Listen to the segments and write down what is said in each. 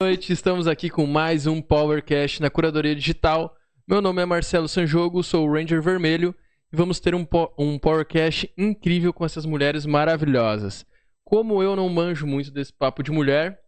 noite, estamos aqui com mais um Powercast na Curadoria Digital. Meu nome é Marcelo Sanjogo, sou o Ranger Vermelho e vamos ter um, um Powercast incrível com essas mulheres maravilhosas. Como eu não manjo muito desse papo de mulher,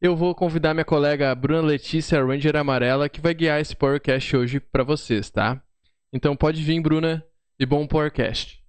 eu vou convidar minha colega Bruna Letícia, Ranger Amarela, que vai guiar esse Powercast hoje para vocês, tá? Então pode vir, Bruna, e bom Powercast.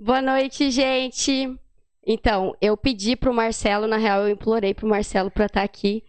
Boa noite, gente. Então, eu pedi pro Marcelo, na real, eu implorei pro Marcelo para estar tá aqui,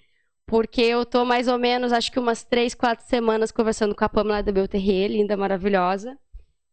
porque eu tô mais ou menos, acho que umas três, quatro semanas conversando com a Pamela da Belterre, linda, maravilhosa.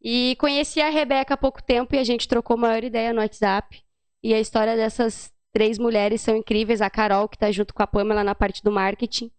E conheci a Rebeca há pouco tempo e a gente trocou a maior ideia no WhatsApp. E a história dessas três mulheres são incríveis. A Carol, que está junto com a Pamela na parte do marketing.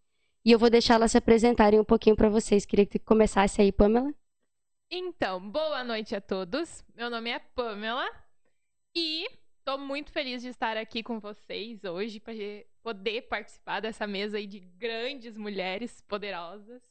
E eu vou deixar elas se apresentarem um pouquinho para vocês. Queria que começasse aí, Pamela. Então, boa noite a todos. Meu nome é Pamela e estou muito feliz de estar aqui com vocês hoje para poder participar dessa mesa aí de grandes mulheres poderosas.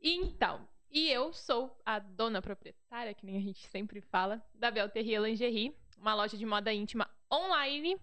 Então, e eu sou a dona proprietária, que nem a gente sempre fala, da Belterrier Lingerie, uma loja de moda íntima online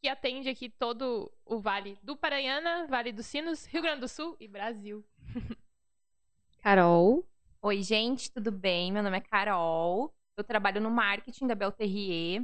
que atende aqui todo o Vale do Paranhana, Vale dos Sinos, Rio Grande do Sul e Brasil. Carol. Oi, gente, tudo bem? Meu nome é Carol. Eu trabalho no marketing da Belterrier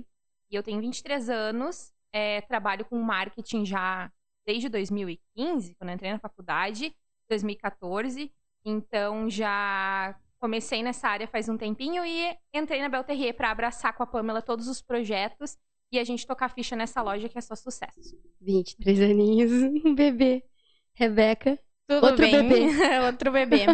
e eu tenho 23 anos. É, trabalho com marketing já desde 2015, quando entrei na faculdade, 2014. Então já comecei nessa área faz um tempinho e entrei na Belterrier para abraçar com a Pamela todos os projetos e a gente tocar ficha nessa loja que é só sucesso. 23 aninhos, um bebê. Rebeca. Tudo Outro bem? bebê. Outro bebê.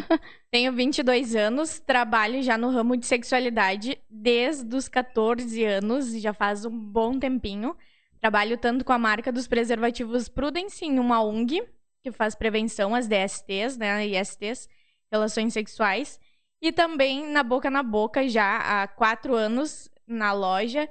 Tenho 22 anos, trabalho já no ramo de sexualidade desde os 14 anos, já faz um bom tempinho. Trabalho tanto com a marca dos preservativos Prudence em uma ONG, que faz prevenção às DSTs, né, ISTs, relações sexuais, e também na Boca na Boca já há quatro anos na loja.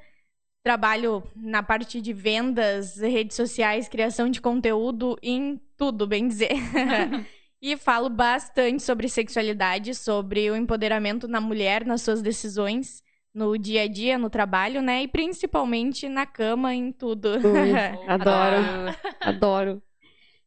Trabalho na parte de vendas, redes sociais, criação de conteúdo em tudo, bem dizer. e falo bastante sobre sexualidade, sobre o empoderamento na mulher, nas suas decisões, no dia a dia, no trabalho, né? E principalmente na cama, em tudo. Ui, adoro, adoro.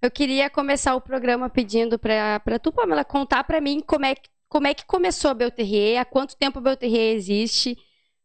Eu queria começar o programa pedindo para tu, Pamela, contar para mim como é, como é que começou a Belterrier, há quanto tempo a Belterrier existe.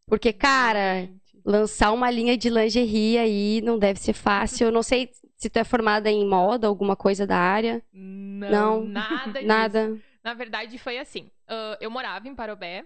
Porque, cara, lançar uma linha de lingerie aí não deve ser fácil. Eu não sei se tu é formada em moda, alguma coisa da área. Não, não nada nada. Disso. Na verdade, foi assim. Uh, eu morava em Parobé,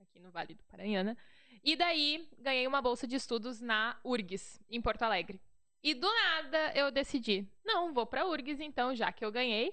aqui no Vale do Paranhana. E daí, ganhei uma bolsa de estudos na URGS, em Porto Alegre. E do nada, eu decidi, não, vou pra URGS, então, já que eu ganhei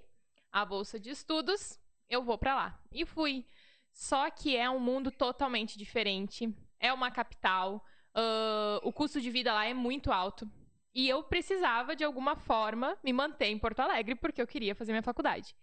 a bolsa de estudos, eu vou para lá. E fui. Só que é um mundo totalmente diferente. É uma capital. Uh, o custo de vida lá é muito alto. E eu precisava, de alguma forma, me manter em Porto Alegre, porque eu queria fazer minha faculdade.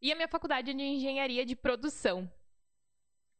E a minha faculdade é de engenharia de produção.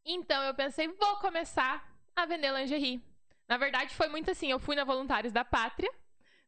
Então eu pensei, vou começar a vender lingerie. Na verdade, foi muito assim: eu fui na Voluntários da Pátria.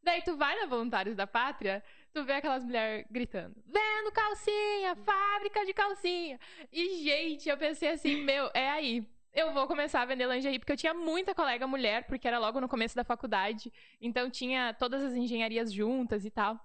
Daí tu vai na Voluntários da Pátria, tu vê aquelas mulheres gritando: vendo calcinha, fábrica de calcinha. E, gente, eu pensei assim: meu, é aí eu vou começar a vender lingerie, porque eu tinha muita colega mulher, porque era logo no começo da faculdade. Então tinha todas as engenharias juntas e tal.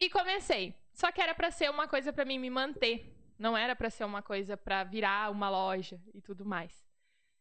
E comecei. Só que era para ser uma coisa para mim me manter. Não era para ser uma coisa para virar uma loja e tudo mais.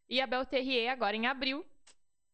E a Belterrier, agora em abril,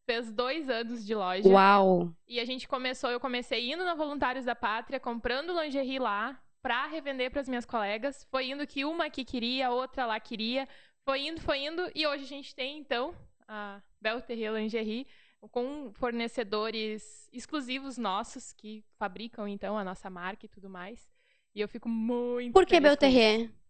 fez dois anos de loja. Uau! E a gente começou, eu comecei indo na Voluntários da Pátria, comprando lingerie lá, para revender para as minhas colegas. Foi indo que uma aqui queria, outra lá queria. Foi indo, foi indo, e hoje a gente tem, então, a Belterrier Lingerie, com fornecedores exclusivos nossos, que fabricam, então, a nossa marca e tudo mais. E eu fico muito Por que Belterrier?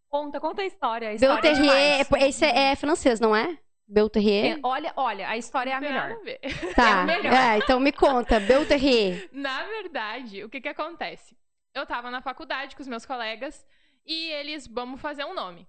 Conta, conta a história. A história Belterrier, é, esse é, é francês, não é? Belterrier? É, olha, olha, a história é a melhor. Tá, é a melhor. É, então me conta, Belterrier. Na verdade, o que que acontece? Eu tava na faculdade com os meus colegas e eles, vamos fazer um nome.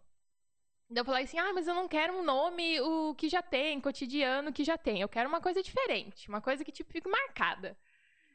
Eu falei assim: ah, mas eu não quero um nome o que já tem, cotidiano que já tem. Eu quero uma coisa diferente, uma coisa que tipo fique marcada.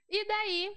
E daí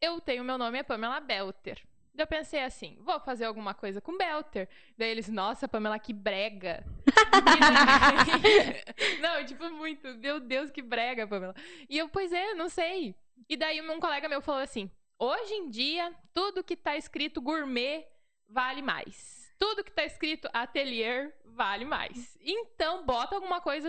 eu tenho meu nome é Pamela Belter. Eu pensei assim, vou fazer alguma coisa com Belter. Daí eles, nossa, Pamela, que brega. não, tipo, muito. Meu Deus, que brega, Pamela. E eu, pois é, não sei. E daí um colega meu falou assim: hoje em dia, tudo que tá escrito gourmet vale mais. Tudo que tá escrito atelier vale mais. Então, bota alguma coisa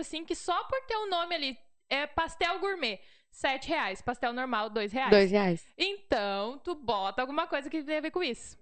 assim que só por ter o um nome ali é pastel gourmet. Sete reais. Pastel normal, dois reais. Dois reais. Então, tu bota alguma coisa que tem a ver com isso.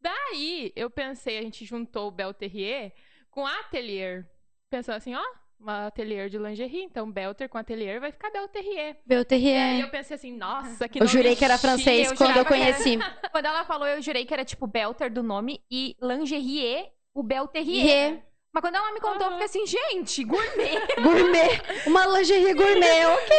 Daí, eu pensei, a gente juntou o Belterrier com Atelier. Pensando assim, ó, uma atelier de lingerie, então Belter com atelier vai ficar Belterrier. Belterrier. E aí eu pensei assim, nossa, que Eu jurei que era francês eu quando eu conheci. Era... quando ela falou, eu jurei que era tipo Belter do nome e lingerie, o Belterrier. Mas quando ela me contou, uhum. eu fiquei assim, gente, gourmet. gourmet. Uma lingerie gourmet, ok.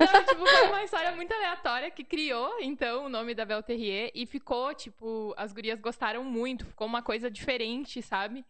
Não, tipo, foi uma história muito aleatória que criou, então, o nome da Belterrier. E ficou, tipo, as gurias gostaram muito. Ficou uma coisa diferente, sabe?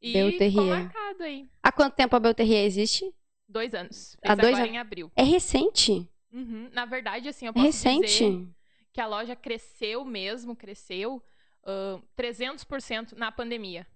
E Belterrier. ficou marcado aí. Há quanto tempo a Belterrier existe? Dois anos. Há dois anos? em abril. É recente? Uhum. Na verdade, assim, eu posso recente. dizer que a loja cresceu mesmo, cresceu uh, 300% na pandemia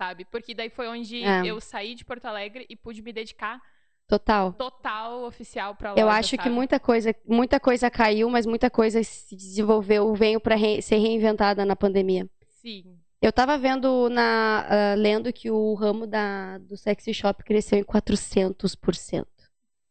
sabe? Porque daí foi onde é. eu saí de Porto Alegre e pude me dedicar total, total oficial para loja. Eu acho sabe? que muita coisa, muita coisa caiu, mas muita coisa se desenvolveu, veio para re ser reinventada na pandemia. Sim. Eu tava vendo na uh, lendo que o ramo da do sexy shop cresceu em 400%.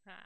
Ah.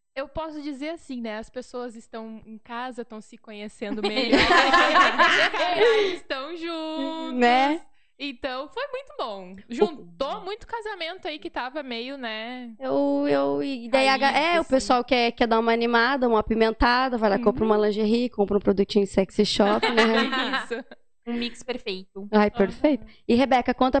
Eu posso dizer assim, né? As pessoas estão em casa, estão se conhecendo melhor, estão juntos. Né? Então, foi muito bom. Juntou muito casamento aí que tava meio, né? Eu, eu, e daí Caído, é, assim. o pessoal quer, quer dar uma animada, uma apimentada, vai lá, uhum. compra uma lingerie, compra um produtinho sexy shop, né? Isso. Um mix perfeito. Ai, perfeito. Uhum. E Rebeca, conta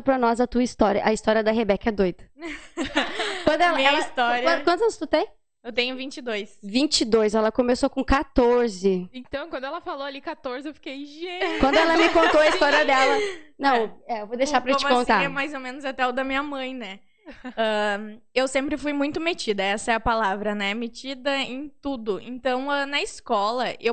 pra nós a tua história. A história da Rebeca é doida. Quando ela, Minha ela, história. Quantos anos tu tem? Eu tenho 22. 22, ela começou com 14. Então, quando ela falou ali 14, eu fiquei, gente. Quando ela me contou a história dela. Não, é, eu vou deixar pra te contar. Assim é mais ou menos até o da minha mãe, né? Uh, eu sempre fui muito metida, essa é a palavra, né? Metida em tudo. Então, uh, na escola, eu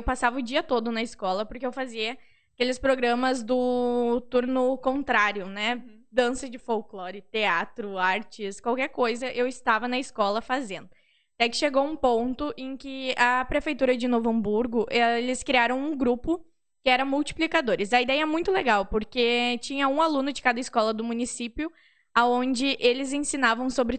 passava o dia todo na escola, porque eu fazia aqueles programas do turno contrário, né? Uhum. Dança de folclore, teatro, artes, qualquer coisa, eu estava na escola fazendo. Até que chegou um ponto em que a prefeitura de Novo Hamburgo, eles criaram um grupo que era multiplicadores. A ideia é muito legal, porque tinha um aluno de cada escola do município, aonde eles ensinavam sobre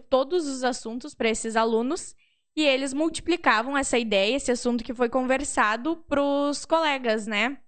todos os assuntos para esses alunos e eles multiplicavam essa ideia, esse assunto que foi conversado para os colegas, né?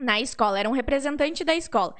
Na escola, era um representante da escola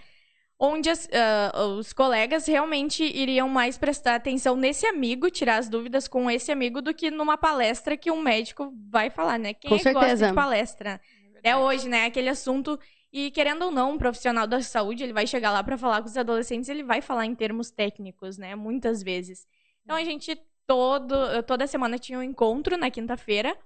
onde as, uh, os colegas realmente iriam mais prestar atenção nesse amigo, tirar as dúvidas com esse amigo, do que numa palestra que um médico vai falar, né? Quem com é que certeza. gosta de palestra? É, é hoje, né? Aquele assunto. E querendo ou não, um profissional da saúde, ele vai chegar lá para falar com os adolescentes, ele vai falar em termos técnicos, né? Muitas vezes. Então a gente todo, toda semana tinha um encontro na quinta-feira.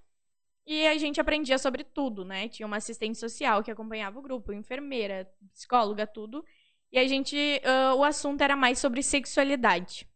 E a gente aprendia sobre tudo, né? Tinha uma assistente social que acompanhava o grupo, enfermeira, psicóloga, tudo. E a gente, uh, o assunto era mais sobre sexualidade,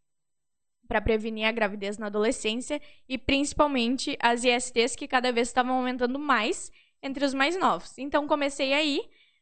para prevenir a gravidez na adolescência e principalmente as ISTs que cada vez estavam aumentando mais entre os mais novos. Então comecei aí,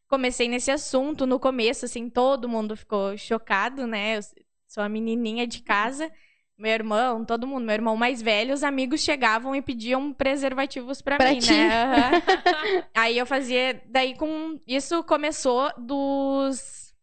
comecei nesse assunto no começo, assim, todo mundo ficou chocado, né? Eu sou a menininha de casa, meu irmão, todo mundo, meu irmão mais velho, os amigos chegavam e pediam preservativos para mim, ti. né? Uhum. aí eu fazia, daí com isso começou dos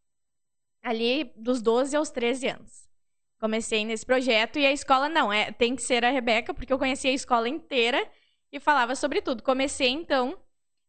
ali dos 12 aos 13 anos. Comecei nesse projeto e a escola não, é, tem que ser a Rebeca, porque eu conhecia a escola inteira e falava sobre tudo. Comecei então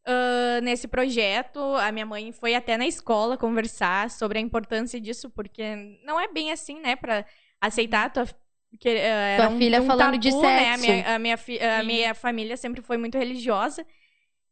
uh, nesse projeto, a minha mãe foi até na escola conversar sobre a importância disso, porque não é bem assim, né, para aceitar a tua que, uh, Tua um, filha um falando tabu, de sexo. Né? A, minha, a, minha, a minha família sempre foi muito religiosa.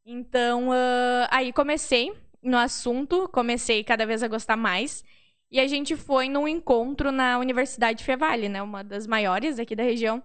Então, uh, aí comecei no assunto, comecei cada vez a gostar mais. E a gente foi num encontro na Universidade Fevale, né? Uma das maiores aqui da região.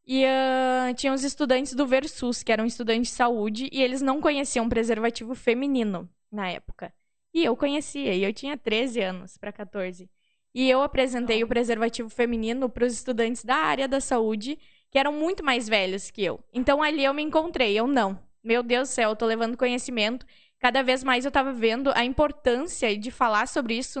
E uh, tinha os estudantes do Versus, que eram estudantes de saúde, e eles não conheciam preservativo feminino na época. E eu conhecia, e eu tinha 13 anos para 14. E eu apresentei o preservativo feminino para os estudantes da área da saúde, que eram muito mais velhos que eu. Então ali eu me encontrei, eu não. Meu Deus do céu, eu tô levando conhecimento cada vez mais eu estava vendo a importância de falar sobre isso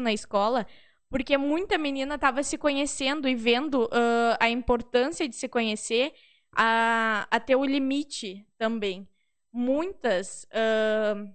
na escola, porque muita menina estava se conhecendo e vendo uh, a importância de se conhecer, a, a ter o limite também. Muitas uh,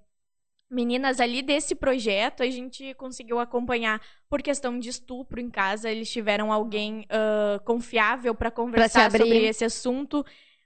meninas ali desse projeto a gente conseguiu acompanhar por questão de estupro em casa. Eles tiveram alguém uh, confiável para conversar sobre esse assunto.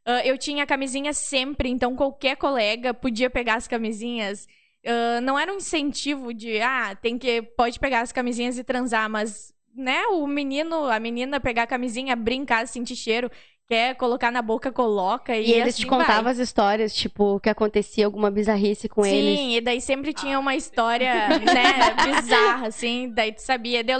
Uh, eu tinha camisinha sempre, então qualquer colega podia pegar as camisinhas. Uh, não era um incentivo de, ah, tem que pode pegar as camisinhas e transar, mas né, o menino, a menina pegar a camisinha, brincar, sentir cheiro, quer colocar na boca, coloca. E, e eles assim te contavam vai. as histórias, tipo, que acontecia alguma bizarrice com Sim, eles. Sim, e daí sempre tinha uma história, né, bizarra, assim. Daí tu sabia. Daí eu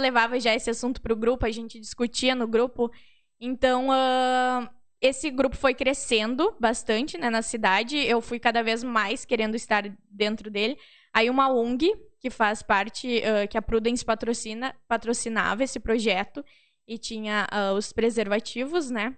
levava já esse assunto pro grupo, a gente discutia no grupo. Então, uh, esse grupo foi crescendo bastante, né, na cidade. Eu fui cada vez mais querendo estar dentro dele. Aí uma ONG, que faz parte, uh, que a Prudence patrocina, patrocinava esse projeto. E tinha uh, os preservativos, né?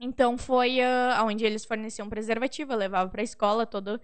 Então foi uh, onde eles forneciam preservativo, eu levava para a escola toda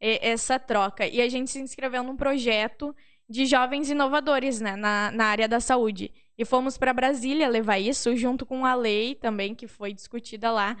essa troca. E a gente se inscreveu num projeto de jovens inovadores né, na, na área da saúde. E fomos para Brasília levar isso, junto com a lei também, que foi discutida lá,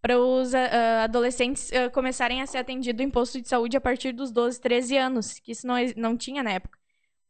para os uh, adolescentes uh, começarem a ser atendidos em posto de saúde a partir dos 12, 13 anos, que isso não, não tinha na época.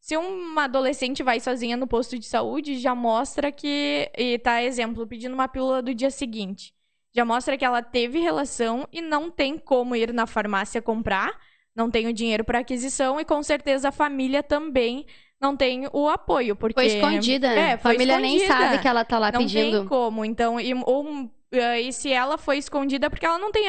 Se uma adolescente vai sozinha no posto de saúde, já mostra que. E tá, exemplo, pedindo uma pílula do dia seguinte. Já mostra que ela teve relação e não tem como ir na farmácia comprar, não tem o dinheiro para aquisição e com certeza a família também não tem o apoio, porque foi escondida, né? É, a família escondida. nem sabe que ela tá lá não pedindo. Não tem como. Então, e, ou eh, e se ela foi escondida porque ela não tem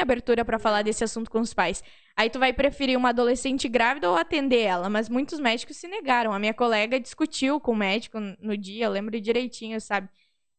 abertura para falar desse assunto com os pais. Aí tu vai preferir uma adolescente grávida ou atender ela, mas muitos médicos se negaram. A minha colega discutiu com o médico no dia, eu lembro direitinho, sabe?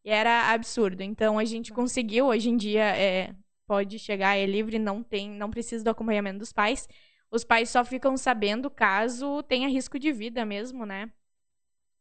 E era absurdo. Então a gente conseguiu, hoje em dia é, pode chegar, é livre, não tem, não precisa do acompanhamento dos pais. Os pais só ficam sabendo caso tenha risco de vida mesmo, né?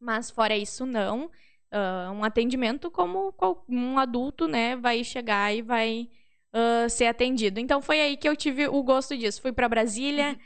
Mas fora isso, não uh, um atendimento como um adulto, né, vai chegar e vai uh, ser atendido. Então foi aí que eu tive o gosto disso. Fui para Brasília,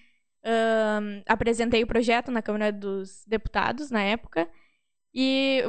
uh, apresentei o projeto na Câmara dos Deputados na época. E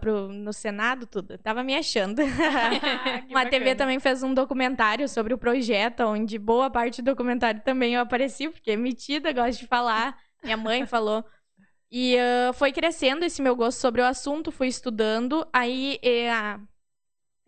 pro, no Senado, tudo. Tava me achando. Uma TV também fez um documentário sobre o projeto, onde boa parte do documentário também eu apareci, porque é metida, gosto de falar. Minha mãe falou. E uh, foi crescendo esse meu gosto sobre o assunto, fui estudando. Aí uh,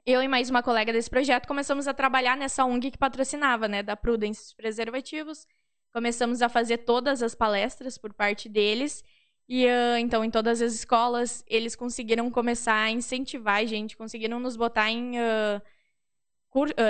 eu e mais uma colega desse projeto começamos a trabalhar nessa ONG que patrocinava, né, da Prudence Preservativos. Começamos a fazer todas as palestras por parte deles. E uh, então, em todas as escolas, eles conseguiram começar a incentivar a gente, conseguiram nos botar em uh,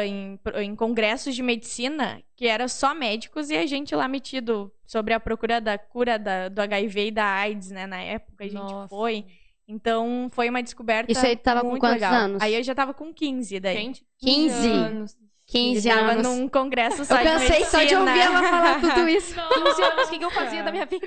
em, em, congressos de medicina que era só médicos e a gente lá metido sobre a procura da cura da, do HIV e da AIDS, né? Na época a gente Nossa. foi. Então foi uma descoberta. Isso aí tava com quantos legal. anos? Aí eu já tava com 15 daí. Gente, 15 anos. 15 anos. Tava num congresso só eu cansei de só de ouvir ela falar tudo isso. 15 anos, o que, que eu fazia da minha vida?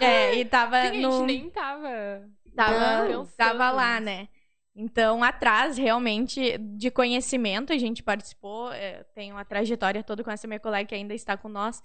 É, e tava Sim, no... A gente nem tava... Tava, tava lá, né? Então, atrás, realmente, de conhecimento, a gente participou. É, tem uma trajetória toda com essa minha colega que ainda está com nós.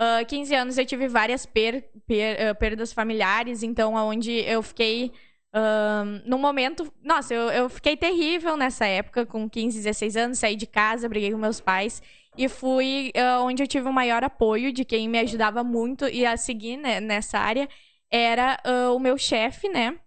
Uh, 15 anos eu tive várias per, per, uh, perdas familiares, então, onde eu fiquei. Uh, no momento. Nossa, eu, eu fiquei terrível nessa época, com 15, 16 anos, saí de casa, briguei com meus pais. E fui uh, onde eu tive o maior apoio de quem me ajudava muito e a seguir né, nessa área. Era uh, o meu chefe, né?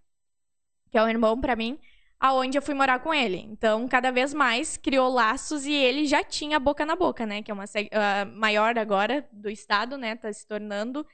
Que é um irmão para mim aonde eu fui morar com ele. Então, cada vez mais criou laços e ele já tinha boca na boca, né? Que é uma uh, maior agora do estado, né? Tá se tornando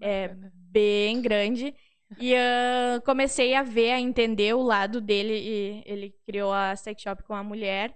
é, bem grande. E uh, comecei a ver, a entender o lado dele. E ele criou a sex shop com a mulher.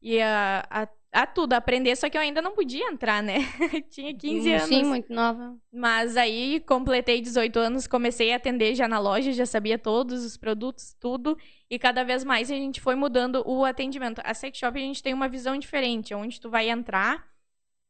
E a, a a tudo, aprender, só que eu ainda não podia entrar, né? Tinha 15 anos. Sim, muito nova. Mas aí completei 18 anos, comecei a atender já na loja, já sabia todos os produtos, tudo. E cada vez mais a gente foi mudando o atendimento. A sex shop a gente tem uma visão diferente, onde tu vai entrar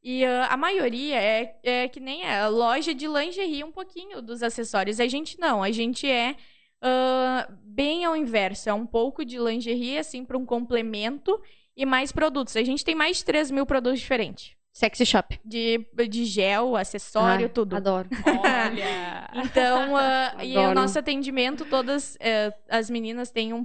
e uh, a maioria é, é que nem é loja de lingerie um pouquinho dos acessórios. A gente não, a gente é uh, bem ao inverso, é um pouco de lingerie assim para um complemento e mais produtos. A gente tem mais de 3 mil produtos diferentes. Sexy shop. De, de gel, acessório, Ah, tudo. Adoro. Olha. Então, ah, e o Adoro. nosso atendimento, todas eh, as meninas têm um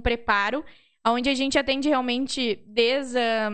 preparo, onde a gente atende realmente desde a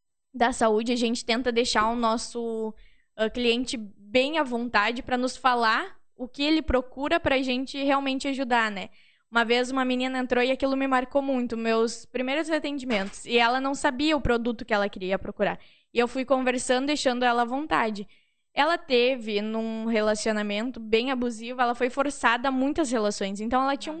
da saúde, a gente tenta deixar o nosso ah, cliente bem à vontade para nos falar o que ele procura para a gente realmente ajudar, né? Uma vez uma menina entrou e aquilo me marcou muito, meus primeiros atendimentos, e ela não sabia o produto que ela queria procurar. E eu fui conversando, deixando ela à vontade. Ela teve, num relacionamento bem abusivo, ela foi forçada a muitas relações. Então, ela tinha um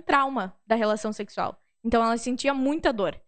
trauma da relação sexual. Então, ela sentia muita dor.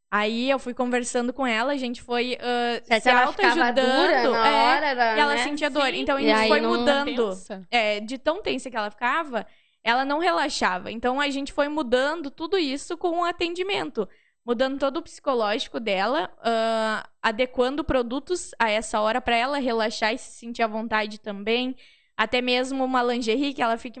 Aí, eu fui conversando com ela, a gente foi ah, se Se autoajudando. é, hora, e ela né? sentia dor. Sim. Então, a gente foi mudando. É, de tão tensa que ela ficava, ela não relaxava. Então, a gente foi mudando tudo isso com o atendimento. Mudando todo o psicológico dela, ah, adequando produtos a essa hora para ela relaxar e se sentir à vontade também. Até mesmo uma lingerie que ela fique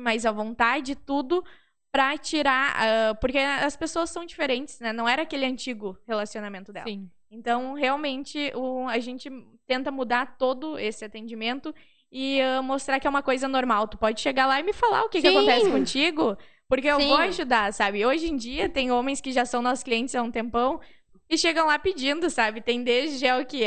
mais à vontade, tudo pra tirar. ah, porque as pessoas são diferentes, né? Não era aquele antigo relacionamento dela. Sim. Então, realmente, o- a gente tenta mudar todo esse atendimento e ah, mostrar que é uma coisa normal. Tu pode chegar lá e me falar o que, que acontece contigo, porque eu Sim. vou ajudar, sabe? Hoje em dia, tem homens que já são nossos clientes há um tempão e chegam lá pedindo, sabe? Tem desde gel que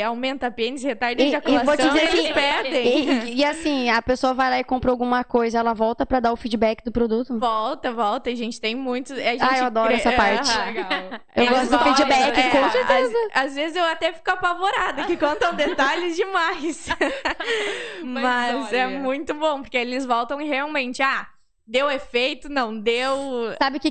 aumenta pênis, retarda E- e ejaculação, vou te dizer eles que- pedem. E, e- e assim, a pessoa vai lá e compra alguma coisa, ela volta pra dar o feedback do produto. Volta, volta. A gente tem muitos. A gente Ah, eu adoro cre- essa parte. Aham. Legal. Eu Eles gosto do feedback, é, com certeza. Às, vezes eu até fico apavorada, que contam detalhes demais. Mas, é olha. muito bom, porque eles voltam e realmente, ah, deu efeito, não deu. Sabe o que,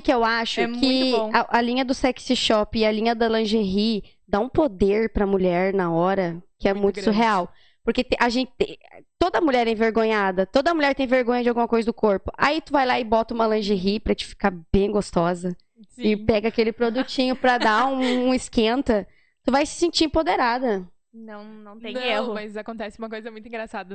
que eu acho? É que muito bom. a, a linha do sexy shop e a linha da lingerie dá um poder pra mulher na hora que é Muito muito, surreal. Porque a gente. te- Toda mulher é envergonhada. Toda mulher tem vergonha de alguma coisa do corpo. Aí tu vai lá e bota uma lingerie pra te ficar bem gostosa. E Sim. pega aquele produtinho pra dar um, um esquenta. Tu vai se sentir empoderada. Não, não tem não, erro. mas acontece uma coisa muito engraçada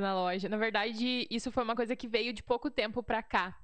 na loja. Na verdade, isso foi uma coisa que veio de pouco tempo pra cá.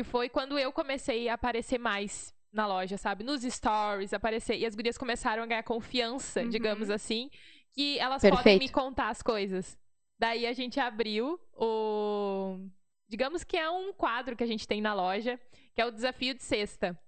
Que foi quando eu comecei a aparecer mais na loja, sabe? Nos stories, aparecer. E as gurias começaram a ganhar confiança, Uhum. digamos assim, que elas podem Perfeito. me contar as coisas. Daí a gente abriu o. Digamos que é um quadro que a gente tem na loja, que é o desafio de sexta.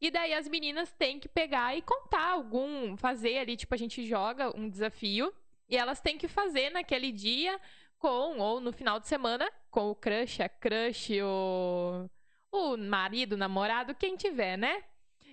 E daí as meninas têm que pegar e contar algum, fazer ali, tipo, a gente joga um desafio e elas têm que fazer naquele dia com, ou no final de semana, com o crush, a crush, o, o marido, o namorado, quem tiver, né?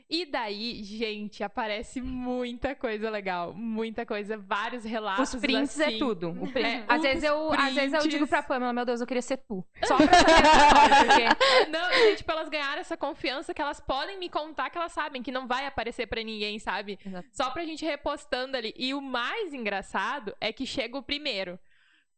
E daí, gente, aparece muita coisa legal, muita coisa, vários relatos. Os prints assim. é tudo. Print- É, às, vezes eu, às vezes eu digo prints. pra Pamela, meu Deus, eu queria ser tu. Só pra saber porque... Não, e, tipo, elas ganharam essa confiança que elas podem me contar que elas sabem que não vai aparecer pra ninguém, sabe? Exato. Só pra gente repostando ali. E o mais engraçado é que chega o primeiro.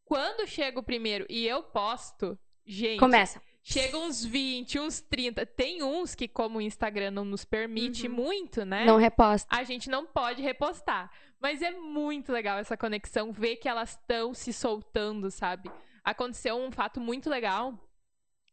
Quando chega o primeiro e eu posto, gente, Começa. Chega uns 20, uns 30. Tem uns que, como o Instagram não nos permite Uhum. muito, né? Não reposta. a gente não pode repostar. Mas é muito legal essa conexão, ver que elas estão se soltando, sabe? Aconteceu um fato muito legal,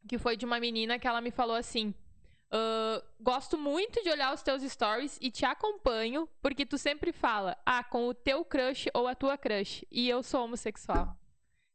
que foi de uma menina que ela me falou assim: "Ah, gosto muito de olhar os teus stories e te acompanho, porque tu sempre fala, ah, com o teu crush ou a tua crush. E eu sou homossexual.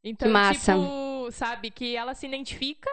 Então, massa. tipo, sabe, que ela se identifica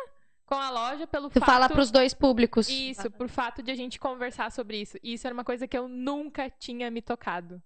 com a loja pelo Tu fato. fala pros dois públicos. Isso, por fato de a gente conversar sobre isso. E isso era uma coisa que eu nunca tinha me tocado.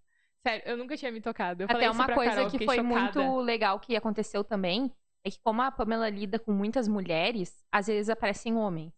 Sério, eu nunca tinha me tocado. Eu Até uma coisa Carol, que foi chocada. muito legal que aconteceu também é que como a Pamela lida com muitas mulheres, às vezes aparecem homens.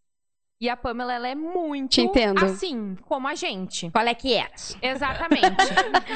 E a Pamela, ela é muito assim, como a gente. Qual é que era? Exatamente.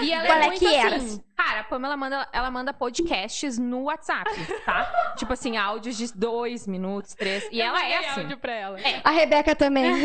E ela Qual é é muito que era? assim. Cara, a Pamela manda, ela manda podcasts no WhatsApp, tá? tipo assim, áudios de dois minutos, três. E Eu ela é assim. áudio pra ela. A Rebeca também.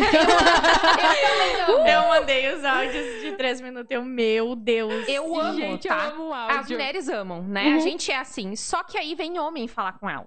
Eu mandei os áudios de três minutos. Eu, meu Deus. Eu amo, Gente, tá? eu amo um As áudio. mulheres amam, né? Uhum. A gente é assim. Só que aí vem homem falar com ela.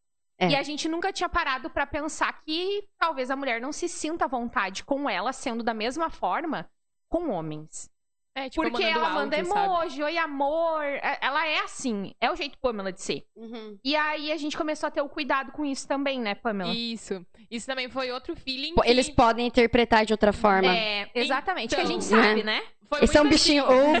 É. E a gente nunca tinha parado pra pensar que talvez a mulher não se sinta à vontade com ela sendo da mesma forma com homens. É, tipo, Porque ela manda áudio, sabe? emoji, oi amor. É- Ela é assim. É o jeito Pamela de ser. Uhum. E aí a gente começou a ter o cuidado com isso também, né, Pamela? Isso. Isso também foi outro feeling que Eles podem interpretar de outra forma. É, exatamente. que a gente Então, sabe, né? foi Esse é um bichinho. assim. Ô,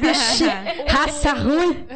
bichinho. O Raça ruim!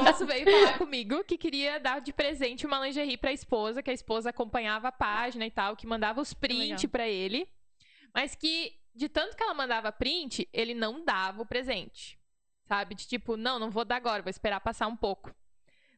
um moço veio falar comigo que queria dar de presente uma lingerie pra esposa, que a esposa acompanhava a página e tal, que mandava os prints pra ele. Mas que, de tanto que ela mandava print, ele não dava o presente. Sabe? De tipo, não, não vou dar agora, vou esperar passar um pouco.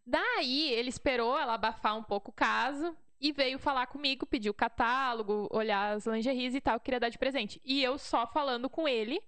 Daí, ele esperou ela abafar um pouco o caso e veio falar comigo, pediu o catálogo, olhar as lingeries e tal, queria dar de presente. E eu só falando com ele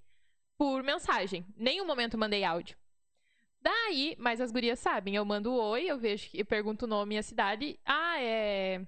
por mensagem. Nenhum momento mandei áudio. Daí, mas as gurias sabem, eu mando oi, eu vejo, eu pergunto o nome e a cidade. Ah, é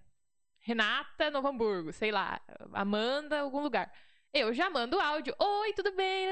Renata Novo Hamburgo, sei lá, Amanda, algum lugar. Eu já mando áudio. Oi, tudo bem?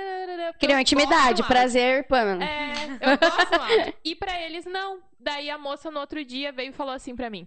Criou intimidade, prazer, Pamela. É, eu gosto do áudio. E pra eles, não. Daí a moça no outro dia veio e falou assim pra mim.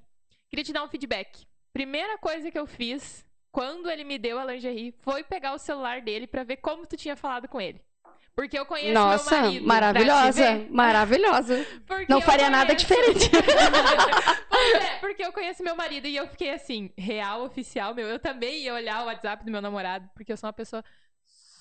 Queria te dar um feedback. Primeira coisa que eu fiz quando ele me deu a lingerie foi pegar o celular dele para ver como tu tinha falado com ele. Porque eu conheço Nossa, meu marido. maravilhosa, maravilhosa. Não faria conheço... nada diferente. pois é, porque eu conheço meu marido e eu fiquei assim, real, oficial, meu. Eu também ia olhar o WhatsApp do meu namorado, porque eu sou uma pessoa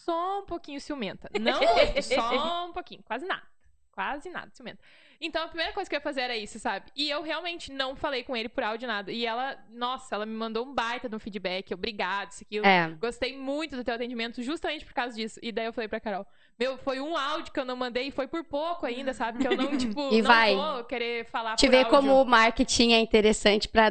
só um pouquinho ciumenta. Não só um pouquinho, quase nada. Quase nada ciumenta. Então a primeira coisa que eu ia fazer era isso, sabe? E eu realmente não falei com ele por áudio nada. E ela, nossa, ela me mandou um baita de um feedback. Obrigado, isso aqui. É. Gostei muito do teu atendimento justamente por causa disso. E daí eu falei pra Carol, meu, foi um áudio que eu não mandei e foi por pouco ainda, sabe? Que eu não, tipo, e não vai. vou querer falar Te ver áudio. como o marketing é interessante para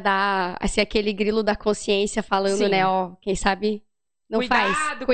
dar, assim, aquele grilo da consciência falando, Sim. né? Ó, quem sabe não cuidado, faz. Cuidado.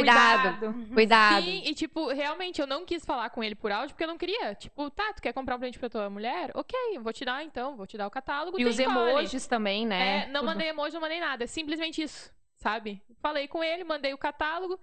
Cuidado. Cuidado. Sim, e tipo, realmente eu não quis falar com ele por áudio porque eu não queria. Tipo, tá, tu quer comprar um presente pra tua mulher? Ok, vou te dar então, vou te dar o catálogo. E os escolhe. emojis também, né? É, não mandei emoji, não mandei nada. É simplesmente isso, sabe? Falei com ele, mandei o catálogo.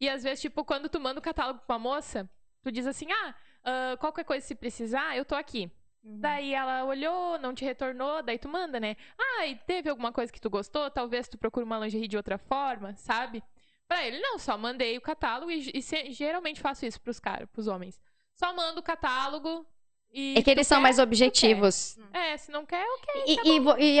E às vezes, tipo, quando tu manda o catálogo pra uma moça, tu diz assim: ah, ah, qualquer coisa se precisar, eu tô aqui. Daí ela olhou, não te retornou, daí tu manda, né? Ah, e teve alguma coisa que tu gostou? Talvez tu procure uma lingerie de outra forma, sabe? Pra ele, não, só mandei o catálogo e, e se- geralmente faço isso pros caras, pros homens. Só mando o catálogo e. É que eles tu são quer, mais objetivos. quer. É, se não quer, ok. E, e vo- e,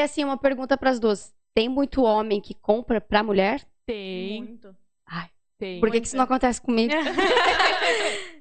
assim, uma pergunta pras duas. Tem muito homem que compra pra mulher? Tem, Muito. Tem. Por que, que isso não acontece comigo?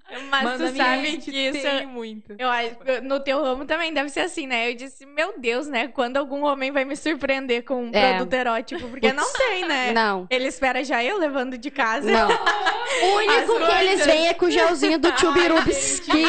Mas Manda tu sabe que isso. tem muito. Eu acho no teu ramo também deve ser assim, né? Eu disse, meu Deus, né? Quando algum homem vai me surpreender com um É. produto erótico? Porque não tem, né? Não. Ele espera já eu levando de casa. Não. O único As que eles coisas. vêm é com o gelzinho do tio Birubis. Que...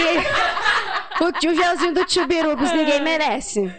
O tio gelzinho do tio Birubis ninguém merece.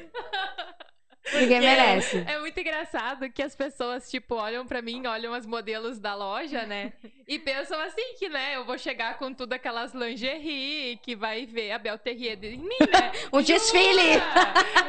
Ninguém merece. É muito engraçado que as pessoas, tipo, olham pra mim, olham as modelos da loja, né? E pensam assim que, né, eu vou chegar com tudo aquelas lingerie, que vai ver a Bel Terrier de mim, né? Um desfile.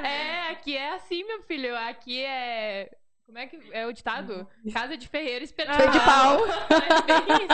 É, aqui é assim, meu filho. Aqui é... Como é que é o ditado? Casa de ferreiro esperando. Feio de pau.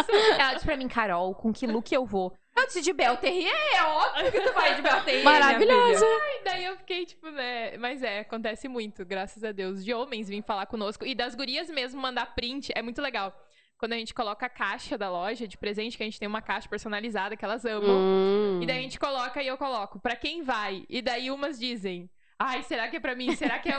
É. Ela disse pra mim, Carol, com que look eu vou? Eu disse de Bel Terrier, é óbvio que tu vai de Bel Terrier, minha Maravilhosa. E daí eu fiquei, tipo, né? Mas é, acontece muito, graças a Deus. De homens vir falar conosco. E das gurias mesmo mandar print. É muito legal. Quando a gente coloca a caixa da loja de presente, que a gente tem uma caixa personalizada que elas amam. Hum. E daí a gente coloca e eu coloco. Pra quem vai? E daí umas dizem. Ai, será que é pra mim? Será que é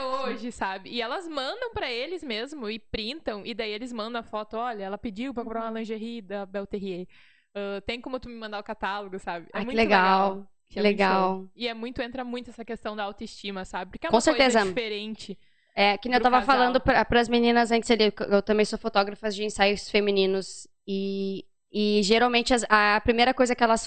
hoje, sabe? E elas mandam pra eles mesmo e printam. E daí eles mandam a foto. Olha, ela pediu pra comprar uma lingerie da Bel Terrier. Ah, tem como tu me mandar o catálogo, sabe? É Ai, que muito legal. Que é muito legal. show. E é muito, entra muito essa questão da autoestima, sabe? Porque é Com uma certeza. coisa diferente. É, que nem eu tava casal. falando para as meninas antes ali, eu também sou fotógrafa de ensaios femininos e, e geralmente as- a primeira coisa que elas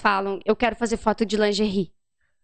falam, eu quero fazer foto de lingerie.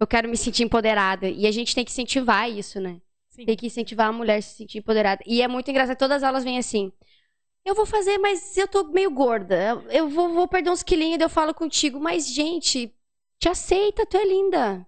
Eu quero me sentir empoderada. E a gente tem que incentivar isso, né? Sim. Tem que incentivar a mulher a se sentir empoderada. E é muito engraçado, todas elas vêm assim. Eu vou fazer, mas eu tô meio gorda. Eu vou, vou perder uns quilinhos e eu falo contigo. Mas, gente, te aceita, tu é linda.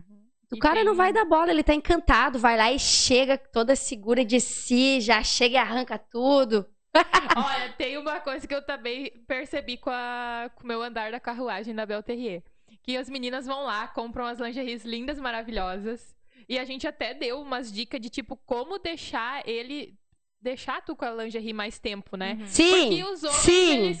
O E cara não vai dar bola, ele tá encantado, vai lá e chega toda segura de si, já chega e arranca tudo. Olha, tem uma coisa que eu também percebi com, a, com o meu andar da carruagem da Bel Terrier. Que as meninas vão lá, compram as lingeries lindas, maravilhosas. E a gente até deu umas dicas de, tipo, como deixar ele... Deixar tu com a lingerie mais tempo, né? Porque Sim, os homens, sim. eles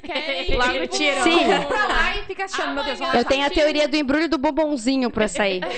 querem... Logo tipo, tiram. Sim. Vai pra lá e fica achando, meu Deus, eu tenho a teoria do embrulho do bombonzinho pra sair.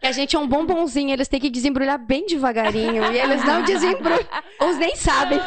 Que a gente é um bombonzinho, eles têm que desembrulhar bem devagarinho. E eles não desembrulham. Uns nem sabem.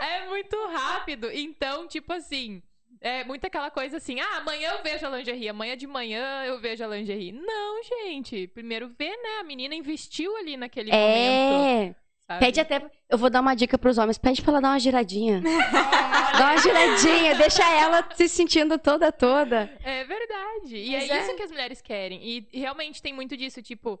É muito rápido. Então, tipo assim, É muito aquela coisa assim, ah, amanhã eu vejo a lingerie, amanhã de manhã eu vejo a lingerie. Não, gente. Primeiro vê, né? A menina investiu ali naquele É. momento. sabe? Pede até. Eu vou dar uma dica pros homens. Pede pra ela dar uma giradinha. Dá uma giradinha. Deixa ela se sentindo toda, toda. É verdade. E Mas é, é. isso que as mulheres querem. E realmente tem muito disso, tipo,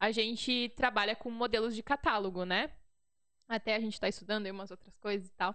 a gente trabalha com modelos de catálogo, né? Até a gente tá estudando aí umas outras coisas e tal.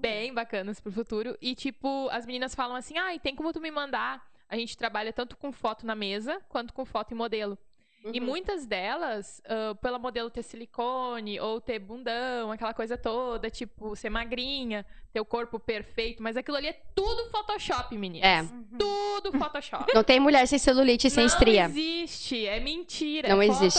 Bem bacanas pro futuro. E, tipo, as meninas falam assim: ai, tem como tu me mandar? A gente trabalha tanto com foto na mesa quanto com foto em modelo. Uhum. E muitas delas, ah, pela modelo ter silicone ou ter bundão, aquela coisa toda, tipo, ser magrinha, ter o corpo perfeito, mas aquilo ali é tudo Photoshop, meninas. É. Tudo Photoshop. Não tem mulher sem celulite e sem não estria. existe, é mentira. Não existe.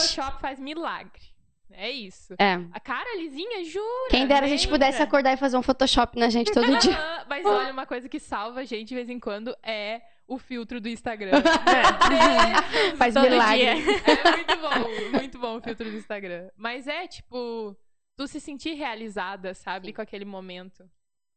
Photoshop faz milagre. É isso. É. A cara lisinha, jura? Quem dera a gente pudesse acordar e fazer um Photoshop na gente todo dia. Mas olha, uma coisa que salva a gente de vez em quando é o filtro do Instagram. Deus, Faz Todo milagre. dia. É muito bom, muito bom o filtro do Instagram. Mas é, tipo, tu se sentir realizada, sabe, com aquele momento.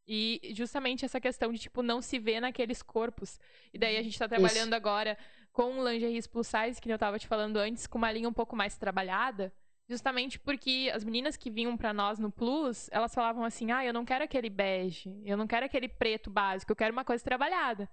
E justamente essa questão de, tipo, não se ver naqueles corpos. E daí a gente tá trabalhando agora com lingeries plus size, que eu tava te falando antes, com uma linha um pouco mais trabalhada. Justamente porque as meninas que vinham pra nós no Plus, elas falavam assim: ah, eu não quero aquele bege, eu não quero aquele preto básico, eu quero uma coisa trabalhada.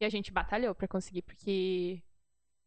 E a gente batalhou pra conseguir, porque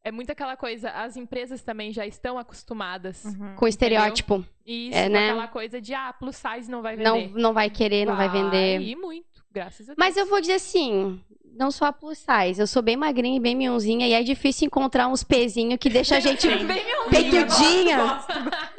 é muito aquela coisa, as empresas também já estão acostumadas. Uhum. Com estereótipo. Isso, É, né? aquela coisa de, ah, plus size não vai Não, vender. não vai querer, não vai vender. E muito, graças a Deus. Mas eu vou dizer assim, não sou a plus size. Eu sou bem magrinha e bem mionzinha. E é difícil encontrar uns pezinhos que deixa a gente Bem peitudinha.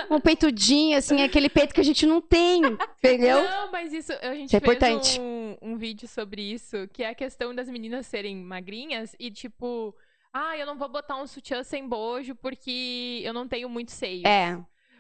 Um peitudinho, assim, aquele peito que a gente não tem. Entendeu? Não, mas isso, a gente Isso é fez importante. Um, um vídeo sobre isso, que é a questão das meninas serem magrinhas e tipo, ah, eu não vou botar um sutiã sem bojo porque eu não tenho muito seio. É.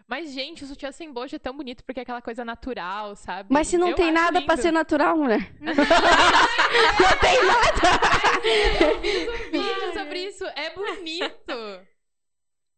Mas, gente, o sutiã sem bojo é tão bonito porque é aquela coisa natural, sabe? Mas se não Eu tem nada pra lindo. ser natural, mulher. não tem nada. Eu fiz um vídeo sobre isso, é bonito.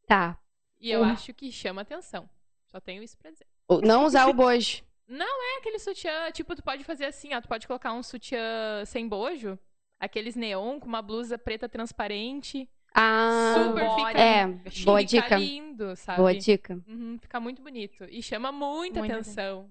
Tá. E eu Hum. acho que chama atenção. Só tenho isso pra dizer. Não usar o bojo. É aquele sutiã, tipo, tu pode fazer assim, ó. Tu pode colocar um sutiã sem bojo, aqueles neon com uma blusa preta transparente. Ah, Super body. fica, é. Boa fica dica. lindo, sabe? Boa dica. Uhum, fica muito bonito. E chama muita atenção.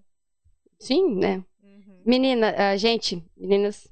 Sim, né? Uhum. Menina, ah, gente, meninas,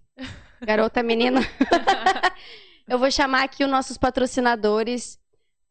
garota menina. Eu vou chamar aqui os nossos patrocinadores,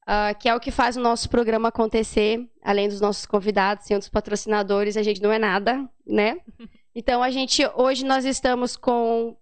ah, que é o que faz o nosso programa acontecer, além dos nossos convidados e outros patrocinadores, a gente não é nada, né? Então a gente hoje nós estamos com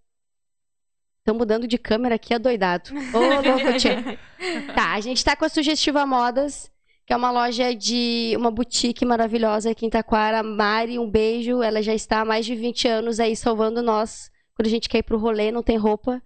Estão mudando de câmera aqui, adoidado. Ô, louco, tia. Tá, a gente tá com a Sugestiva Modas, que é uma loja de uma boutique maravilhosa aqui em Taquara. Mari, um beijo. Ela já está há mais de 20 anos aí salvando nós. Quando a gente quer ir pro rolê, não tem roupa.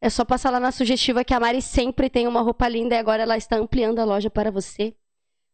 É só passar lá na Sugestiva que a Mari sempre tem uma roupa linda e agora ela está ampliando a loja para você.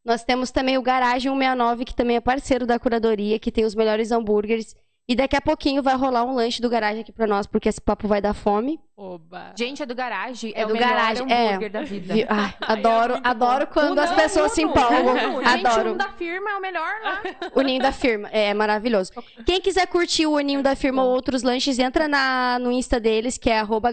Nós temos também o Garagem 169, que também é parceiro da curadoria, que tem os melhores hambúrgueres. E daqui a pouquinho vai rolar um lanche do Garagem aqui pra nós, porque esse papo vai dar fome. Oba. Gente, é do garagem. É, É do garagem, é. hambúrguer da vida. Vi- Ai, Ai, adoro, é adoro bom. quando O as não, pessoas se tudo. empolgam. Adoro. o da firma é o melhor lá. O ninho da firma. É maravilhoso. Quem quiser curtir o ninho da firma ou outros lanches, entra na, no Insta deles, que é arroba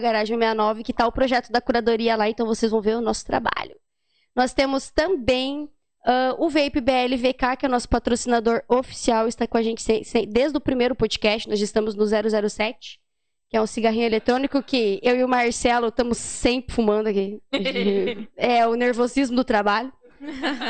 garagem69, que tá o projeto da curadoria lá, então vocês vão ver o nosso trabalho. Nós temos também ah, o Vape BLVK, que é o nosso patrocinador oficial, está com a gente sem- sem- desde o primeiro podcast, nós estamos no 007, que é um cigarrinho eletrônico que eu e o Marcelo estamos sempre fumando aqui. É o nervosismo do trabalho.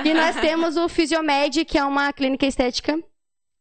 E nós temos o Fisiomed, que é uma clínica estética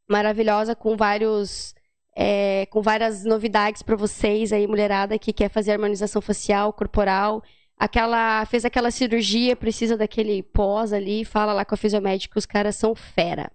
maravilhosa com vários é, com várias novidades para vocês aí, mulherada que quer fazer harmonização facial, corporal. Aquela fez aquela cirurgia, precisa daquele pós ali, fala lá com a Fisiomed que os caras são fera.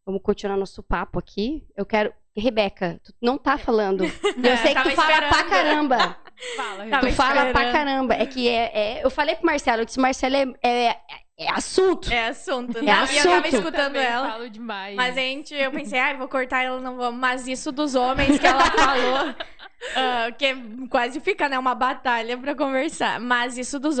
Vamos continuar nosso papo aqui. Eu quero Rebeca, tu não tá falando. Eu sei que tu fala pra caramba. Fala, Tu fala pra esperando. caramba. É que é, é- eu falei pro Marcelo, eu disse, Marcelo é, é, é assunto. É assunto, É né? E eu tava assunto. escutando também ela. falo demais. Mas a gente, eu pensei, ai, vou cortar ela, não vou. Mas isso dos homens que ela falou, ah, que quase fica, né, uma batalha pra conversar. Mas isso dos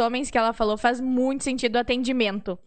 homens que ela falou faz muito sentido o atendimento.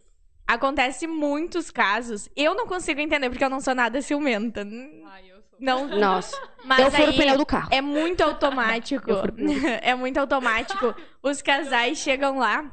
Acontece muitos casos. Eu não consigo entender porque eu não sou nada ciumenta. Ai, eu sou. Não. Nossa. Mas eu furo aí o pneu do carro. é muito automático. Eu é muito automático. Os casais chegam lá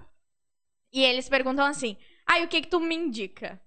e eles perguntam assim: "Ai, o que que tu me indica?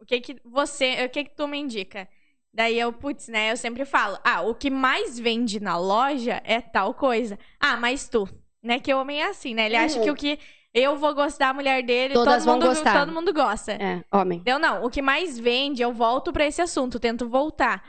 O que que você, o que que tu me indica?" Daí eu, putz, né? Eu sempre falo: "Ah, o que mais vende na loja é tal coisa." "Ah, mas tu, né? Que o homem é assim, né? Ele acha Uhum. que o que eu vou gostar da mulher dele, Todas todo mundo, gostar. todo mundo gosta. É, homem. Deu não. O que mais vende, eu volto pra esse assunto, tento voltar.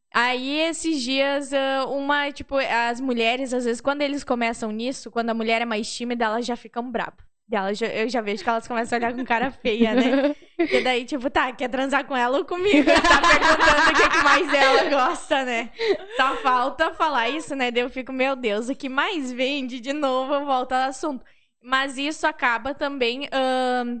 Aí, esses dias, ah, uma, tipo, as mulheres, às vezes, quando eles começam nisso, quando a mulher é mais tímida, elas já ficam bravas. Elas já- eu já vejo que elas começam a olhar com cara feia, né? E daí, tipo, tá, quer transar com ela ou comigo? Tá perguntando o que, que mais ela gosta, né? Só falta falar isso, né? Daí eu fico, meu Deus, o que mais vende, de novo, eu volto ao assunto. Mas isso acaba também ahn,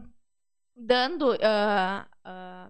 dando, ah, ah,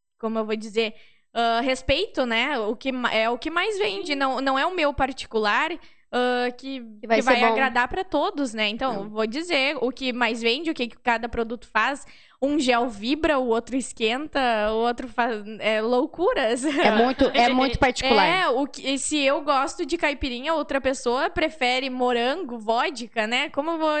como eu vou dizer, ah, respeito, né? O que é o que mais vende, não, não é o meu particular. Ah, que, Que vai que vai agradar para todos, né? Então, Não. vou dizer o que mais vende, o que que cada produto faz. Um gel vibra, o outro esquenta, o outro faz é, loucuras. É muito, é muito particular. É, o que, se eu gosto de caipirinha, outra pessoa prefere morango, vodka, né? Como eu vou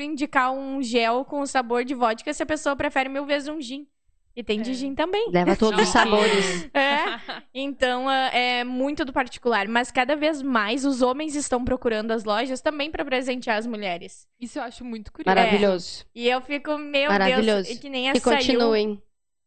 indicar um gel com sabor de vodka se a pessoa prefere mil vezes um gin? E tem de É. gin também. Leva todos os sabores. É, então ah, é muito do particular. Mas cada vez mais os homens estão procurando as lojas também para presentear as mulheres. Isso eu acho muito curioso. Maravilhoso. E eu fico, meu Maravilhoso. Deus, que nem a Que saiu. continuem.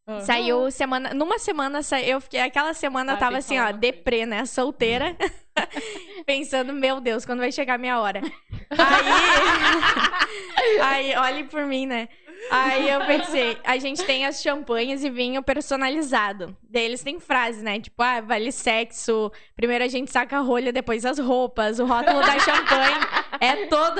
Aham. Saiu semana. Numa semana sa- eu fiquei. Aquela semana eu Ah, tava tem que assim, ó, deprê, né? Solteira. Pensando, meu Deus, quando vai chegar a minha hora? Aí. aí, olhe por mim, né? Aí eu pensei, a gente tem as champanhes e vinho personalizado. Daí eles têm frases, né? Tipo, ah, vale sexo. Primeiro a gente saca a rolha, depois as roupas. O rótulo da champanhe é todo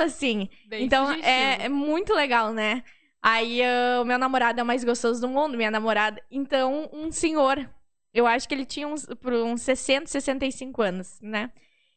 assim. Bem Então é, é muito legal, né? Aí ah, o meu namorado é o mais gostoso do mundo, minha namorada. Então, um senhor, eu acho que ele tinha uns, por uns 60, 65 anos, né?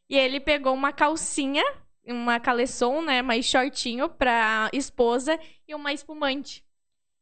E ele pegou uma calcinha, uma caleçon, né? Mais shortinho pra esposa e uma espumante.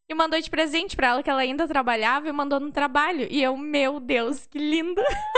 E mandou de presente pra ela, que ela ainda trabalhava, e mandou no trabalho. E eu, meu Deus, que lindo!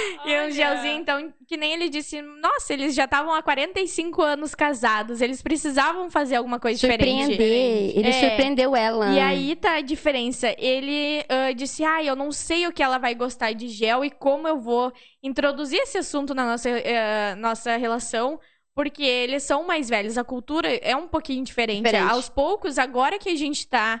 E um gelzinho, então, que nem ele disse, nossa, eles já estavam há 45 anos casados, eles precisavam fazer alguma coisa diferente. Surpreender. Ele É. surpreendeu ela. E aí tá a diferença. Ele ah, disse: Ah, eu não sei o que ela vai gostar de gel e como eu vou introduzir esse assunto na nossa, eh, nossa relação. Porque eles são mais velhos, a cultura é um pouquinho diferente. Diferente. Aos poucos, agora que a gente tá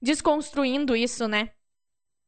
desconstruindo isso, né?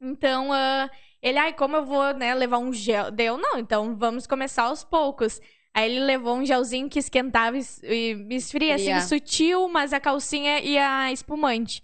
Então, ah, ele, ai, como eu vou, né, levar um gel? Deu, não, então vamos começar aos poucos. Aí ele levou um gelzinho que esquentava e es- esfria, assim, Fria. sutil, mas a calcinha e a espumante.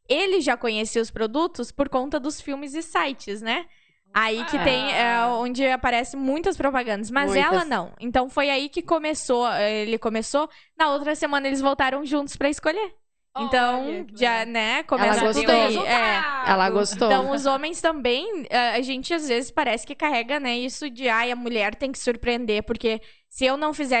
Ele já conhecia os produtos por conta dos filmes e sites, né? Aí que Ah. tem, é, onde aparecem muitas propagandas. Mas Muitas. ela não. Então foi aí que começou, ele começou. Na outra semana eles voltaram juntos pra escolher. Então, Olha, já, né, começa Ela tudo gostou. aí. É. Ela gostou. Então, os homens também, eh, a gente às vezes parece que carrega, né, isso de, ai, a mulher tem que surpreender, porque se eu não fizer,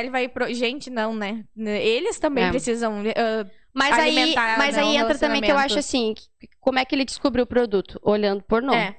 ele vai. Pro... Gente, não, né? Eles também É. precisam. eh, Mas aí, mas né, aí entra também que eu acho assim, como é que ele descobriu o produto? Olhando pornô. é.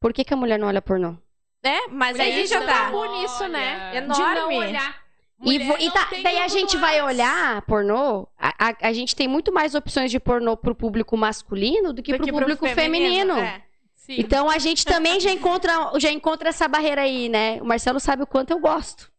Por que, que a mulher não olha pornô? É, mas Mulher aí de já tá. tabu nisso, né? Olha. De não Enorme. olhar. E, Mulher vo- e não tá- daí a gente vai ambulância. olhar pornô, a, a- a gente tem muito mais opções de pornô pro público masculino do que do pro público feminino. é. Sim. Então a gente também já encontra, já encontra essa barreira aí, né? O Marcelo sabe o quanto eu gosto.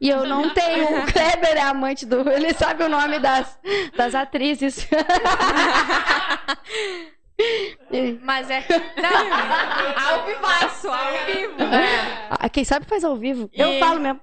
E eu não tenho. O Kleber é amante do. Ele sabe o nome das, das atrizes. Mas é. Não, Ao vivaço, ao vivo. é. Ah, Quem sabe faz ao vivo. Eu E- falo mesmo.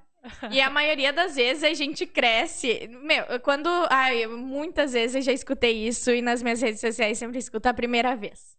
E a maioria das vezes a gente cresce. Meu, quando. Ai, muitas vezes eu já escutei isso e nas minhas redes sociais sempre escuto a primeira vez.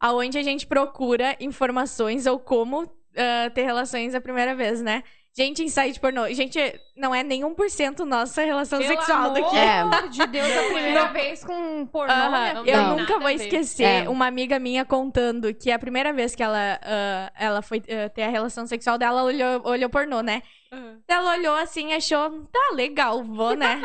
Aonde a gente procura informações ou como ah, ter relações a primeira vez, né? Gente, em site pornô. Gente, não é nem 1% nossa relação Pelo sexual amor daqui. É. de Deus, a primeira vez com pornô, minha não Eu nada nunca vou esquecer É. uma amiga minha contando que a primeira vez que ela, ah, ela foi ah, ter a relação sexual dela, ela olhou, olhou pornô, né? Aham. Ela olhou assim e achou, tá legal, vou, né?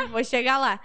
Vou chegar lá.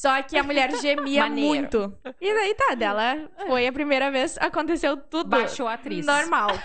Só que a mulher gemia muito. E daí tá, dela foi a primeira vez, aconteceu tudo. Baixou a atriz. Normal. né?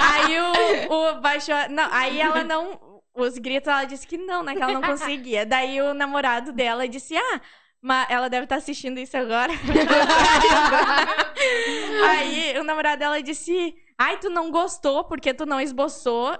aí o, o baixou. Não, aí ela não. Os gritos, ela disse que não, né? Que ela não conseguia. Daí o namorado dela disse: Ah, mas ela deve estar assistindo isso agora. aí o namorado dela disse: Ai, tu não gostou porque tu não esboçou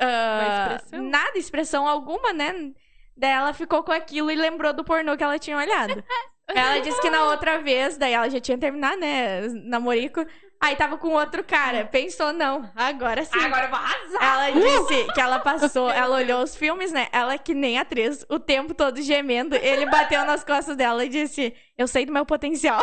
ah, expressão? nada, expressão alguma, né? Daí ela ficou com aquilo e lembrou do pornô que ela tinha olhado. Ela disse que na outra vez, daí ela já tinha terminado, né? Namorico. Aí tava com outro cara. Pensou, não, agora sim. Agora eu vou arrasar. Ela disse que ela passou, ela olhou os filmes, né? Ela que nem atriz, o tempo todo gemendo. Ele bateu nas costas dela e disse: Eu sei do meu potencial.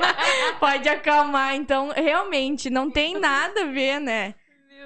Pode acalmar. Então, realmente, não tem nada a ver, né?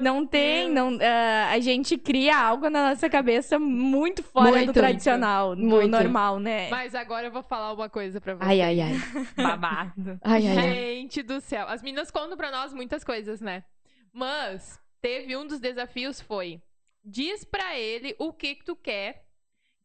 Não tem, não, ah, a gente cria algo na nossa cabeça muito fora do Muito. tradicional, do Muito. normal, né? Mas agora eu vou falar uma coisa pra vocês. Ai, ai, ai. Babado. Ai, ai, ai. Gente do céu. As meninas contam pra nós muitas coisas, né? Mas teve um dos desafios foi: diz pra ele o que que tu quer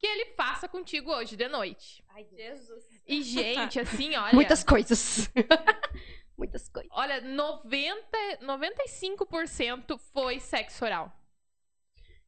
que ele faça contigo hoje de noite. Ai, Jesus. E gente, assim, olha, Muitas coisas. Muitas coisas. olha, 90, 95% foi sexo oral.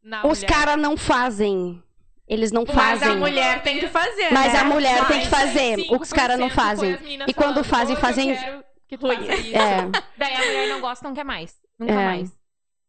Na Os caras não fazem. Eles não Mas Mas fazem. a mulher tem que fazer, Mas né? a mulher tem que fazer. 95% Os caras não fazem. E quando falando, fazem, "Hoje fazem- que tu Ruim. faça isso. É. Daí a mulher não gosta, não quer mais. Nunca É. mais.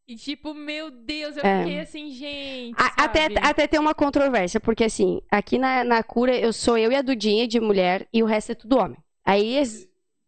E tipo, meu Deus, eu É. fiquei assim, gente. A- Até, até tem uma controvérsia, porque assim, aqui na, na cura eu sou eu e a Dudinha de mulher e o resto é tudo homem. Aí,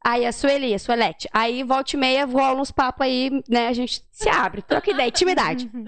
aí a Sueli, a Suelete. Aí volta e meia rola uns papos aí, né? A gente se abre, troca ideia, intimidade.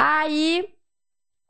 Aí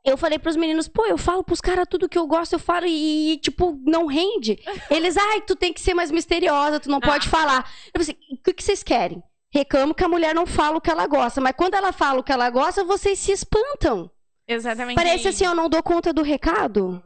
eu falei pros meninos, pô, eu falo pros caras tudo que eu gosto, eu falo e, tipo, não rende. Eles, ai, tu tem que ser mais misteriosa, tu não pode falar. Eu falei, assim, o que, que vocês querem? Reclamo que a mulher não fala o que ela gosta, mas quando ela fala o que ela gosta, vocês se espantam. Exatamente. Parece assim, eu não dou conta do recado.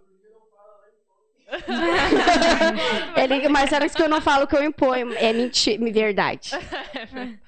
Ele, mas era isso que eu não falo que eu imponho. É mentira, verdade. É verdade.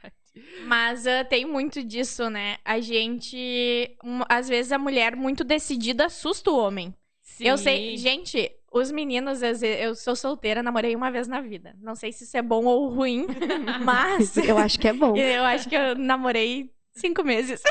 Mas ah, tem muito disso, né? A gente. um, às vezes a mulher muito decidida assusta o homem. Eu sei. Sim. Gente, os meninos, eu sou solteira, namorei uma vez na vida. Não sei se isso é bom ou ruim, mas. Eu acho que é bom. Eu acho que eu namorei cinco meses.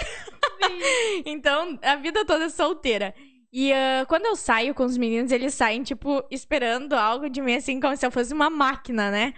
então, a vida toda é solteira. E ah, quando eu saio com os meninos, eles saem, tipo, esperando algo de mim, assim, como se eu fosse uma máquina, né?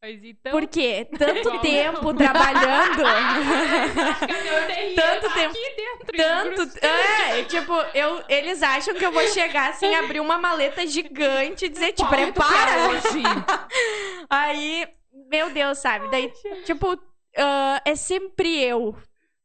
Mas então. Por quê? Tanto Igual tempo trabalhando. Tanto tempo- Aqui dentro, Tanto. É, tipo, eu, eles acham que eu vou chegar assim, abrir uma maleta gigante e dizer, te prepara. hoje? Aí, meu Deus, sabe? Daí, tipo, ah, é sempre eu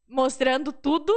mostrando tudo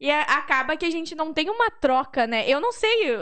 e acaba que a gente não tem uma troca, né? Eu não sei,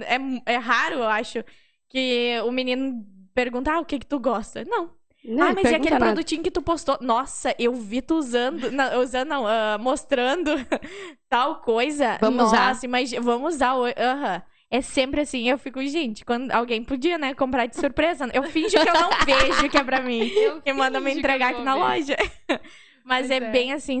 é, é raro, eu acho, que o menino pergunta, ah, o que que tu gosta? Não. Não, ah, mas e aquele nada. produtinho que tu postou? Nossa, eu vi tu usando, não, usando não, ah, mostrando tal coisa. Vamos Nossa, usar. imagina, vamos usar. o- Aham. É sempre assim, eu fico, gente, quando alguém podia, né, comprar de surpresa, eu finjo que eu não vejo que é pra mim. Eu E manda me entregar aqui na ver. loja. Mas Pois é, é. bem assim,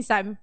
sabe?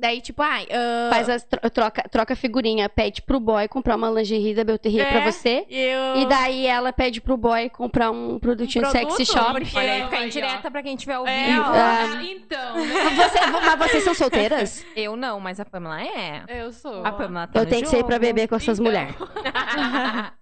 Daí, tipo, ai, ah, Faz as tro- troca, troca figurinha, pede pro boy comprar uma lingerie da Belterrier É. pra você. eu... E daí ela pede pro boy comprar um produtinho Um sexy produto, shop. porque- Olha aí, Aí, fica ó. indireta pra quem estiver ouvindo. É, ó. Ah, então, né? Você- mas vocês são solteiras? Eu não, mas a Pamela é. Eu sou. A Pamela tá Eu no tenho que sair pra jogo. beber com essas Então, mulheres.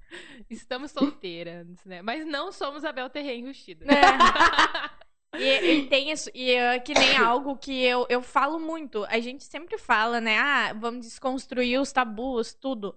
Estamos solteiras, né? Mas não somos a Bel Terrém enrustida. É. E, e tem isso, e é que nem algo que eu, eu falo muito. A gente sempre fala, né? Ah, vamos desconstruir os tabus, tudo.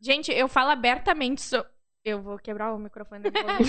Gente, eu falo abertamente sobre. Eu vou quebrar o microfone, vou mãos.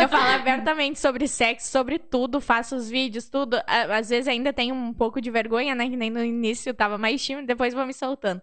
Eu falo abertamente sobre sexo, sobre tudo, faço os vídeos, tudo. Às vezes ainda tenho um pouco de vergonha, né? Que nem no início eu tava mais tímido, depois vou me soltando.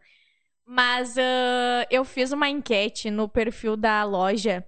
Mas ah, eu fiz uma enquete no perfil da loja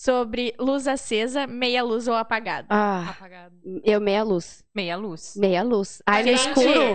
sobre luz acesa, meia luz ou apagada. Ah, Apagado. eu meia luz. Meia luz. Meia luz. Ai, no escuro.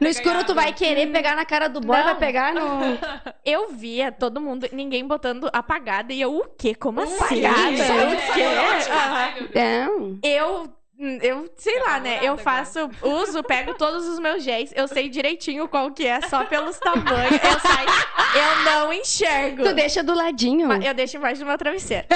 No escuro tu vai querer pegar na cara do boy, Não. vai pegar no. Eu via todo mundo, ninguém botando apagada, e eu, o quê? Como assim? Apagada? O quê? Não. Eu Hum, eu sei lá, né? Eu faço, uso, pego todos os meus géis. Eu sei direitinho qual que é, só pelos tamanhos. Eu saio, eu não enxergo. Tu deixa do ladinho. Eu deixo embaixo do meu travesseiro.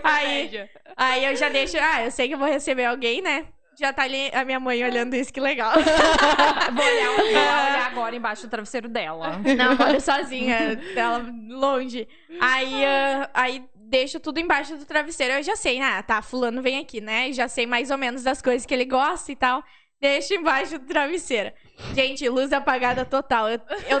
aí, aí eu já deixo. Ah, eu sei que eu vou receber alguém, né? Já tá ali a minha mãe olhando isso, que legal. vou, olhar, vou olhar agora embaixo do travesseiro dela. Não, moro sozinha, ela longe. Aí, uh, aí deixo tudo embaixo do travesseiro. Eu já sei, ah, tá, fulano vem aqui, né? Já sei mais ou menos das coisas que ele gosta e tal. Deixo embaixo do travesseiro. Gente, luz apagada total. Eu, eu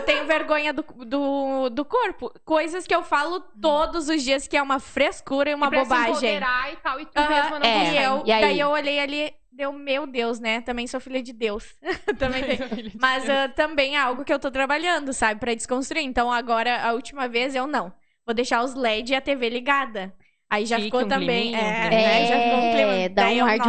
tenho vergonha do, do, do, corpo. Coisas que eu falo todos os dias que é uma frescura e uma e bobagem. e tal, e tu uhum, mesma não é. E, eu, e daí eu olhei ali, deu, meu Deus, né? Também sou filha de Deus. também tem. Mas uh, também é algo que eu tô trabalhando, sabe? Pra desconstruir. Então agora, a última vez, eu não vou deixar os LED e a TV ligada. Aí já ficou um também. Climinho, é, né? já ficou um clima. É, dá um ar de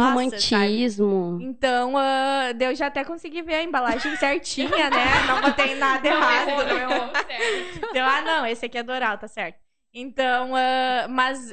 romantismo. Sabe? Então, uh, eu já até consegui ver a embalagem certinha, né? Não botei nada errado. Não. Então, ah, não, esse aqui é Doral, tá certo. Então, uh, mas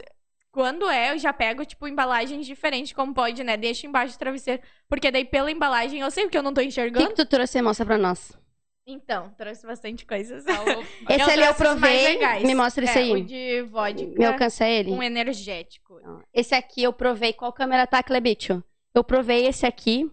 quando é, eu já pego, tipo, embalagens diferentes, como pode, né? Deixa embaixo do travesseiro. Porque daí, pela embalagem, eu sei o que eu não tô enxergando. O que, que tu trouxe? Mostra pra nós. Então, trouxe bastante coisas. esse ali eu provei. Me mostra esse é, aí. O de vodka. Me alcança ele? Um energético. Esse aqui eu provei. Qual câmera tá, Clebicho? Eu provei esse aqui.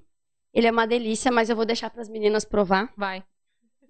Ele é uma delícia, mas eu vou deixar para as meninas provar. Vai.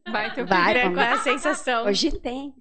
Vai, tu Vai, com a sensação. Hoje tem.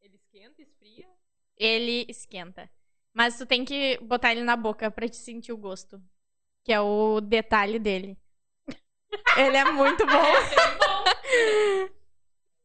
ele esquenta, esfria? Ele esquenta. Mas tu tem que botar ele na boca para te sentir o gosto. Que é o detalhe dele. Ele é muito bom.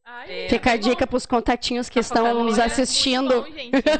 Ai, é. Fica a dica pros contatinhos que tá estão nos assistindo. Muito bom,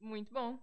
muito bom.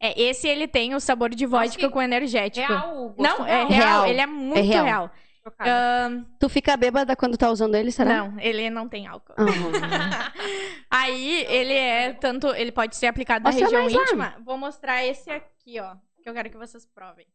É, esse ele tem o sabor de vodka com energético. Real, Não, é real. real. Ele é muito é real. real. tu fica bêbada quando tá usando ele, será? Não, ele não tem álcool. Aí ele é tanto, ele pode ser aplicado na região íntima. Lá. Vou mostrar esse aqui, ó, que eu quero que vocês provem.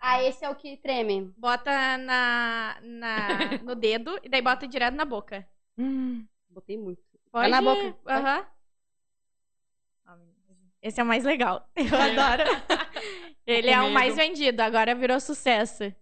Ah, esse é o que treme. Bota na, na, no dedo e daí bota direto na boca. Hum, botei muito. Pode? na boca. Aham. Uhum. Esse é o mais legal. Eu adoro. Ele é o mais vendido, agora virou sucesso.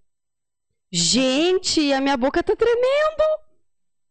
Gente, a minha boca tá tremendo.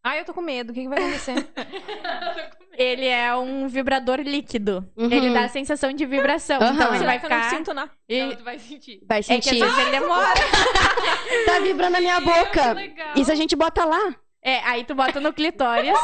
Ai, eu tô com medo. O que, que vai acontecer? ele é um vibrador líquido. Uhum. Ele dá a sensação de vibração. Uhum. Então você vai ficar. Eu não sinto nada. E... Não, tu vai sentir. Vai sentir. É que às vezes ele demora. tá vibrando a minha boca. Isso a gente bota lá. É, aí tu bota no clitóris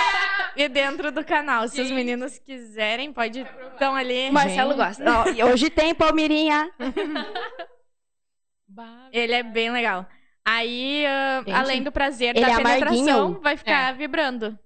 e dentro do canal. Se os meninos quiserem, pode. Estão ali. Marcelo gosta. hoje tem Palmeirinha. ele é bem legal. Aí, uh, além do prazer da é penetração, vai ficar é. vibrando.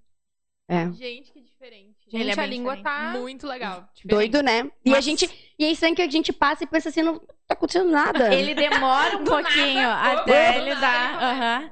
É. Gente, que diferente. Gente, Ele é a língua diferente. tá muito legal. Diferente. Doido, né? E Mas... a gente. E é estranho que a gente passa e pensa assim, não tá acontecendo nada. Ele demora um pouquinho nada, até ele dar. Aham.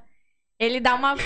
Ele dá uma.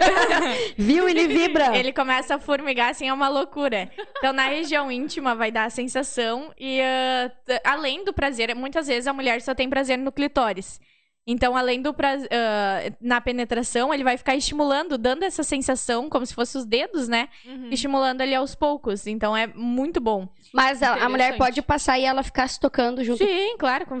Viu? Ele vibra. Ele começa a formigar, assim, é uma loucura. Então, na região íntima, vai dar a sensação. E uh, além do prazer, muitas vezes a mulher só tem prazer no clitóris. Então, além do pra, uh, na penetração, ele vai ficar estimulando, dando essa sensação, como se fosse os dedos, né? Uhum. Estimulando ali aos poucos. Então, é muito bom. Mas a, a, mulher pode passar e ela ficar se tocando junto. Sim, claro, com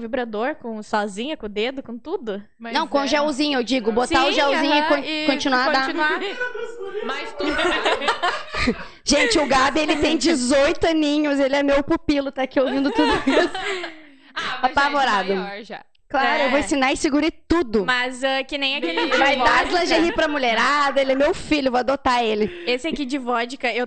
vibrador, com sozinha, com o dedo, com tudo. Mas Não, com é... gelzinho, eu digo. Botar Sim, o gelzinho uh -huh, e, con e, continuar a dar. Continuar. Mas tudo. Gente, o Gabi, ele tem 18 aninhos, ele é meu pupilo, tá aqui ouvindo tudo isso. Ah, mas Apavorado. Já é maior, já. Claro, é. eu vou ensinar e segure tudo. Mas uh, que nem aquele de Vai dar as lingerie pra mulherada, ele é meu filho, vou adotar ele. Esse aqui de vodka, eu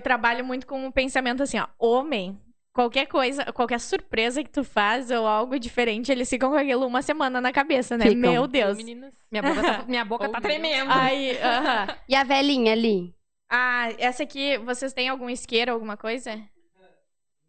trabalho muito com o um pensamento assim, ó. Homem, qualquer coisa, qualquer surpresa que tu faz ou algo diferente, eles ficam com aquilo uma semana na cabeça, né? Ficam. Meu Deus. Meninas, minha boca tá, minha boca tá tremendo. Aí, uh -huh. E a velhinha ali? Ah, essa aqui, vocês têm algum isqueiro, alguma coisa?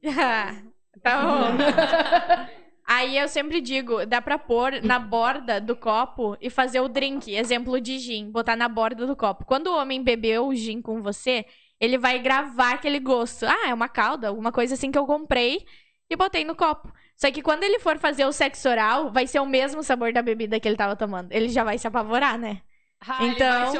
tá bom. Aí eu sempre digo, dá pra pôr na borda do copo e fazer o drink, exemplo de gin, botar na borda do copo. Quando o homem bebeu o gin com você, ele vai gravar aquele gosto. Ah, é uma calda, alguma coisa assim que eu comprei e botei no copo. Só que quando ele for fazer o sexo oral, vai ser o mesmo sabor da bebida que ele tava tomando. Ele já vai se apavorar, né? Ah, então, ele vai se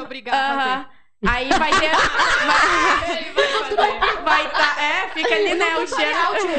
obrigar uh -huh. a fazer. Aí vai ter. vai, vai, tá, é, fica ali, né, o cheiro.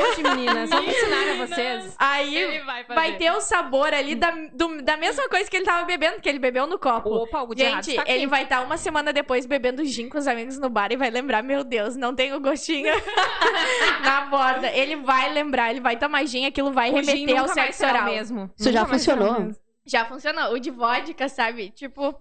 hoje, meninas. Vamos ensinar a vocês. Aí Ele vai fazer. vai ter o sabor ali da, do- da mesma coisa que ele tava bebendo, que ele bebeu no copo. Opa, algo de Gente, aqui. ele vai estar uma semana depois bebendo gin com os amigos no bar e vai lembrar, meu Deus, não tem o gostinho na borda. Ele vai lembrar, ele vai tomar gin, aquilo vai O remeter ao sexo oral. mesmo. Isso já Nunca o funcionou? Já funcionou. O de vodka, sabe? Tipo,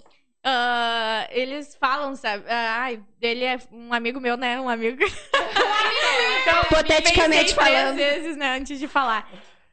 ah, eles falam, sabe? Ai, ele é um amigo meu, né? Um amigo. então, Hipoteticamente pensei três falando. vezes, né? Antes de falar.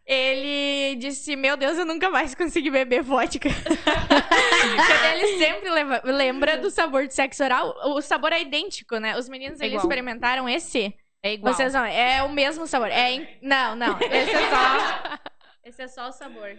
Ele disse: Meu Deus, eu nunca mais consegui beber vodka. Ele sempre leva- lembra do sabor de sexo oral. O sabor é idêntico, né? Os meninos É eles experimentaram esse. É igual. Vocês não. É o mesmo sabor. É in- Não, não. Esse é só. Esse é só o sabor.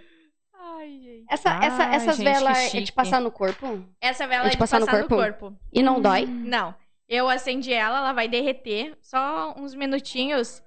Ai, gente. Essa, essa, Ai, essas gente, velas é de passar no corpo? Essa vela É é de de passar passar, no no, corpo? corpo. E não dói? Não. Eu acendi ela, ela vai derreter. Só uns minutinhos.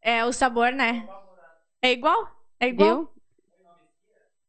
É o sabor, né? É igual? É igual? Viu?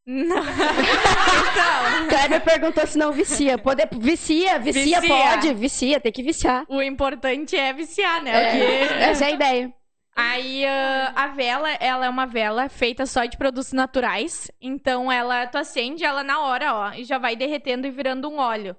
Não. então, Kleber perguntou se não vicia. Pode... Vicia, vicia, Vicia. pode, vicia, tem que viciar. o importante é viciar, né? É, Porque- essa é a ideia. Aí ah, a vela, ela é uma vela feita só de produtos naturais. Então ela, tu acende ela na hora, ó, e já vai derretendo e virando um óleo.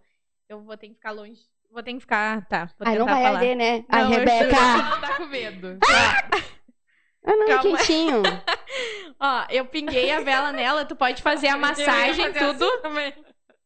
Eu vou ter que ficar longe. Vou ter que ficar, tá. Vou Ai, não vai falar. arder, né? Não, eu Rebeca. Ela tá com medo. Ah, não, é Calma. quentinho. Ó, eu pinguei a vela nela, tu pode fazer a massagem, tudo.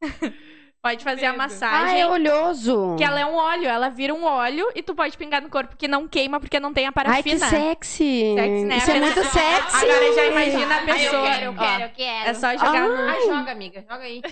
Pode fazer a Medo. Ah, massagem. é oleoso. Que ela é um óleo, ela vira um óleo e tu pode pingar no corpo que não queima porque não tem a Ai, que parafina. sexy. Sexy, né? Isso é muito sexy. Agora já imagina a Ai, eu pessoa. quero, eu ó, quero, eu quero. É só jogar. Ai, joga, amiga. Joga aí.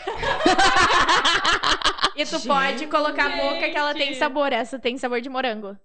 E tu pode colocar a boca que ela tem Gente. sabor. Essa tem sabor de morango.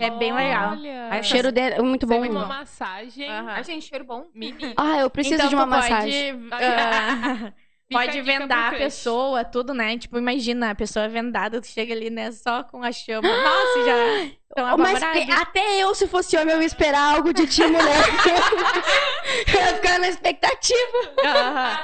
É bem legal. Olha. O cheiro dele é muito bom. Uma massagem. Aham. Ai, gente, cheiro bom. Menina. Ah, eu preciso então, de uma tu massagem. Pode, ah, A pode vendar a pessoa, tudo, né? Tipo, imagina, a pessoa vendada, tu chega ali, né, só com a chama. Nossa, já estão Mas até eu, se fosse homem, eu ia esperar algo de ti, mulher. eu ia ficar na expectativa. Aham.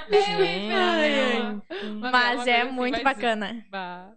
Uma Mas coisa é muito bacana. Bah.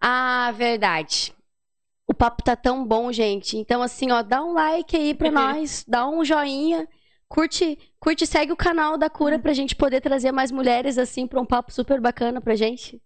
Ah, verdade. O papo tá tão bom, gente. Então, assim, ó, dá um like aí pra nós, dá um joinha, curte, curte, e segue o canal da Cura pra gente poder trazer mais mulheres assim pra um papo super bacana pra gente.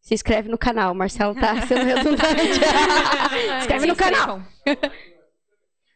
Se inscreve no canal, Marcelo tá sendo redundante. Inscreve no canal.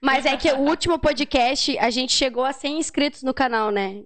Mas é que o último podcast, a gente chegou a 100 inscritos no canal, né?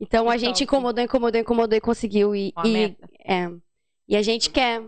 Então a Que gente incomodou, incomodou, incomodou e conseguiu. E, e- é. E a gente quer.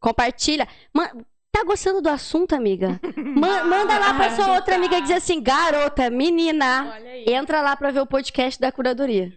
Compartilha. Ma- Tá gostando do assunto, amiga? Ma- manda lá pra sua outra amiga e diz assim: garota, menina, entra lá pra ver o podcast da curadoria.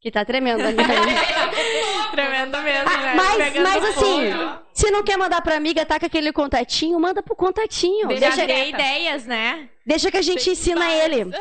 Que tá tremendo, amiga. Tremendo mesmo, né? mas, mas assim, fogo. se não quer mandar pra amiga, tá com aquele contatinho, manda pro contatinho. Deixa, dei ideias, né? deixa que a gente ensina ele.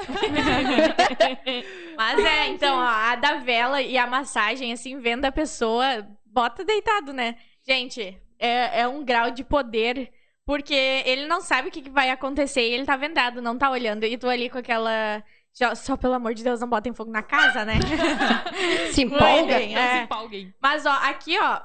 Mas é, então, ó, a da vela e a massagem, assim, vendo a pessoa, bota deitado, né? Gente, é, é um grau de poder, porque ele não sabe o que, que vai acontecer e ele tá vendado, não tá olhando. E tu ali com aquela. já- Só pelo amor de Deus, não botem fogo na casa, né? Se empolga. Bem, Não se é. empolguem. Mas, ó, aqui, ó.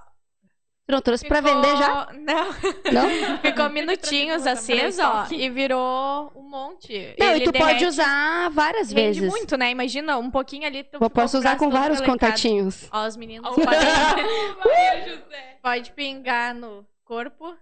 Tu não trouxe pra ficou- vender já? Não. Não? Ficou minutinhos aceso, pra ó, e virou um monte. Não, Ele e tu pode usar várias rende vezes. muito, né? Imagina, um pouquinho ali. Tu Eu posso usar com vários contatinhos. Ó, os meninos podem, pode pingar no corpo.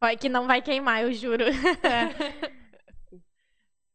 Vai que não vai queimar, eu juro.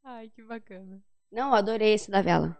Ai, que bacana. Não, eu adorei esse da vela.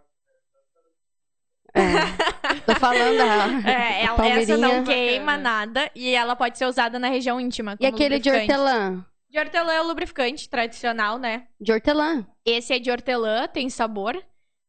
É. Tô falando. a- É, ela, essa não Bacana. queima nada e ela pode ser usada na região íntima. E aquele de hortelã? De hortelã é o lubrificante tradicional, né? De hortelã. Esse é de hortelã, tem sabor.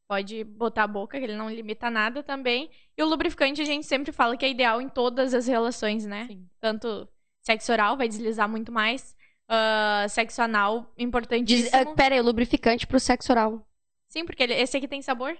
Pode botar a boca, que ele não limita nada também. E o lubrificante a gente sempre fala que é ideal em todas as relações, né? Sim. Tanto sexo oral, vai deslizar muito mais. ah, sexo anal, Diz, importantíssimo. ah, pera aí, lubrificante pro sexo oral. Sim, porque ele- esse aqui tem sabor.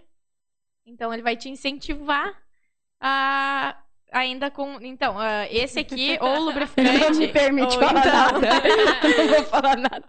Então ele vai te incentivar a. Ainda com. Então, ah, esse aqui, ou lubrificante. Não me permite ou falar então- nada. Não vou falar nada.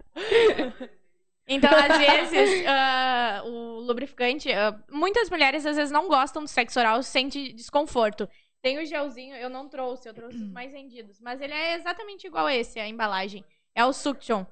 Então, às vezes, ah, o lubrificante. ah, muitas mulheres às vezes não gostam do sexo oral, sente desconforto. Tem o gelzinho, eu não trouxe, eu trouxe os mais vendidos. Mas ele é exatamente igual a esse, a embalagem. É o Suction.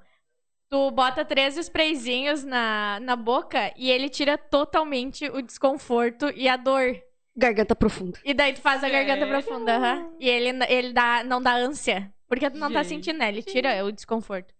Tu bota três sprayzinhos na, na boca e ele tira totalmente o desconforto e a dor. Garganta profunda. E daí tu faz a garganta Sério? profunda, aham. E ele, ele dá, não dá ânsia. Porque tu não tá Gente. sentindo, né? Ele tira o desconforto.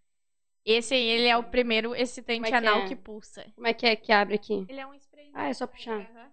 Esse aí, ele é o primeiro excitante é que anal é? que pulsa. Como é que é que abre aqui? Ele é um spray. Ah, é só puxar. Aham.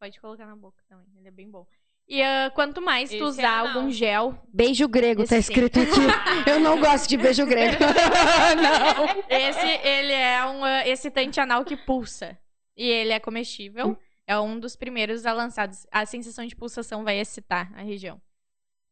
Pode colocar na boca também, ele é bem bom. E ah, quanto mais tu Esse é usar algum gel, Beijo grego, tá Esse sim. escrito aqui. Eu não gosto de beijo grego. não. esse ele é um ah, excitante anal que pulsa. E ele é comestível. É um dos primeiros a lançados. A sensação de pulsação vai excitar a região.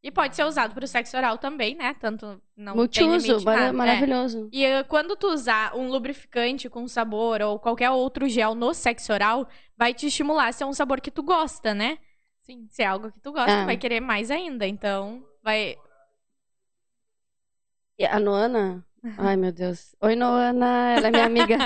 E pode ser usado para o sexo oral também, né? Tanto não tem Multiuso, limite, mara- nada. É. maravilhoso. E uh, quando tu usar um lubrificante com sabor ou qualquer outro gel no sexo oral, vai te estimular se é um sabor que tu gosta, né? Sim. Se é algo que tu gosta, Ah. tu vai querer mais ainda. Então, vai. E a Noana? Ai, meu Deus. Oi, Noana. Ela é minha amiga.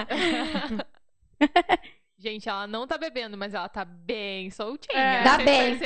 Gente, ela não tá bebendo, mas ela tá bem soltinha. É. Ainda bem.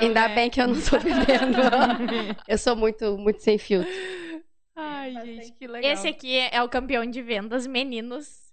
Ainda né? bem que eu não tô bebendo. Eu sou muito, muito sem filtro. Ai, gente, que legal. Esse aqui é o campeão de vendas, meninos.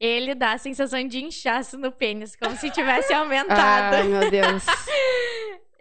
Ele dá a sensação de inchaço no pênis, como se tivesse aumentado. Ai, meu Deus.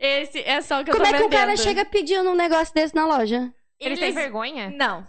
Esse é só o que eu Como tô é que o vendendo. cara chega pedindo um negócio desse na loja? Ele tem Eles- vergonha? Não.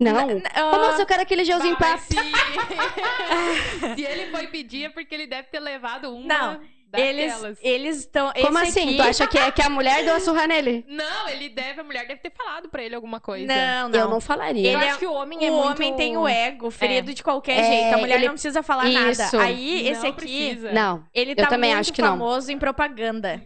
Não. N- ah, Ô, moço, eu quero aquele gelzinho pra... se... se ele foi pedir é porque ele deve ter levado uma Não, Eles daquelas. eles estão. Como esse assim? aqui- Tu acha que é que a mulher deu a surra nele? Não, ele deve, a mulher deve ter falado pra ele alguma coisa. Não, não. Eu não falaria. Eu Ele acho é- que o homem O é muito... homem tem o ego ferido de qualquer É, jeito. A mulher ele- não precisa falar Isso. nada. Aí, esse Não aqui, precisa. Não. ele Eu tá também muito acho que não. famoso em propaganda.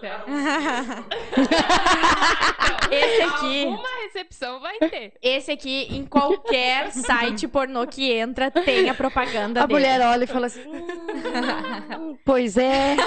Certo. esse aqui, Alguma recepção vai ter. esse aqui, em qualquer site pornô que entra, tem a propaganda A dele. mulher olha e fala assim... "Hum, pois é.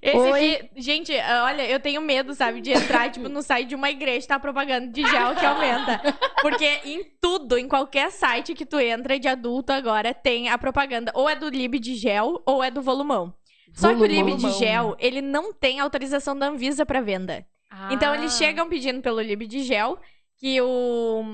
Esse Oi. aqui, gente, olha, eu tenho medo, sabe, de entrar, tipo, no site de uma igreja, tá propaganda de gel que aumenta. Porque em tudo, em qualquer site que tu entra de adulto agora, tem a propaganda. Ou é do Lib de gel, ou é do volumão. Só que o Lib de Volumão. gel, ele não tem autorização da Anvisa pra venda. Então eles Ah. chegam pedindo pelo Lib de gel, que o...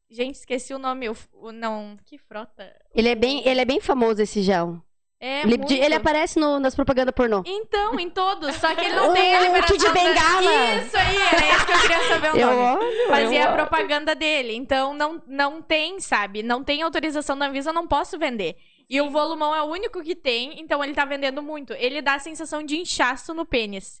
Gente, esqueci o nome. O... o- Não, que frota. Ele é bem, ele é bem famoso, esse gel. É, ele, muito. ele aparece no- nas propagandas pornô. Então, em todos. Só que ele não tem a liberação da- Bengala. Isso aí, era isso que eu queria saber o Eu nome. olho. Fazia eu a olho. propaganda dele. Então, não, não tem, sabe? Não tem autorização da Anvisa, eu não posso vender. E o volumão é o único que tem, então ele tá vendendo muito. Ele dá a sensação de inchaço no pênis.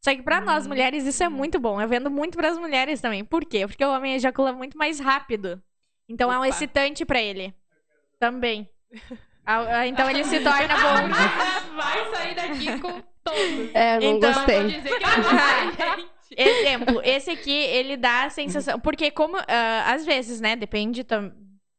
Só que pra nós Hum. mulheres isso é muito bom. Eu vendo muito pras mulheres também. Por quê? Porque o homem ejacula muito mais rápido. Então é um Opa. excitante pra ele. Também. Então ele se torna bom. Vai sair daqui com todos. É, não Então- Vou gostei. dizer que eu. Exemplo, esse aqui, ele dá a sensação. Porque, como. ah, às vezes, né? Depende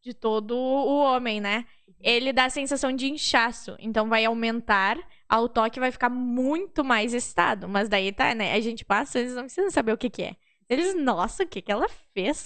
de todo o homem, né? Ele dá a sensação de inchaço. Então vai aumentar. Ao toque vai ficar muito mais excitado. Mas daí tá, né? A gente passa, eles não precisam saber o que, que é. Eles, nossa, o que, que ela fez?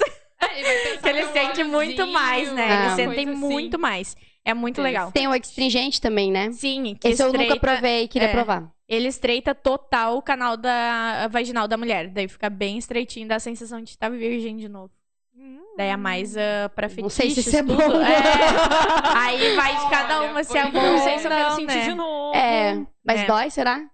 Ele pensar que eles no sentem muito mais, né? Ah. Eles sentem assim. muito mais. É muito Eles- legal. Tem o astringente também, né? Sim, que Esse eu nunca estreita- provei, queria é. provar. Ele estreita total o canal da vaginal da mulher. Daí fica bem estreitinho, dá a sensação de estar virgem de novo. Hum. Daí é mais ah, pra fetiches, Não sei se isso é bom. É. Aí vai de cada Olha, uma se é bom não sei se eu quero sentir né? de novo. É, mas É. dói, será?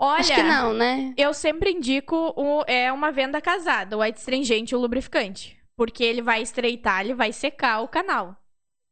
Olha, Acho que não, né? eu sempre indico o- é uma venda casada, o astringente e o lubrificante. Porque ele vai estreitar, ele vai secar o canal.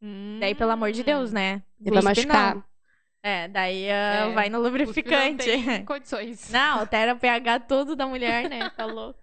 Hum. Daí, pelo amor de Deus, né? Ele vai machucar. não. É, daí ah, É, vai no lubrificante. Não tem condições. Não, altera o pH todo da mulher, né? Tá louco.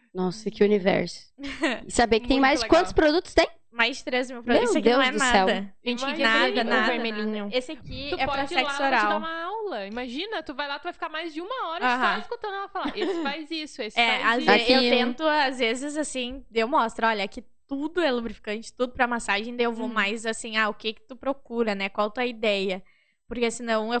Nossa, que universo. E saber que tem mais legal. quantos produtos tem? Mais de 3 mil Meu produtos. Isso aqui não Deus é do céu. nada. Gente, que Nada, vermelhinho, nada, vermelhinho. nada. Esse aqui Tu é pra pode ir lá, sexo ela te dar oral. uma aula. Imagina, tu vai lá, tu vai ficar mais de uma hora Aham. só escutando ela falar. Esse faz isso, esse É, faz isso. vezes, eu Aqui- tento, às vezes, assim, eu mostro, olha, aqui tudo é lubrificante, tudo pra massagem, daí eu vou Uhum. mais assim, ah, o que que tu procura, né? Qual tua ideia? Porque senão eu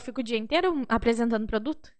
fico o dia inteiro apresentando produto.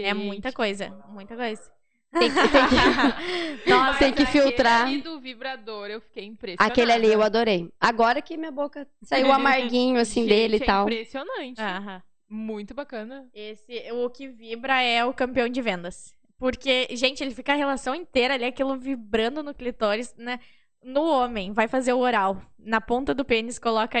É muita Gente. coisa, muita coisa. Tem que, tem que- Nossa, tem que aquele filtrar. ali do vibrador, eu fiquei impressionada. Aquele ali eu adorei. Agora que minha boca saiu o amarguinho assim Gente, dele e é tal. impressionante. Aham. Muito bacana. Esse, o que vibra é o campeão de vendas. Porque, gente, ele fica a relação inteira ali, aquilo vibrando no clitóris, né? No homem, vai fazer o oral. Na ponta do pênis, coloca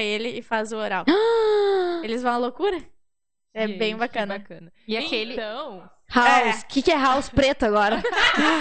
ele e faz o oral. Eles vão à loucura? É Gente, bem bacana. bacana. E aquele. Então. House. O que, que é house preto agora?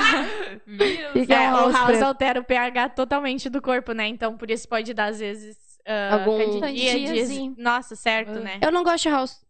Viram? Que que é É, um o house house preto? altera o pH totalmente do corpo, né? Então, por isso pode dar, às vezes, ah, Algum-. Candidíase. Nossa, certo, Ah. né? Eu não gosto de house.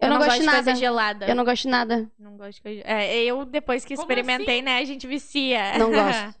Eu, não, gosto de nada. coisa gelada. Eu não gosto de nada. Não gosto de coisa... É, eu, depois que Como experimentei, né, a gente vicia. Não gosto.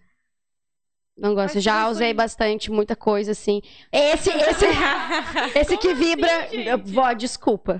Não gosto. Mas Já usei de- bastante, muita coisa, assim. Esse, esse, esse que Como vibra. assim? Vó, desculpa.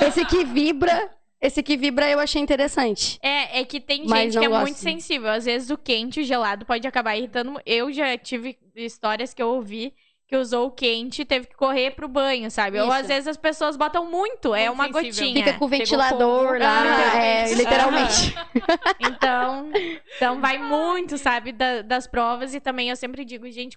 Esse que vibra. Esse que vibra eu achei interessante. É, é que tem Mas gente que é muito sensível. Às vezes o quente, o gelado pode acabar irritando. Eu já tive histórias que eu ouvi que usou o quente e teve que correr pro banho, sabe? Ou Isso. às vezes as pessoas botam muito, é Muito uma sensível. gotinha. Fica com o ventilador lá. Ah, é, literalmente. Então, então vai muito, sabe, da- das provas. E também eu sempre digo, gente,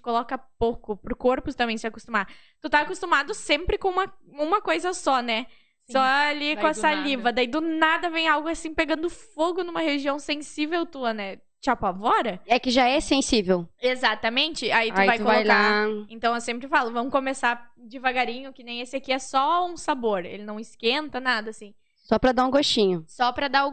coloca pouco pro corpo também se acostumar. Tu tá acostumado sempre com uma, uma coisa só, né? Só ali com a saliva. nada. Daí do nada vem algo assim pegando fogo numa região sensível tua, né? Te apavora? É que já é sensível. Exatamente. Aí tu Aí vai tu colocar. vai lá. Então eu sempre falo, vamos começar devagarinho, que nem esse aqui é só um sabor. Ele não esquenta nada, assim. Só pra dar um gostinho. Só pra dar o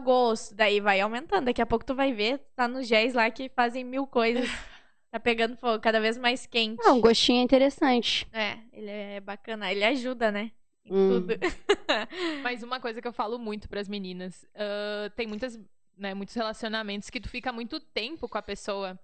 gosto. Daí vai aumentando. Daqui a pouco tu vai ver, tá nos géis lá que fazem mil coisas. tá pegando fogo, cada vez mais quente. Ah, um gostinho interessante. É, ele é bacana. Ele ajuda, né? Em Hum. tudo. Mas uma coisa que eu falo muito pras meninas, ah, tem muitas, né, muitos relacionamentos que tu fica muito tempo com a pessoa.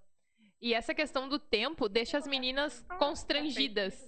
E essa questão do tempo deixa as meninas constrangidas.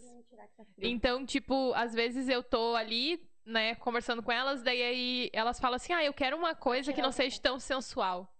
Então, tipo, às vezes eu tô ali, né, conversando com elas, daí aí elas falam assim: "Ah, eu quero uma coisa que não seja tão sensual".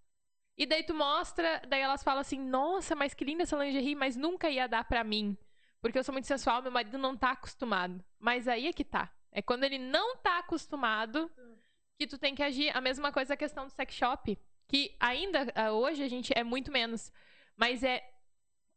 E daí tu mostra, daí elas falam assim: "Nossa, mas que linda essa lingerie, mas nunca ia dar pra mim". Porque eu sou muito sensual, meu marido não tá acostumado. Mas aí é que tá. É quando ele não tá acostumado que tu tem que agir. A mesma coisa a questão do sex shop. Que ainda ah, hoje a gente é muito menos. Mas é.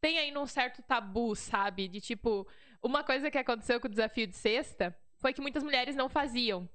Tem ainda um certo tabu, sabe? De tipo. Uma coisa que aconteceu com o desafio de sexta foi que muitas mulheres não faziam.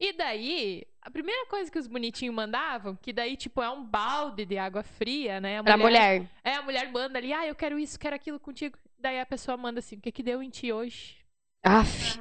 E daí, a primeira coisa que os bonitinhos mandavam, que daí, tipo, é um balde de água fria, né? A Pra mulher. é, a mulher manda ali, ah, eu quero isso, quero aquilo contigo. Daí a pessoa manda assim, o que que deu em ti hoje? Aff.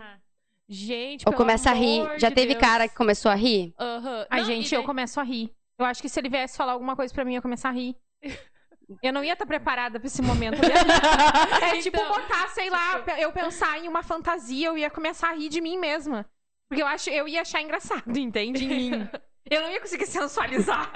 Gente, Ou começa a rir. Já de teve Deus. cara que começou a rir? Aham. Ai, Não, gente, e eu daí- começo a rir. Eu acho que se ele viesse falar alguma coisa pra mim, eu ia começar a rir. Eu não ia estar preparada pra esse momento. Eu ia- É tipo Então, botar, sei lá, eu pensar em uma fantasia, eu ia começar a rir de mim mesma. Porque eu acho, eu ia achar engraçado, entende? Em mim. Eu não ia conseguir sensualizar.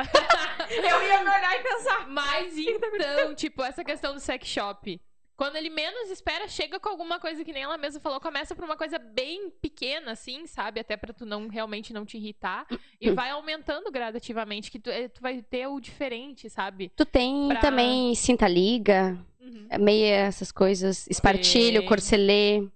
Eu ia me olhar e pensar. Mas então, tipo, essa questão do sex shop. Quando ele menos espera, chega com alguma coisa que nem ela mesma falou, começa por uma coisa bem pequena, assim, sabe? Até pra tu não realmente não te irritar. E vai aumentando gradativamente, que tu, eh, tu vai ter o diferente, sabe? Tu tem Pra- também cinta-liga, Uhum. meia essas coisas, espartilho, Tem. corcelê.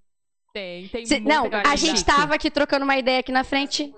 Tem, tem Cê- não, a gente chique. tava aqui trocando uma ideia aqui na frente.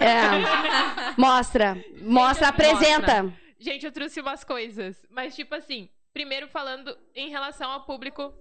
É. Mostra, mostra, apresenta. Gente, eu trouxe umas coisas. Mas, tipo assim, primeiro falando em relação ao público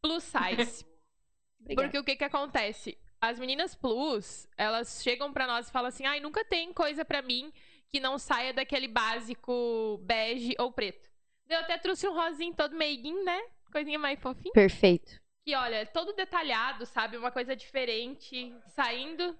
plus size. Porque o que que acontece? As meninas plus, elas chegam pra nós e falam assim: ai, nunca tem coisa pra mim que não saia daquele básico bege ou preto. Eu até trouxe um rosinho todo meiguinho, né? Coisinha mais fofinha. Perfeito. Que, olha, todo detalhado, sabe? Uma coisa diferente, saindo.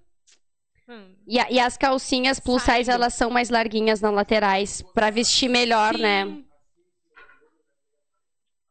Hum, E, e as calcinhas plus size, elas são mais larguinhas nas laterais, pra vestir melhor, né?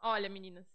Olha, meninas.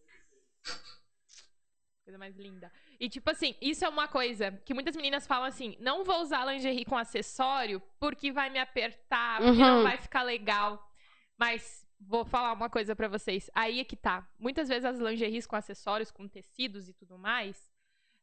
Coisa mais linda. E, tipo assim, isso é uma coisa que muitas meninas falam assim: não vou usar lingerie com acessório porque vai me apertar, porque não Uhum. vai ficar legal. Mas vou falar uma coisa pra vocês. Aí é que tá. Muitas vezes as lingeries com acessórios, com tecidos e tudo mais,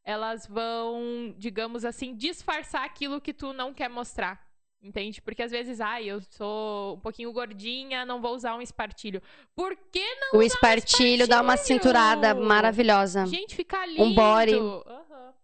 elas vão, digamos assim, disfarçar aquilo que tu não quer mostrar. Entende? Porque às vezes, ai, eu sou um pouquinho gordinha, não vou usar um espartilho. Por que não O espartilho dá uma espartilho? cinturada maravilhosa. Gente, fica lindo. Um body. Aham.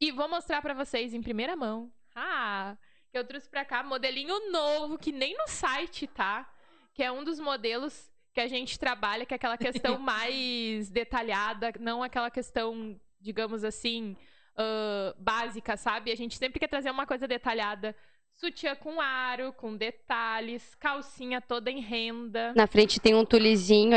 E vou mostrar pra vocês em primeira mão. Ah, que eu trouxe pra cá modelinho novo, que nem no site tá. Que é um dos modelos que a gente trabalha, que é aquela questão mais detalhada, não aquela questão, digamos assim, uh, básica, sabe? A gente sempre quer trazer uma coisa detalhada. Sutiã com aro, com detalhes, calcinha toda em renda. Na frente tem um tulizinho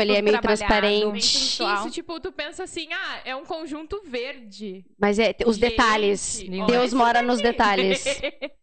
ali, é meio transparente. Isso, tipo, tu pensa assim, ah, é um conjunto verde. Mas é, os Gente, detalhes. Deus mora nos detalhes.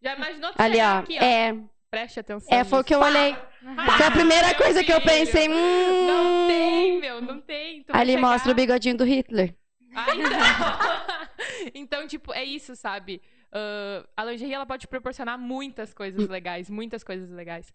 Já imaginou tu ali, ó, aqui, ó. É. Preste atenção. É, foi o que eu olhei. Ah, foi a primeira coisa filho. que eu pensei. Hum... Não tem, meu, não tem. ali chegar... mostra o bigodinho do Hitler. Ah, então. então, tipo, é isso, sabe? Uh, a lingerie ela pode proporcionar muitas coisas legais, muitas coisas legais.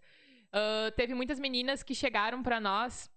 Uh, teve muitas meninas que chegaram para nós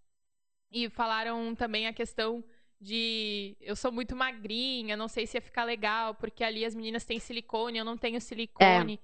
e falaram também a questão de eu sou muito magrinha, não sei se ia ficar legal, porque ali as meninas têm silicone, eu não tenho silicone. É.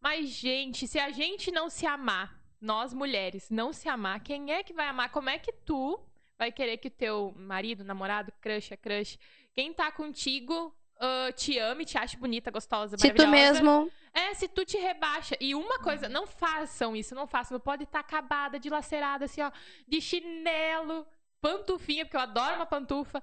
Mas, gente, se a gente não se amar, nós mulheres não se amar, quem é que vai amar? Como é que tu vai querer que o teu marido, namorado, crush, é crush, quem tá contigo uh, te ame, te ache bonita, gostosa, se tu mesmo. É, se tu te rebaixa. E uma coisa, não façam isso, não façam. Não pode estar tá acabada, dilacerada, assim, ó, de chinelo, pantufinha, porque eu adoro uma pantufa.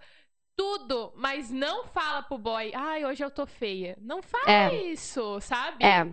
Tudo, mas não fala pro boy, ai, hoje eu tô feia. Não fala é. isso, sabe? É.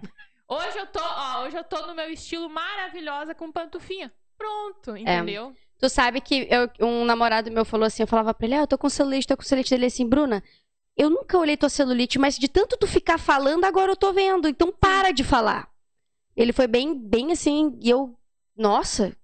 Hoje eu tô, ó, hoje eu tô no meu estilo maravilhosa com pantufinha. Pronto, é. entendeu? É. Tu sabe que eu, um namorado meu falou assim, eu falava pra ele, ah, eu tô com celulite, tô com celulite dele assim, Bruna, eu nunca olhei tua celulite, mas de tanto tu ficar falando, agora eu tô vendo. Então para de falar. Ele foi bem, bem assim, e eu, nossa,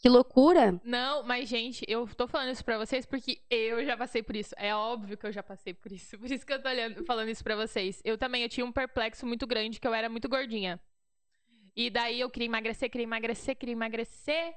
que loucura. Não, mas gente, eu tô falando isso pra vocês porque eu já passei por isso. É óbvio que eu já passei por isso. Por isso que eu tô olhando, falando isso pra vocês. Eu também, eu tinha um perplexo muito grande que eu era muito gordinha. E daí eu queria emagrecer, queria emagrecer, queria emagrecer.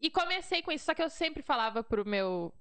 E comecei com isso. Só que eu sempre falava pro meu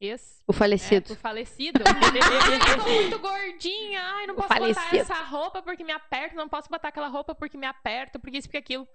Ex, o falecido. É, o falecido. ai, eu tô muito gordinha. Ai, não posso botar essa roupa porque me aperta. Não posso botar aquela roupa porque me aperta, porque isso, porque aquilo.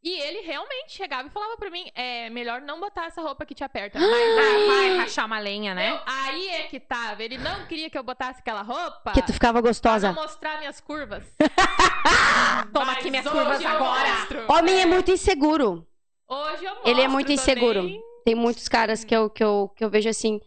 E ele realmente chegava e falava pra mim: é melhor não botar essa roupa que te aperta. Mas aí, vai rachar uma lenha, né? Eu, aí é que tava. Ele não queria que eu botasse aquela roupa. Que tu ficava gostosa. Pra mostrar minhas curvas. Toma aqui minhas curvas agora. Homem é muito inseguro. Hoje eu mostro Ele é muito inseguro. Também. Tem muitos caras que eu, que eu, que eu vejo assim,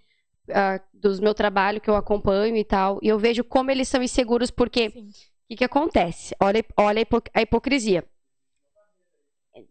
uh, do meu trabalho, que eu acompanho e tal, e eu vejo como eles são inseguros, porque o que, que acontece? Olha, olha a, hipo a hipocrisia.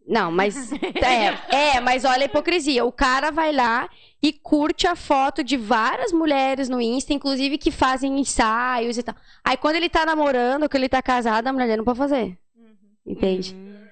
Não, mas. É, é, mas olha a hipocrisia. O cara vai lá e curte a foto de várias mulheres no Insta, inclusive que fazem ensaios e tal. Aí quando ele tá namorando, que ele tá casado, a mulher não pode fazer. Uhum. Entende? Uhum.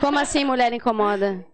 Como assim mulher incomoda?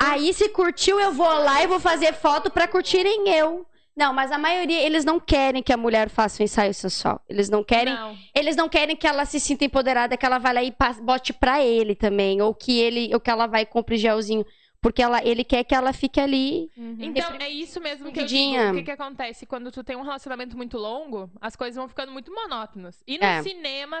Aí, se curtiu, eu vou lá e vou fazer foto para curtirem eu. Não, mas a maioria, eles não querem que a mulher faça um ensaio sensual. Eles não querem. Não. Eles não querem que ela se sinta empoderada, que ela vá lá e bote pra ele também. Ou que ele, ou que ela vai e compre gelzinho. Porque ela, ele quer que ela fique ali. Uhum. Então, é isso mesmo que eu digo. O que, que, acontece? Quando tu tem um relacionamento muito longo, as coisas vão ficando muito monótonas. E no é. cinema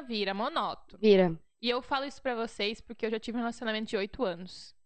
vira monótono. Vira. E eu falo isso pra vocês porque eu já tive um relacionamento de oito anos.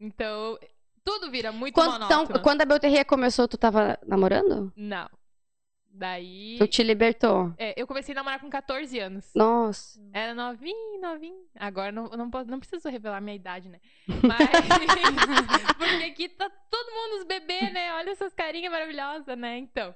Então, tudo vira muito quando, monótono. Então, quando a Belterria começou, tu tava namorando? Não. Daí. Tu te libertou? É, eu comecei a namorar com 14 anos. Nossa. Era novinho, novinho. Agora não, não, posso, não preciso revelar minha idade, né? Mas. porque aqui tá todo mundo os bebês, né? Olha essas carinhas maravilhosas, né? Então.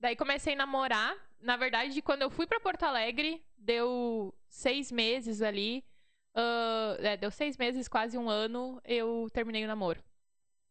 Daí comecei a namorar. Na verdade, quando eu fui para Porto Alegre, deu seis meses ali. Uh, é, deu seis meses, quase um ano, eu terminei o namoro.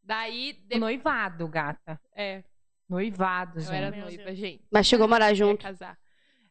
Daí. De... Noivado, gata. É. Noivado, gente. Eu era noiva, gente. Mas chegou a morar junto. casar.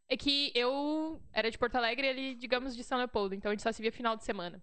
É que eu era de Porto Alegre e ele, digamos, de São Leopoldo. Então a gente só se via final de semana.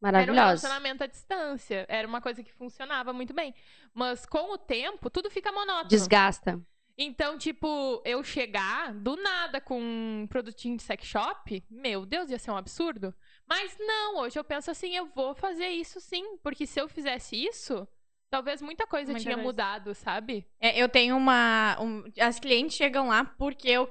Maravilhoso. Era um relacionamento à distância. Era uma coisa que funcionava muito bem. Mas com o tempo, tudo fica monótono. Desgasta. Então, tipo, eu chegar do nada com um produtinho de sex shop, meu Deus, ia ser um absurdo. Mas não, hoje eu penso assim, eu vou fazer isso sim, porque se eu fizesse isso, talvez muita coisa muita tinha coisa. mudado, sabe? É, eu tenho uma. Um, as clientes chegam lá porque o,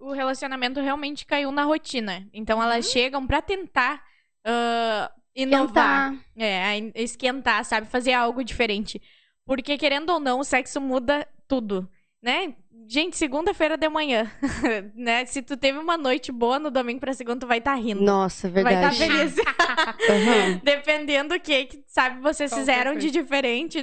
o, relacionamento realmente caiu na rotina. Então elas uhum. chegam para tentar uh, inovar. Esquentar. É, esquentar, sabe? Fazer algo diferente. Porque, querendo ou não, o sexo muda tudo. Né? Gente, segunda-feira de manhã, né? Se tu teve uma noite boa no domingo pra segunda, tu vai estar tá rindo. Nossa, verdade. Vai estar tá feliz. uhum. Dependendo do que, que, sabe, vocês Qual fizeram de diferente.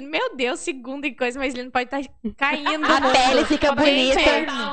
Meu Deus, segunda e coisa mais linda pode estar tá caindo. A pele fica bonita.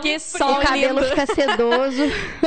que sol O cabelo lindo. fica sedoso.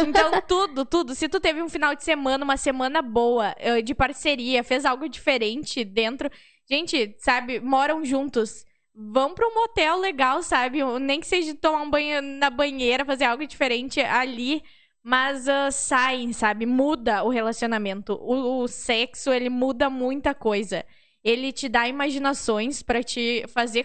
então, tudo, tudo. Se tu teve um final de semana, uma semana boa, eh, de parceria, fez algo diferente dentro... Gente, sabe, moram juntos vão para um motel legal, sabe? Nem que seja tomar um banho na banheira, fazer algo diferente ali. Mas uh, saem, sabe? Muda o relacionamento. O, o, sexo, ele muda muita coisa. Ele te dá imaginações para te fazer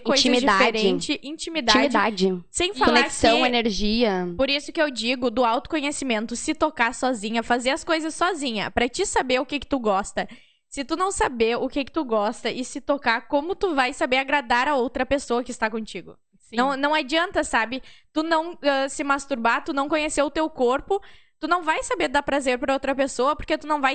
coisas Intimidade. diferentes. Intimidade. Intimidade. Sem falar Conexão, que... energia. Por isso que eu digo do autoconhecimento, se tocar sozinha, fazer as coisas sozinha, para te saber o que que tu gosta. Se tu não saber o que que tu gosta e se tocar, como tu vai saber agradar a outra pessoa que está contigo? Não, não adianta, sabe? Tu não uh, se masturbar, tu não conhecer o teu corpo, tu não vai saber dar prazer para outra pessoa, porque tu não vai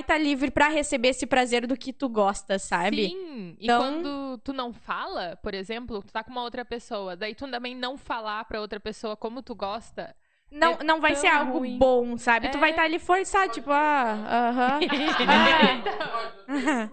estar tá livre para receber esse prazer do que tu gosta, sabe? Sim. Então... E quando tu não fala, por exemplo, tu tá com uma outra pessoa, daí tu também não falar para outra pessoa como tu gosta, não, é não vai ser algo ruim. bom, sabe? É. Tu vai estar tá ali forçado, tipo, ah, aham. ah.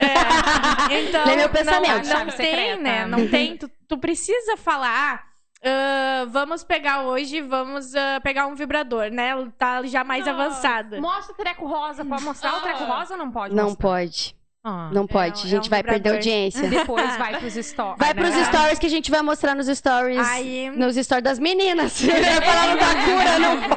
é. Então, Lê meu pensamento. não, não tem, né? Não tem. Tu, tu precisa falar. Uh, vamos pegar hoje, vamos uh, pegar um vibrador, né? Tá já mais avançado. Mostra o treco rosa. Pode mostrar o treco rosa ou não pode? Não mostrar? pode. Ah, não pode. é um- a gente é um vai perder audiência. Depois vai pros stories. Vai pros né? stories que a gente vai mostrar nos stories. Aí- Nos stories das meninas. Falando da cura, não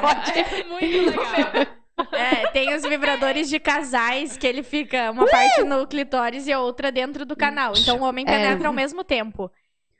pode. É muito legal. É, tem os vibradores de casais que ele fica uma parte no clitóris e a outra dentro do canal. Então o homem penetra ao mesmo tempo.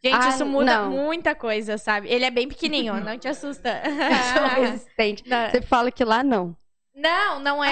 Gente, Ah, isso muda não. muita coisa, sabe? Ele é bem pequenininho, não te assusta. Eu sou resistente. Não. Você fala que lá não. Não, não é.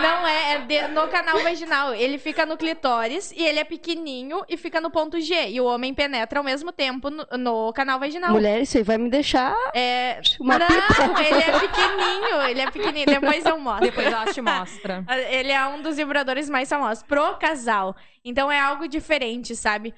Não é, é de- no canal vaginal. Ele fica no clitóris e ele é pequenininho e fica no ponto G. E o homem penetra ao mesmo tempo no, no canal vaginal. Mulher, isso aí vai me deixar É... uma não, pipoca. ele é pequenininho, ele é pequenininho. Depois eu mostro. Depois ela te mostra. Ele é um dos vibradores mais famosos pro casal. Então é algo diferente, sabe?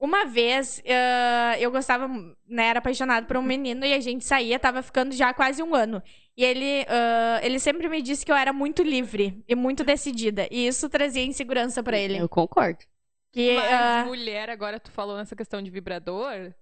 Uma vez, ah, eu gostava, né, era apaixonado por um menino e a gente saía, tava ficando já há quase um ano. E ele, ah, ele sempre me disse que eu era muito livre e muito decidida. E isso trazia insegurança pra ele. Eu concordo. Que, Mas, ah, mulher, agora tu falou nessa questão de vibrador.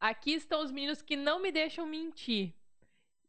Aqui estão os meninos que não me deixam mentir.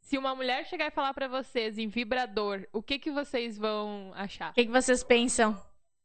Se uma mulher chegar e falar pra vocês em vibrador, o que que vocês vão achar? o que, que vocês pensam?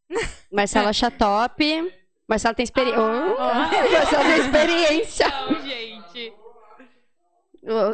Marcela acha top. Marcela tem experiência. Ah. Marcela tem experiência. Não, gente.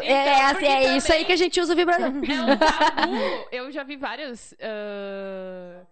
É, é, assim, é isso aí que a gente usa o vibrador. É um tabu. Eu já vi vários. ah,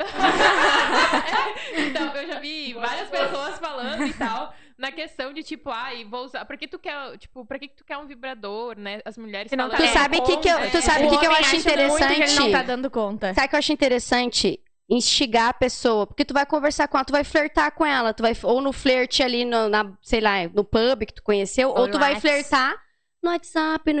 então, eu já vi várias pessoas falando e tal, na questão de tipo, ai, vou usar. Por que tu quer, tipo, pra que que tu quer um vibrador, né? As mulheres não falando. Tu sabe que que eu- tu sabe O que que eu homem acho muito que ele não interessante? tá dando conta. Sabe o que eu acho interessante? Instigar a pessoa. Porque tu vai conversar com ela, tu vai flertar com ela. Tu vai, ou no flerte ali, no, na, sei lá, no pub que tu conheceu. Ou, Ou tu vai flertar no WhatsApp, no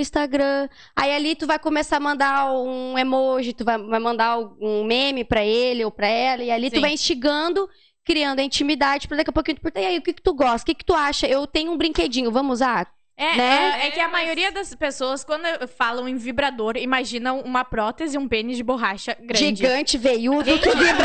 Instagram. Aí ali tu vai começar a mandar um emoji, tu vai, vai mandar um meme pra ele ou pra ela. E ali Sim. tu vai instigando, criando a intimidade. Pra daqui a pouquinho tu perguntar, e aí, o que que tu gosta? O que que tu acha? Eu tenho um brinquedinho, vamos usar? É, né? é, é que a maioria das pessoas, quando falam em vibrador, imaginam uma prótese, um pênis de borracha grande. Gigante, veiudo, que vibra.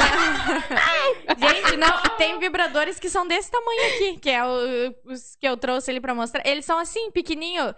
Gente, não, tem vibradores que são desse tamanho aqui, que é o- os que eu trouxe ali pra mostrar. Eles são assim, pequenininho.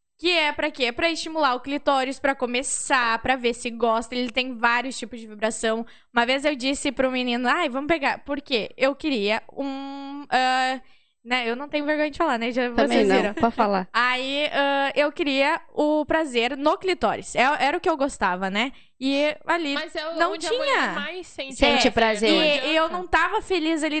Que é pra quê? Pra estimular o clitóris, pra começar, pra ver se gosta. Ele tem vários tipos de vibração. Uma vez eu disse pro menino, ai, vamos pegar. Por quê? Eu queria um. ah, né, eu não tenho vergonha de falar, né? Já Também vocês não, viram. pode falar. Aí ah, eu queria o prazer no clitóris. É- Era o que eu gostava, né? E ali. Mas é Não onde tinha. a mais sente, Sente prazer. E, e eu não tava feliz ali,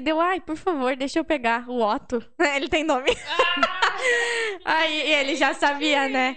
deu, ai, por favor, deixa eu pegar o Otto. Ele tem nome. Aí ele já sabia, né?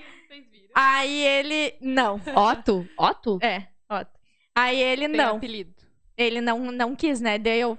Aí ele, não. Otto? Otto? É, Otto. Aí ele Tem não. apelido. Ele não, não quis, né? Daí eu,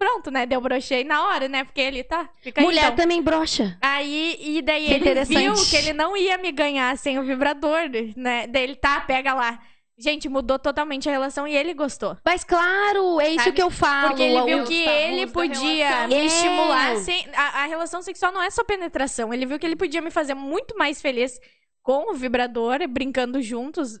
pronto, né? Deu brochei na hora, né? Porque ele tá, fica aí, Mulher então. também brocha. Aí, e daí Que ele viu que ele não ia me ganhar sem o vibrador, né? Daí ele, tá, pega lá. Gente, mudou totalmente a relação e ele gostou. Mas claro, é isso Sabe? que eu falo. Porque ele viu que ele podia me É. estimular sem. A, a relação sexual não é só penetração. Ele viu que ele podia me fazer muito mais feliz com o vibrador, brincando juntos,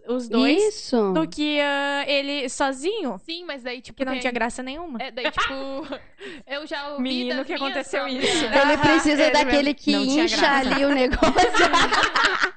os dois, Isso. do que ah, ele sozinho. Sim, mas daí, tipo. Que não tem- tinha graça nenhuma. É, daí, tipo, eu já ouvi Menino, que aconteceu isso. Ele Aham, precisa ele daquele mesmo. que Não incha ali o negócio.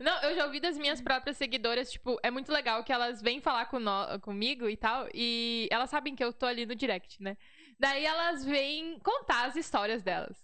Não, eu já ouvi das minhas próprias seguidoras, tipo, é muito legal que elas vêm falar com nó- comigo e tal, e elas sabem que eu tô ali no direct, né? Daí elas vêm contar as histórias delas.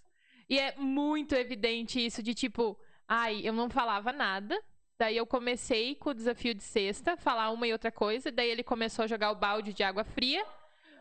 E é muito evidente isso de tipo, ai, eu não falava nada. Daí eu comecei com o desafio de sexta, falar uma e outra coisa, daí ele começou a jogar o balde de água fria.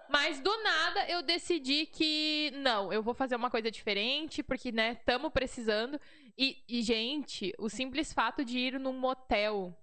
Mas do nada eu decidi que não, eu vou fazer uma coisa diferente, porque, né, tamo precisando. E, e, gente, o simples fato de ir num motel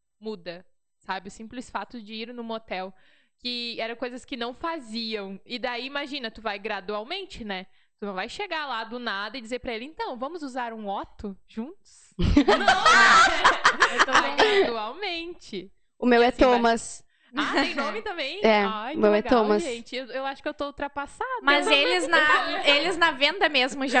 muda, sabe? O simples fato de ir num motel. Que eram coisas que não faziam. E daí, imagina, tu vai gradualmente, né? Tu não vai chegar lá do nada e dizer pra ele, então, vamos usar um Otto juntos? não! vai gradualmente. O meu é Assim vai- Thomas. Ah, tem nome também? É, Ai, meu é legal, Thomas. gente. Eu, eu acho que eu tô ultrapassada. Mas eles na, eles na venda mesmo já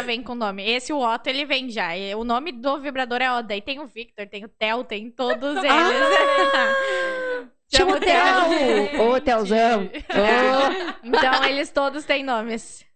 vem com nome. Esse, o Otto, ele vem já. E O nome do vibrador é Otto. Daí tem o Victor, tem o Theo, tem todos eles. Chama o Theo. Ô, Theozão. Ô. Então, eles todos têm nomes.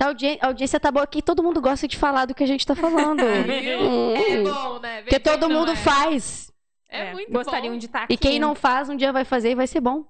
A audi- audiência tá boa aqui, todo mundo gosta de falar do que a gente tá falando. Hum. É bom, né? Porque quem todo não mundo é. faz. É, É, muito Gostariam bom. de estar aqui. E quem não faz, um dia vai fazer e vai ser bom.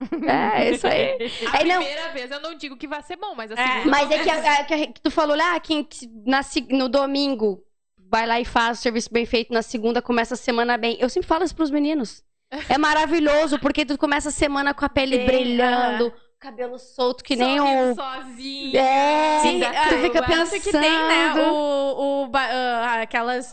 É, isso aí. A É, não. primeira vez eu não digo que vai ser bom, mas a É. segunda... Mas é que, a- a- que a- que tu falou lá, que na se- no domingo vai lá e faz o serviço bem feito, na segunda começa a semana bem. Eu sempre falo isso pros meninos. É maravilhoso, porque tu começa a semana com a pele brilhando, cabelo solto, que nem o. sozinho. É, Sim, Dá ah, tu fica pensando. Que tem, né, o, o, ah, aquelas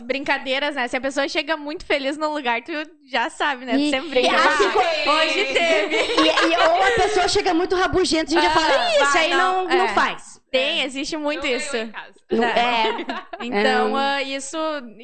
brincadeiras, né? Se a pessoa chega muito feliz no lugar, tu já sabe, né? Tu sempre e brinca. assim, "Ah, co- hoje teve. E, e- ou a pessoa chega muito rabugenta, a gente já Ah, fala, "Ih, isso vai, aí não, não, não é. faz. Tem, existe muito Eu isso. ganho em casa. Não- é. Então, É. ah, isso,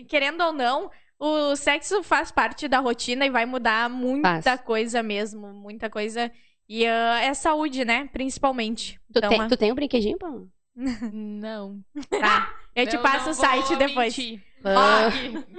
querendo ou não, o sexo faz parte da rotina e vai mudar muita Faz. coisa mesmo. Muita coisa. E ah, é saúde, né? Principalmente. Tu, Então, tem, ah, tu tem um brinquedinho, Paulo? Não. tá. Eu te Eu passo não o site vou depois. mentir. Ah.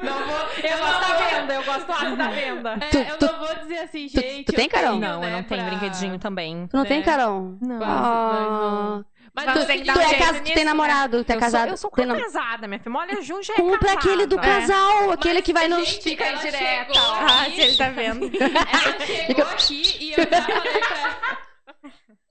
Não vou... Eu gosto da venda, eu gosto do da venda. É, Tu- eu tu- não vou dizer assim, gente. tu tem, eu Carol? tenho, Não, eu né, não tenho pra- brinquedinho também. Tu não tem, Né? Carol? Não. Quase, Ah. Mas dar Tu, um é jeito casa, tu tem nisso, namorado, tu é eu casado. Sou, eu sou tem casada, minha filha. Olha, Jun já é Compra casada. aquele do É. casal, aquele Mas, que vai no. gente, Fica ela indireta, chegou ó. Ah, aqui- se ele tá vendo. Ela chegou aqui e eu já falei pra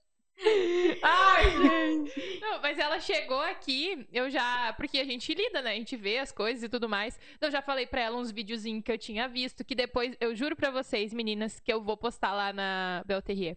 Ai, gente. Não, mas ela chegou aqui, eu já. Porque a gente lida, né? A gente vê as coisas e tudo mais. Então, eu já falei pra ela uns videozinhos que eu tinha visto, que depois, eu juro pra vocês, meninas, que eu vou postar lá na Belterrier.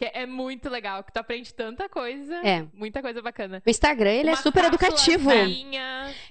Que é muito legal, que tu aprende tanta coisa. É. Muita coisa bacana. O Instagram, ele é Uma super educativo. bem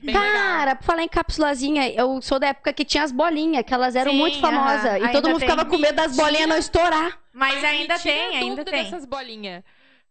legal. Cara, pra falar em cápsulazinha, eu sou da época que tinha as bolinhas, que elas eram Sim, muito famosas. E todo mundo ficava tem. com medo das bolinhas não estourar. Mas, ainda tem, ainda tem. dessas bolinhas.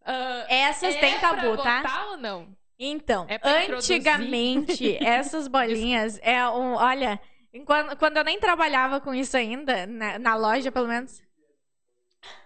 Ah, Essas é têm pra tabu, tá? botar ou não? Então, É pra introduzir. antigamente, essas bolinhas é um. Olha, enquanto, quando eu nem trabalhava com isso ainda, na, na loja, pelo menos.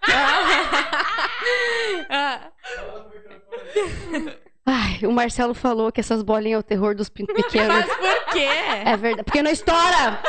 Ai, o Marcelo falou que essas bolinhas é o terror dos pintos pequenos. Mas por quê? É verdade. Porque não estoura!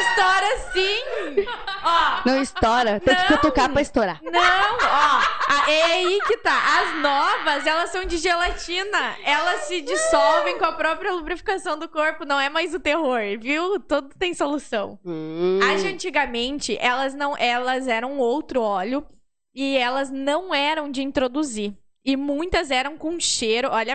Estoura sim! Ó, Não estoura. Tem que Não. cutucar pra estourar. não, ó. a- É aí que tá. As novas, elas são de gelatina. Elas se dissolvem com a própria lubrificação do corpo. Não é mais o terror, viu? Tudo tem solução. Hum. As de antigamente, elas não, elas eram outro óleo e elas não eram de introduzir. E muitas eram com cheiro, olha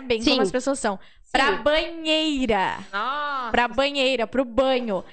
bem Sim. como as pessoas são, pra banheira, Nossa. pra banheira, pro banho.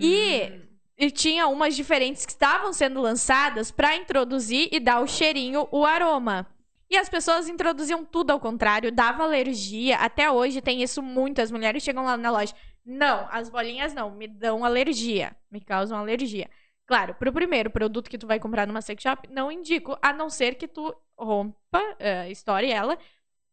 E, Hum. e tinha umas diferentes que estavam sendo lançadas pra introduzir e dar o cheirinho, o aroma. E as pessoas introduziam tudo ao contrário, dava alergia. Até hoje tem isso muito. As mulheres chegam lá na loja. Não, as bolinhas não, me dão alergia. Me causam alergia. Claro, pro primeiro produto que tu vai comprar numa sex shop, não indico, a não ser que tu rompa, eh, estoure ela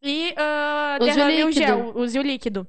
e ah, Use o derrame o líquido. gel, use o líquido.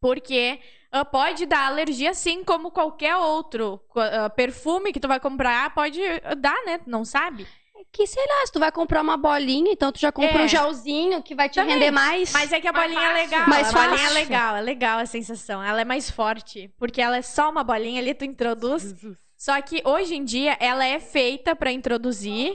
Porque uh, pode dar alergia, assim como qualquer outro. Uh, perfume que tu vai comprar pode dar, né? Não sabe? Que sei lá, se tu vai comprar uma bolinha, então tu já compra é. um gelzinho que vai te Também. render mais. Mas é que a bolinha é legal. Mais a bolinha é legal, é legal a sensação. Ela é mais forte. Porque ela é só uma bolinha ali, tu introduz. Só que hoje em dia ela é feita para introduzir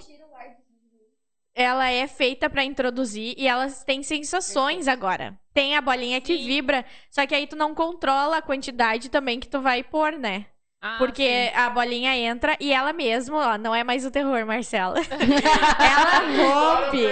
ela é feita para introduzir e elas têm sensações agora. Tem a bolinha que sim. vibra, só que aí tu não controla a quantidade também que tu vai pôr, né? Ah, Porque sim. a bolinha entra e ela mesmo, ó, não é mais o terror, Marcela. ela rompe.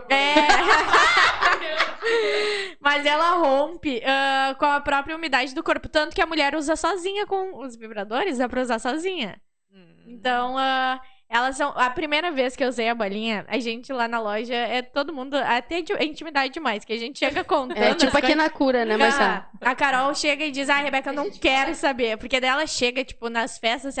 É. Mas ela rompe uh, com a própria umidade do corpo. Tanto que a mulher usa sozinha com os vibradores, é pra usar sozinha. Hum. Então, uh, elas são. A primeira vez que eu usei a bolinha, a gente lá na loja é todo mundo. Até de, é intimidade demais, que a gente chega contando. É tipo aqui coisas. na cura, né, Marcelo? A Carol chega e diz: Ah, Rebeca, eu não quero saber. Porque daí ela chega, tipo, nas festas, assim,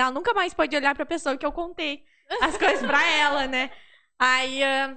ela nunca mais pode olhar pra pessoa que eu contei as coisas pra ela, né? Aí. Uh,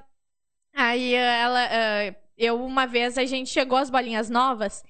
aí uh, ela. Uh, eu, uma vez, a gente chegou as bolinhas novas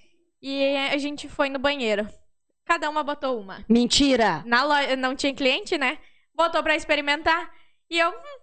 e a gente foi no banheiro. Cada uma botou uma. Mentira! Na loja, não tinha cliente, né? Botou para experimentar. E eu hum,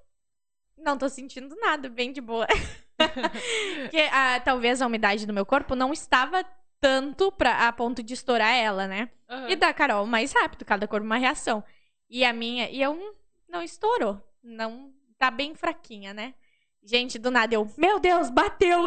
não tô sentindo nada, bem de boa. que ah, talvez a umidade do meu corpo não estava tanto pra, a ponto de estourar ela, né? Uhum. E da Carol, mais rápido, cada corpo uma reação. E a minha, e eu hum, não estourou. Não, tá bem fraquinha, né? Gente, do nada eu, meu Deus, bateu!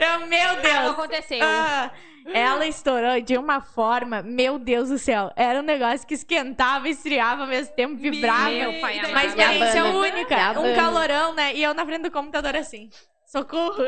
eu, meu Deus! aconteceu. Ah, ela estourou de uma forma, meu Deus do céu. Era um negócio que esquentava, estriava ao mesmo tempo, vibrava. Meu pai, uma experiência única. Um calorão, né? E eu na frente do computador assim. Socorro!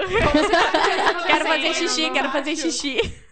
quero fazer xixi, quero fazer xixi.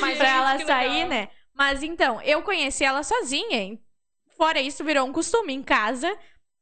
Mas pra ela sair, legal. né? Mas então, eu conheci ela sozinha. Fora isso, virou um costume em casa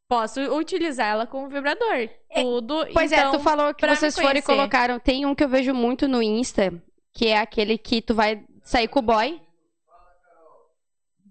posso utilizar ela como vibrador. É, tudo. Pois então, é, tu então, falou que vocês foram e colocaram. Tem um que eu vejo muito no Insta, que é aquele que tu vai sair com o boy.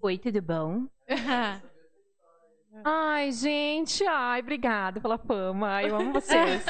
Oi, tudo bom? ai, gente, ai, obrigada pela fama. Eu amo vocês.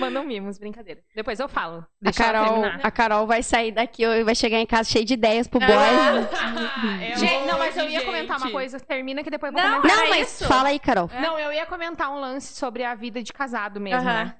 Mandam mimos, brincadeira. Depois eu falo. A Carol, a Carol vai sair daqui e vai chegar em casa cheia de ideias pro boy. Ah, é gente, não, mas eu ia gente. comentar uma coisa. Termina que depois eu vou não, comentar. Não, mas isso. fala aí, Carol. É. Não, eu ia comentar um lance sobre a vida de casado mesmo, né?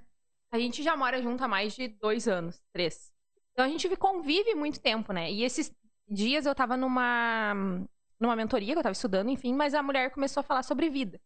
A gente já mora junto há mais de dois anos, três. Então a gente convive muito tempo, né? E esses dias eu tava numa, numa mentoria que eu tava estudando, enfim, mas a mulher começou a falar sobre vida.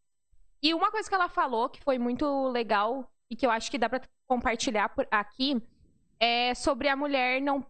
E uma coisa que ela falou que foi muito legal e que eu acho que dá para compartilhar por aqui é sobre a mulher não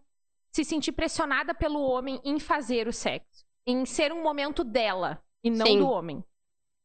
se sentir pressionada pelo homem em fazer o sexo, em ser um momento dela e não Sim. do homem.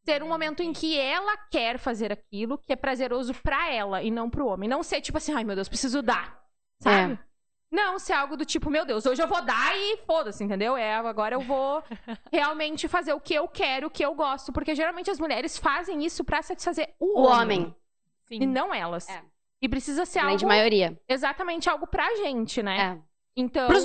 Ser um momento em que ela quer fazer aquilo que é prazeroso para ela e não pro homem. Não ser tipo assim, ai meu Deus, preciso dar. Sabe? É. Não, se é algo do tipo, meu Deus, hoje eu vou dar e foda-se, entendeu? É, agora eu vou realmente fazer o que eu quero, o que eu gosto. Porque geralmente as mulheres fazem isso para satisfazer o, o homem. homem. Sim. E não elas. É. E precisa ser algo. de maioria. Exatamente, algo pra gente, né? É. Então. Pros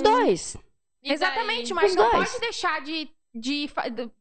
dois. Exatamente, mas não dois. pode deixar de, de.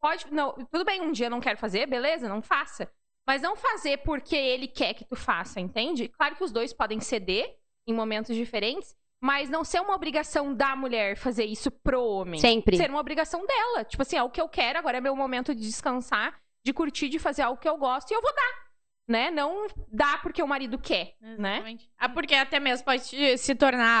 Pode. Não, tudo bem, um dia não quero fazer, beleza, não faça. Mas não fazer porque ele quer que tu faça, entende? Claro que os dois podem ceder em momentos diferentes, mas não ser uma obrigação da mulher fazer isso pro homem. Sempre. Ser uma obrigação dela. Tipo assim, é o que eu quero, agora é meu momento de descansar, de curtir, de fazer algo que eu gosto e eu vou dar. Né? Não dá porque o marido quer, né? Exatamente. né? Ah, porque até mesmo pode se tornar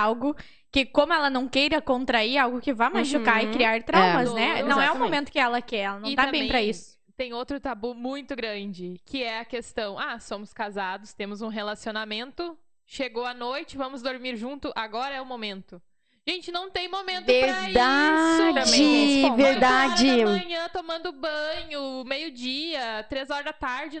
algo que, como ela não queira contrair, algo que vá machucar uhum. e criar traumas, é. né? Não é o momento que ela quer, ela não e tá bem para isso. Tem outro tabu muito grande, que é a questão: ah, somos casados, temos um relacionamento, Chegou a noite, vamos dormir junto, agora é o momento. Gente, não tem momento verdade, pra isso. Verdade, verdade. da manhã tomando banho, meio-dia, três horas da tarde,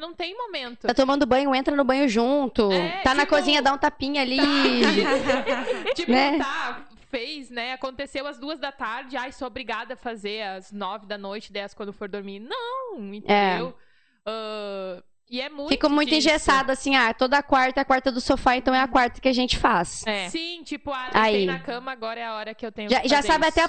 não tem momento. Tá tomando banho, entra no banho junto. É, tá tipo, na cozinha, dá um tapinha ali. Tá. tipo, né? tá, fez, né? Aconteceu às duas da tarde, ai, sou obrigada a fazer às nove da noite, dez quando for dormir. Não, entendeu? É. Uh, e é muito Fica muito disso. engessado, assim, ah, toda quarta é a quarta do sofá, então é a quarta que a gente faz. É. Sim, tipo, ah, Aí. na cama, agora é a hora que eu tenho Já, já sabe isso. até a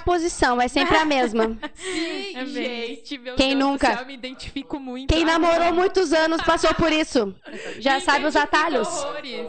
posição, é sempre a mesma. Sim, é gente, meu Quem Deus nunca? Céu, eu me identifico muito. Quem namorou muitos anos passou por isso. Já me sabe os atalhos. Horrores.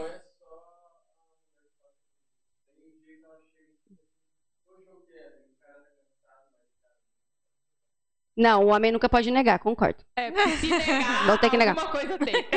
Não, o homem nunca pode negar, concordo. É, se negar, Vou ter que negar. alguma coisa tem.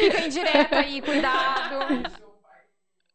Fica indireta aí, cuidado.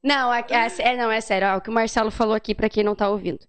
Não, é, é- é- não, é sério. ó, o que o Marcelo falou aqui, pra quem não tá ouvindo.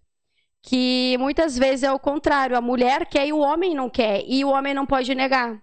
Que muitas vezes é o contrário. A mulher quer e o homem não quer. E o homem não pode negar.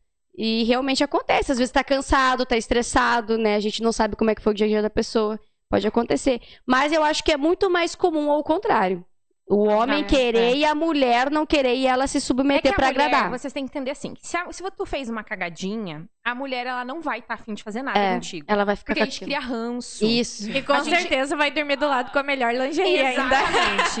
E realmente acontece. Às vezes tá cansado, tá estressado, né? A gente não sabe como é que foi o dia a dia da pessoa. Pode acontecer. Mas eu acho que é muito mais comum ao contrário. O homem é, querer e a mulher não querer e ela se É submeter a pra mulher, agradar. vocês têm que entender assim, se, a- se tu fez uma cagadinha, a mulher ela não vai estar afim de fazer nada É, contigo. Ela vai ficar Porque a gente cria ranço. Isso. E com A gente- certeza vai dormir do lado com a melhor lingerie ainda. Exatamente.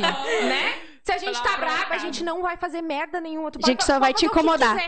né? Se a gente tá brava, a gente não vai fazer merda nenhuma. Tu A gente pode só vai te incomodar. A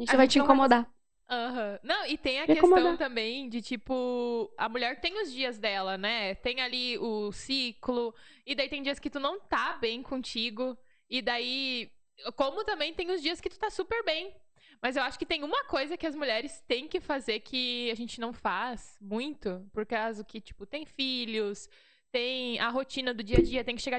gente A vai gente te não incomodar. Aham. Não, e tem a questão também de, tipo, a mulher tem os dias dela, né? Tem ali o ciclo, e daí tem dias que tu não tá bem contigo, e daí, como também tem os dias que tu tá super bem. Mas eu acho que tem uma coisa que as mulheres têm que fazer que a gente não faz muito, por causa que, tipo, tem filhos, tem a rotina do dia a dia, tem que chegar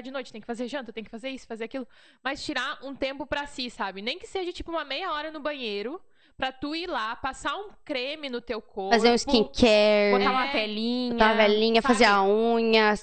de noite, tem que fazer janta, tem que fazer isso, fazer aquilo. Mas tirar um tempo pra si, sabe? Nem que seja, tipo, uma meia hora no banheiro, pra tu ir lá, passar um creme no teu corpo. Fazer um skincare, Botar uma É, velinha. botar uma velhinha, fazer a unha,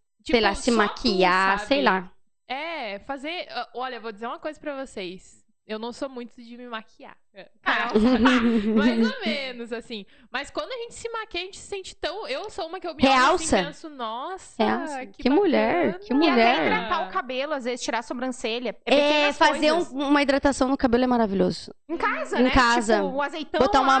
sei tipo, lá, se tu, maquiar, sabe? sei lá. É, fazer. ah, Olha, vou dizer uma coisa pra vocês. Eu não sou muito de me maquiar. Ah. Carol sabe. Mais ou menos, assim. Mas quando a gente se maquia, a gente se sente tão. Eu sou uma que eu me olho Realça. assim, penso, nossa. Realça. Que, Que mulher, bacana." que E mulher. até hidratar o cabelo, às vezes tirar a sobrancelha. É, É, pequenas fazer um- uma hidratação no cabelo é maravilhoso. Em casa, em né? casa. Tipo, um azeitão Botar uma lá,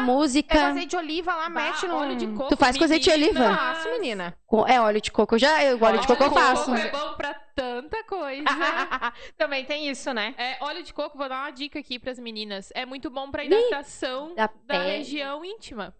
música. Pega azeite de oliva lá, Bah, mete no... óleo de coco. Tu faz com azeite de oliva? Nossa, menina. com- É óleo de coco. Eu já, eu, óleo de coco eu faço. é bom pra tanta coisa. Também tem isso, né? É, óleo de coco, vou dar uma dica aqui pras meninas. É muito bom pra hidratação da da, região íntima.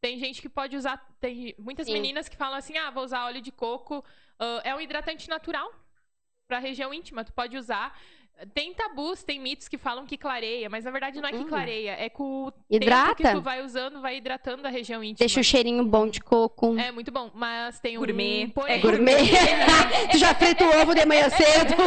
Tem gente que pode usar. Tem muitas Sim. meninas que falam assim: ah, vou usar óleo de coco. ah, é um hidratante natural pra região íntima. Tu pode usar. Tem tabus, tem mitos que falam que clareia, mas na verdade não é que Hum. clareia, é com o tempo Hidrata. que tu vai usando, vai hidratando a região íntima. Deixa o cheirinho bom de coco. É muito bom, mas tem Gourmet. um porém. É Gourmet. tu já frita o ovo de manhã cedo.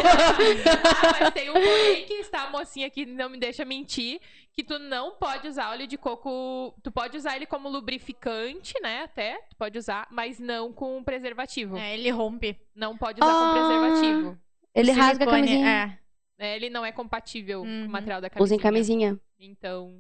Ah, mas tem um porém que está a mocinha que não me deixa mentir, que tu não pode usar óleo de coco, tu pode usar ele como lubrificante, né, até, tu pode usar, mas não com preservativo. É, ele rompe. Não pode usar Ah. com preservativo. Ele rasga a Silicone, camisinha. É. É, ele não é compatível com Uhum. o material da camisinha. Usem camisinha. Então,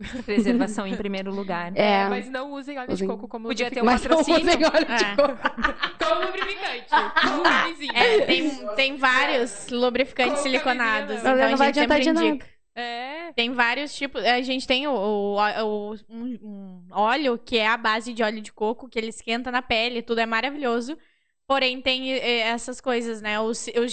Preservação em primeiro lugar. É. mas não usem óleo Usem- de coco como Podia ter um. Mas não patrocínio. usem óleo de É. coco. como lubrificante, como camisinha. É, tem, tem vários lubrificantes Com siliconados. Então Não a vai gente adiantar de nada. indica. É. Tem vários tipos. A gente tem o, o- o- um, um óleo que é a base de óleo de coco, que ele esquenta na pele, tudo é maravilhoso. Porém, tem eh, essas coisas, né? Os, os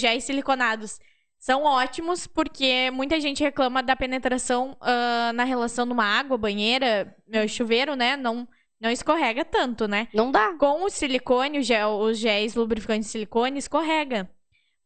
géis siliconados. São ótimos porque muita gente reclama da penetração ah, na relação numa água, banheira, eh, chuveiro, né? Não, não escorrega tanto, né? Não dá. Com o silicone, o gel, os géis lubrificantes de silicone, escorrega.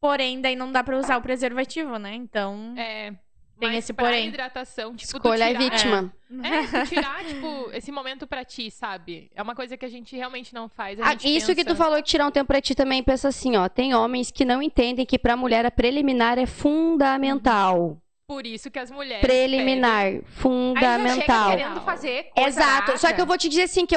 Porém, daí não dá pra usar o preservativo, né? Então. É. Tem mas esse porém. hidratação, tipo, Escolha a tirar- vítima. É, tu tirar, tipo, esse momento pra ti, sabe? É uma coisa que a gente realmente não faz. A Ah, isso que pensa- tu falou de tirar um tempo pra ti também, pensa assim, ó. Tem homens que não entendem que pra mulher a preliminar é fundamental. Por isso que as mulheres. Preliminar, Aí já chega fundamental. querendo fazer Exato. Só que eu vou te dizer assim, que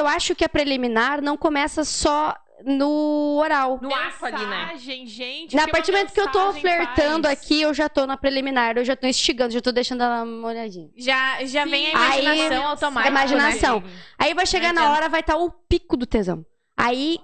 eu acho que a preliminar não começa só no oral. No ato ali, né? Gente. Na partir do momento que eu tô flertando faz. aqui, eu já tô na preliminar, eu já tô instigando, já tô deixando ela uma olhadinha. Já, já Sim. vem a Aí- imaginação automática. A imaginação. Né? Aí vai chegar na hora, vai estar o pico do tesão. Aí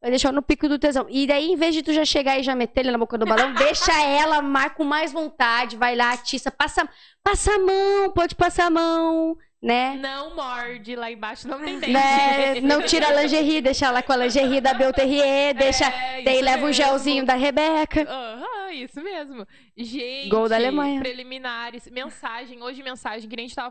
vai deixar no pico do tesão. E daí, em vez de tu já chegar e já meter ele na boca do balão, deixa ela mais com mais vontade, vai lá, atiça, passa, passa a mão, pode passar a mão, né? Não morde lá embaixo, não tem dente. né? Não tira a lingerie, deixa ela com a lingerie da Belterrier, deixa. É, daí leva o mesmo. gelzinho da Rebeca. Aham, isso mesmo. Gente, Gol da Alemanha. preliminares, mensagem, hoje mensagem, que nem a gente tava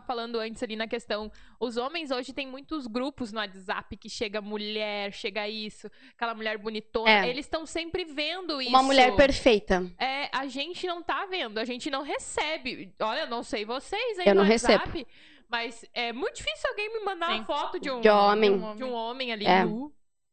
falando antes ali na questão. Os homens hoje tem muitos grupos no WhatsApp que chega mulher, chega isso, aquela mulher bonitona. É. Eles estão sempre vendo isso. Uma mulher perfeita. É, a gente não tá vendo, a gente não recebe. Olha, não sei vocês aí Eu no não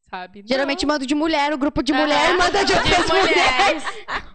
sabe? Geralmente Não. manda de mulher, o grupo de mulher manda de outras mulheres.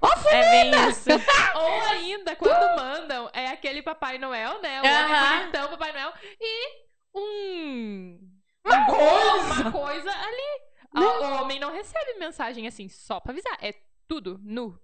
Ó, É bem isso. Ou ainda, quando mandam, é aquele Papai Noel, né? O Aham. homem bonitão, Papai Noel. E um... Uma coisa! Uma coisa ali. Ah, O homem não recebe mensagem assim, só pra avisar. É tudo nu,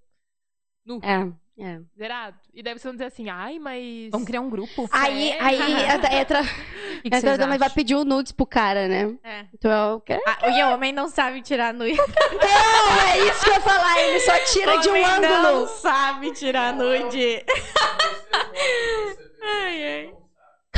É, é. zerado. E daí vocês vão dizer assim, ai, mas... Vamos criar um grupo? Aí, Sério? aí entra, entra, O que, que entra vocês também vai pedir o nudes pro cara, né? É. Então é o quê? Ah, e o homem não sabe tirar nude. Não, é isso que eu ia falar, ele só tira de um Homem Não ângulo. sabe tirar nude.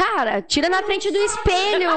Cara, tira na frente do espelho.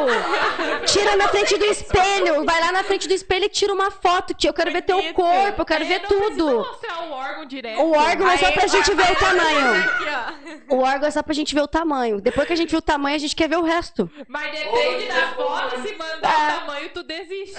Tira na frente do espelho. Vai lá na frente do espelho e tira uma foto. tia. Eu quero ver teu corpo, eu quero É, ver tudo. o órgão direto. O órgão é só pra gente ver o tamanho. O órgão é só pra gente ver o tamanho. Depois que a gente viu o tamanho, a gente quer ver o resto. Mas depende da foto, se mandar É. o tamanho, tu desiste.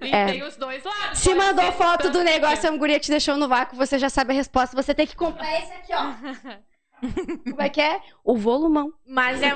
E É. tem os dois lados. Se mandou foto do negócio, a guria te deixou no vácuo, você já sabe a resposta. Você tem que comprar esse aqui, ó. Como é que é? O volumão. Mas é, é,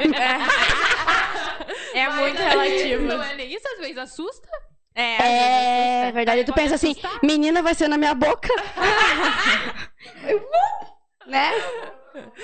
é Mas muito aí, relativo. Não é nem isso, às vezes assusta. É, É assusta. verdade. Tu Pode pensa assim, assustar. menina vai ser na minha boca. Eu vou, né?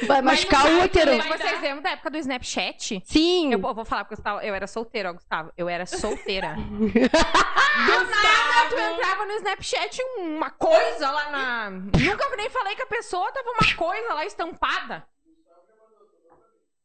Vai machucar o útero. Vocês lembram da época do Snapchat? Sim. Eu, eu vou falar porque eu, tava- eu era solteira, ó, Gustavo. Eu era solteira. Do nada, tu entrava no Snapchat uma coisa lá na. Nunca nem falei com a pessoa, tava uma coisa lá estampada.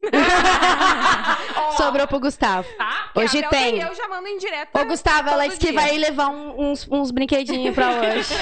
Sobrou pro Gustavo. Tá? Hoje tem. e Eu já mando em direto. Ô, Gustavo, ela disse que dia. vai levar um- uns, uns brinquedinhos pra hoje.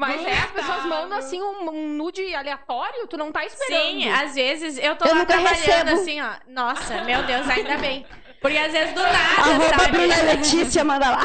Mas é, as pessoas mandam assim um, um nude aleatório, tu não tá esperando. Sim, às vezes eu tô Eu lá nunca trabalhando recebo. assim, ó. Nossa, meu Deus, ainda bem. Porque às vezes do nada, Arroba sabe? Bruna Letícia, manda lá.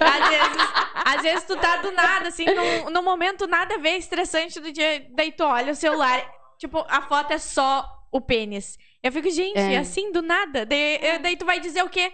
Às vezes, às vezes tu tá do nada, assim, num, num momento nada a ver, estressante do dia. Daí tu olha o celular, tipo, a foto é só o pênis. Eu fico, gente, É. assim, do nada. Daí, eu- daí tu vai dizer o quê?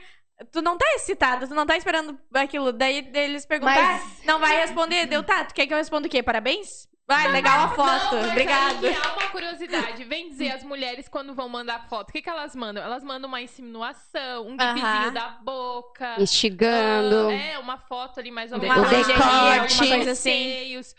Tu não tá excitada, tu não tá esperando aquilo. Daí, eles perguntam, Mas- "Ah, não vai responder? Deu, tá, tu quer que eu responda o quê? Parabéns? Vai, legal a foto, Não, obrigado. aí há uma curiosidade. Vem dizer, as mulheres, quando vão mandar foto, o que, que elas mandam? Elas mandam uma insinuação, um Aham. gifzinho da boca. Instigando. ah, é, uma foto ali mais ou menos. lingerie, alguma coisa assim. Seios.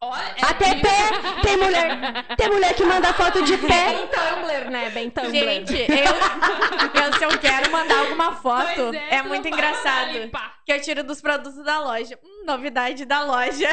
Olha, é Até pé. Tem mulher, tem mulher que manda foto de pé. Bem Tumblr, né? Bem Tumblr. Gente, eu, eu, se eu quero mandar alguma foto, Pois é, tu muito engraçado. ali, que eu tiro dos produtos da loja. Hum, novidade da loja.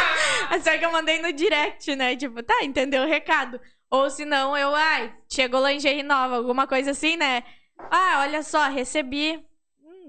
Só que eu mandei no direct, né? Tipo, tá, entendeu o recado. Ou se não, eu, ai, chegou lingerie nova, alguma coisa assim, né? Ah, olha só, recebi.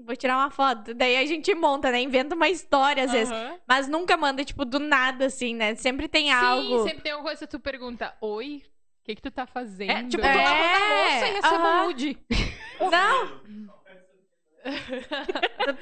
Vou tirar uma foto. Daí a gente monta, né? Inventa uma história às vezes. Aham. Mas nunca manda, tipo, do nada, assim, né? Sempre tem Sim, algo. sempre tem alguma coisa que tu pergunta, oi, o que que tu tá fazendo? É, tipo, É, tô lavando a louça e recebo aham. um nude. Não!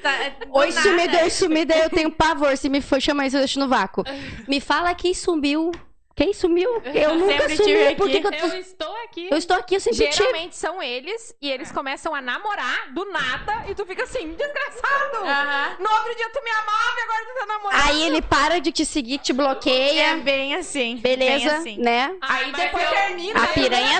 Tá- do Oi, nada. sumida, oi, sumida, eu tenho pavor. Se me for chamar isso, eu deixo no vácuo. Me fala quem sumiu. Quem sumiu? Eu nunca Sempre tive sumi. Por que, que eu, Eu estou aqui. eu estou aqui, eu sempre tive. Geralmente são eles e eles começam a namorar do nada e tu fica assim, desgraçado! Aham. No outro dia tu me amava e agora tu tá namorando. Aí ele para de te seguir, te bloqueia. É bem assim. Beleza, Bem assim. né? Ai, Aí mas depois eu- termina. A piranha é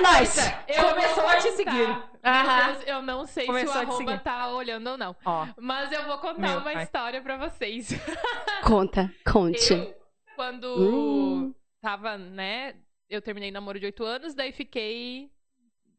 nós. Eu Começou a te seguir. Meu Aham. Deus, eu não sei Começou se o arroba tá olhando ou não. Ó, Mas eu vou contar Meu uma pai. história pra vocês. Conta, conte. Eu, quando Hum. Tava, né? Eu terminei namoro de oito anos, daí fiquei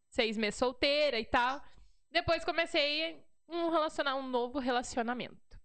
seis meses solteira e tal. Depois comecei um, relaciona um novo relacionamento.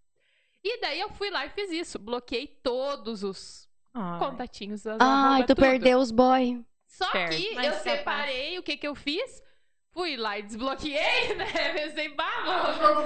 E daí eu fui lá e fiz isso. Bloqueei todos os Ai. contatinhos. as Ai, tu tudo. perdeu os boy. Só Certo. que Mas eu é separei, o que que eu fiz? Fui lá e desbloqueei, né? Pensei, bah, vou...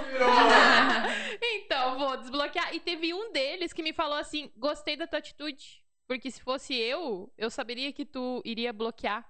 então, vou desbloquear. E teve um deles que me falou assim, gostei da tua atitude. Porque se fosse eu, eu saberia que tu iria bloquear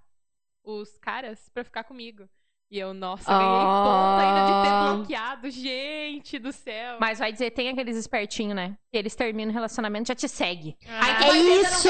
os caras pra ficar comigo. E eu, nossa, ganhei Ah. ponto ainda de ter bloqueado. Gente do céu. Mas vai dizer, tem aqueles espertinhos, né? Que eles terminam o relacionamento e já te segue. Ah. Aí É isso,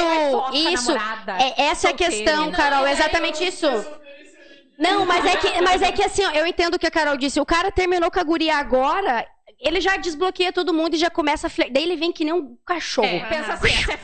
isso. namorada. É, essa é a questão, Não, Carol, é exatamente isso. Não, mas é que, mas é que assim, ó, eu entendo o que a Carol disse. O cara terminou com a guria agora, ele já desbloqueia todo mundo e já começa a fler... Daí ele vem que nem um cachorro. É, pensa assim, essa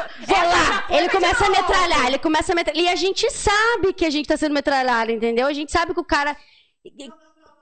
é lá, ele começa a metralhar, ele começa a metralhar. E a gente sabe que a gente tá sendo metralhado, entendeu? A gente sabe que o cara.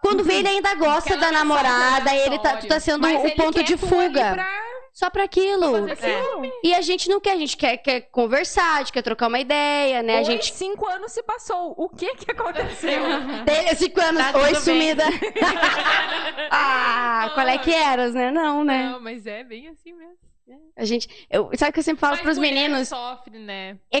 Quando vê, ele ainda gosta da namorada, ele tá, tu tá sendo o ponto de fuga. Pra... Só pra aquilo. É. E a gente não quer, a gente quer, quer conversar, a gente quer trocar uma ideia, né? Oi, a gente... cinco anos se passou. O que que aconteceu? Tem cinco anos. Tá Oi, sumida. ah, qual é que eras, né? Não, né? Não, mas é bem assim mesmo. A gente. Eu, sabe o que eu sempre falo mas pros meninos? sofre, né? É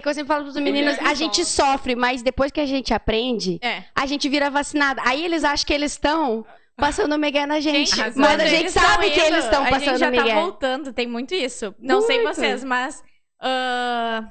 que eu sempre falo pros meninos, a gente sofre, mas depois que a gente aprende, é. a gente vira vacinada. Aí eles acham que eles estão passando Miguel na gente. gente mas a gente sabe que eles estão passando. A gente já tá voltando, tem muito isso. Não muito. sei vocês, mas. Uh,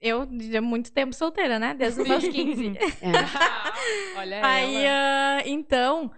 eu, há muito tempo solteira, né? Desde os meus 15. É. Olha Aí, uh, então,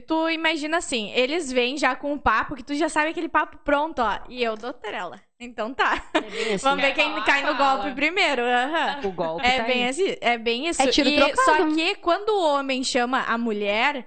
tu imagina assim, eles vêm já com o papo, que tu já sabe aquele papo pronto, ó. E eu dou trela. Então tá. É assim. Vamos ver quem falar, cai no golpe primeiro. Uhum. O golpe é tá bem aí. assim, é bem isso. É tiro e, Só que quando o homem chama a mulher,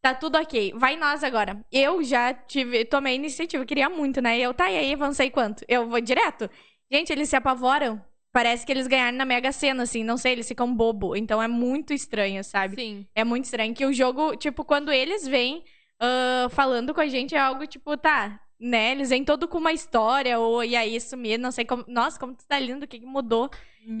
Tá tudo ok. Vai nós agora. Eu já tive, tomei iniciativa, queria muito, né? E eu, tá, e aí, avancei quanto? Eu vou direto. Gente, eles se apavoram. Parece que eles ganharam na Mega Sena, assim, não sei, eles ficam bobo. Então é muito estranho, sabe? Sim. É muito estranho que o jogo, tipo, quando eles vêm uh, falando com a gente, é algo tipo, tá, né? Eles vêm todo com uma história, ou e aí sumir, não sei como. Nossa, como tu tá lindo, o que, que mudou? Meu.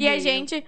E a gente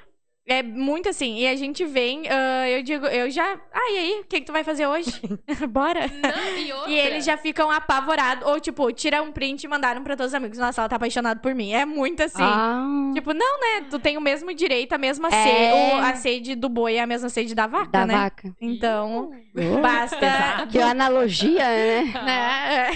é muito assim. E a gente vem, uh, eu digo, eu já. Ah, e aí? O que, que tu vai fazer hoje? Bora? Não, e, outra? e eles já ficam apavorados. Ou, tipo, tiram um print e mandaram pra todos os amigos. Nossa, ela tá apaixonada por mim. É muito assim. Ah. Tipo, não, né? Tu tem o mesmo direito, a mesma é... sede. A sede do boi é a mesma sede da vaca, da né? vaca. Então, uh, basta. Que analogia, né? né?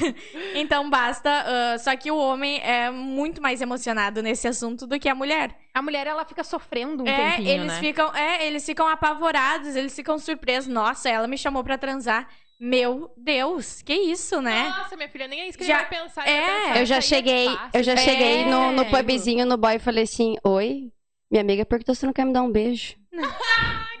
Então, basta. Uh, só que o homem é muito mais emocionado nesse assunto do que a mulher. A mulher, ela fica sofrendo um é, tempinho, eles né? Ficam, é, eles ficam apavorados, eles ficam surpresos. Nossa, ela me chamou pra transar. Meu Deus, que isso, né? Nossa, minha filha, nem é isso que já, ia pensar. É, pensar, eu já cheguei, eu já cheguei no, no pubzinho, no boy, e falei assim, oi, minha amiga perguntou se não quer me dar um beijo.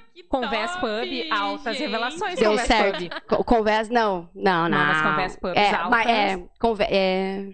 Converse Pub, altas gente. revelações. Deu certo. Converse, não, não, não. Não, mas Converse Pub, é, altas... Mas é, é,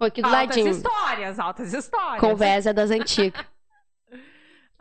aqui do altas ladinho. Altas histórias, altas histórias. Conversa das antigas.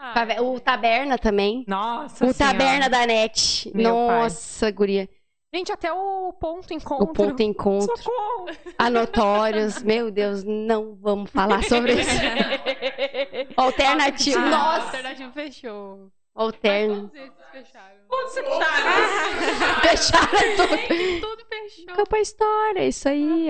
Ai, o Taberna também. Nossa O senhora. Taberna da NET. Meu Nossa, pai. guria. Gente, até o ponto encontro. O ponto encontro. Socorro. Anotórios. Meu Deus, não vamos falar sobre isso. Alternativo. Ah, Nossa. Alternativo fechou. Alterno. fecharam. Todos fecharam. fecharam tudo. tudo fechou. Fica pra história. Isso aí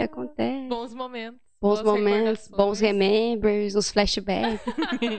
acontece. Bons momentos. Bons momentos, bons remembers, os flashbacks,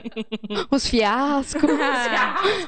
os fiascos.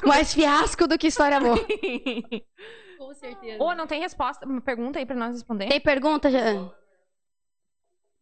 Mais fiasco do que história boa. Com certeza. Ou não tem resposta? Pergunta aí pra nós responder. Tem pergunta? Já... O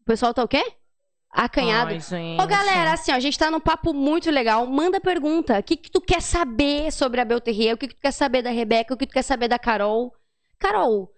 pessoal tá o quê? Acanhado. Ai. Ô, galera, assim, ó, a gente tá num papo muito legal. Manda pergunta. O que, que tu quer saber sobre a Belterrier? O que, que tu quer saber da Rebeca? O que tu quer saber da Carol? Carol,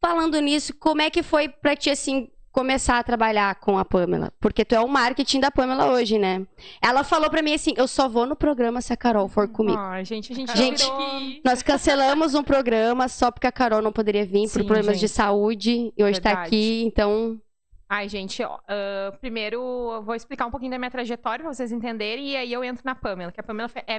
falando nisso, como é que foi pra ti, assim, começar a trabalhar com a Pamela, porque tu é o marketing da Pamela hoje, né? Ela falou para mim assim, eu só vou no programa se a Carol for comigo. Ai, gente, a gente, gente virou... nós cancelamos um programa só porque a Carol não poderia vir Sim, por problemas gente. de saúde e hoje tá Verdade. tá aqui, então Ai, gente, ó, uh, primeiro eu vou explicar um pouquinho da minha trajetória pra vocês entenderem e aí eu entro na Pamela, que a Pamela é a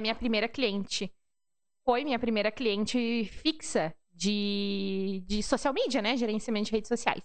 minha primeira cliente. Foi minha primeira cliente fixa de, de social media, né? Gerenciamento de redes sociais.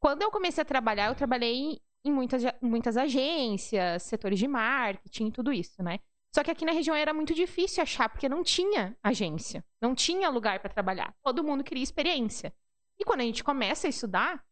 Quando eu comecei a trabalhar, eu trabalhei em muitas, muitas agências, setores de marketing, tudo isso, né? Só que aqui na região era muito difícil achar, porque não tinha agência, não tinha lugar para trabalhar. Todo mundo queria experiência. E quando a gente começa a estudar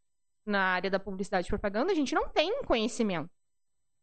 na área da publicidade e propaganda, a gente não tem conhecimento.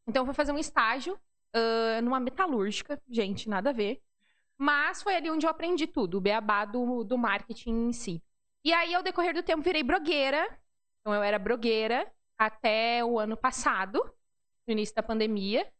Então eu fui fazer um estágio uh, numa metalúrgica, gente, nada a ver. Mas foi ali onde eu aprendi tudo, o beabá do, do marketing em si. E aí, ao decorrer do tempo, virei blogueira, então, eu era blogueira até o ano passado, no início da pandemia.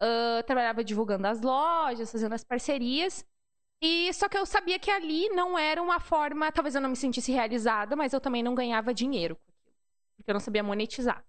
Uh, trabalhava divulgando as lojas, fazendo as parcerias. E só que eu sabia que ali não era uma forma, talvez eu não me sentisse realizada, mas eu também não ganhava dinheiro com aquilo, porque eu não sabia monetizar.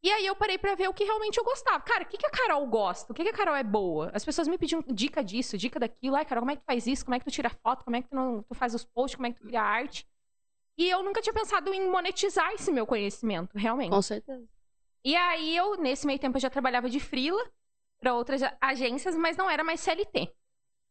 E aí eu parei para ver o que realmente eu gostava. Cara, o que, que a Carol gosta? O que, que a Carol é boa? As pessoas me pediam dica disso, dica daquilo. Ai, Carol, como é que tu faz isso? Como é que tu tira foto? Como é que tu, não, tu faz os posts? Como é que tu cria arte? E eu nunca tinha pensado em monetizar esse meu conhecimento, realmente. Com certeza. E aí eu, nesse meio tempo, eu já trabalhava de frila para outras agências, mas não era mais CLT.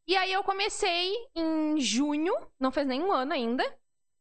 E aí eu comecei em junho, não fez nem um ano ainda,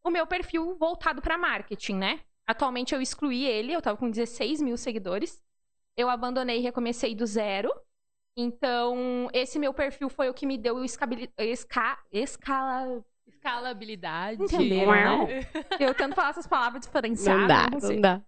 o meu perfil voltado para marketing, né? Atualmente eu excluí ele, eu tava com 16 mil seguidores. Eu abandonei e recomecei do zero. Então, esse meu perfil foi o que me deu esca... escala... escalabilidade. Entenderam, né? Eu tento falar essas palavras diferenciadas. Não dá, não, não dá.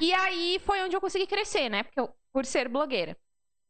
E aí foi onde eu consegui crescer, né? Porque eu, por ser blogueira.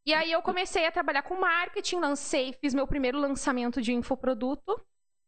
E aí eu comecei a trabalhar com marketing, lancei, fiz meu primeiro lançamento de infoproduto,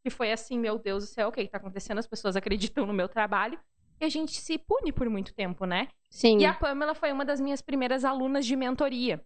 que foi assim, meu Deus do céu, o que está acontecendo? As pessoas acreditam no meu trabalho. E a gente se pune por muito tempo, né? Sim. E a Pamela foi uma das minhas primeiras alunas de mentoria.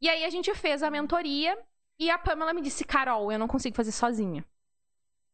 E aí a gente fez a mentoria e a Pamela me disse, Carol, eu não consigo fazer sozinha.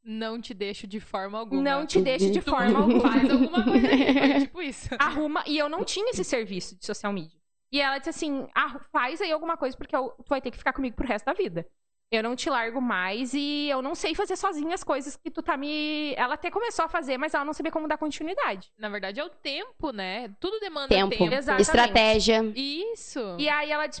Não te deixo de forma alguma. Não te deixo de forma alguma. Faz alguma coisa aí, tipo isso. Arruma. E eu não tinha esse serviço de social media. E ela disse assim: ah, faz aí alguma coisa, porque eu, tu vai ter que ficar comigo pro resto da vida. Eu não te largo mais e eu não sei fazer sozinha as coisas que tu tá me. Ela até começou a fazer, mas ela não sabia como dar continuidade. Na verdade, é o tempo, né? Tudo demanda tempo. tempo. Exatamente. Estratégia. Isso. E aí ela disse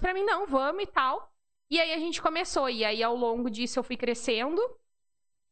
pra mim: não, vamos e tal. E aí a gente começou. E aí ao longo disso eu fui crescendo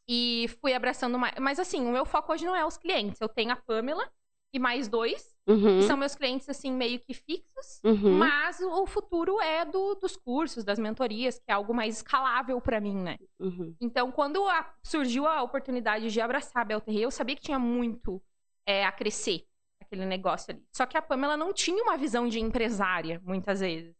e fui abraçando mais. Mas assim, o meu foco hoje não é os clientes. Eu tenho a Pamela e mais dois Uhum. que são meus clientes, assim, meio que fixos. Uhum. Mas o futuro é do, dos cursos, das mentorias, que é algo mais escalável para mim, né? Uhum. Então, quando a- surgiu a oportunidade de abraçar a Belterre, eu sabia que tinha muito é, a crescer aquele negócio ali. Só que a Pamela não tinha uma visão de empresária, muitas vezes.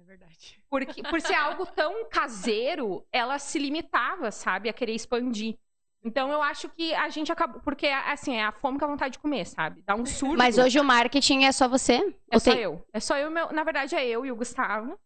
É verdade. Porque, por ser algo tão caseiro, ela se limitava, sabe, a querer expandir. Então eu acho que a gente acabou. Porque, assim, é a fome com a vontade de comer, sabe? Dá um surto. Mas hoje o marketing é só você? É Ou só tem- eu. É só eu, meu, na verdade é eu e o Gustavo.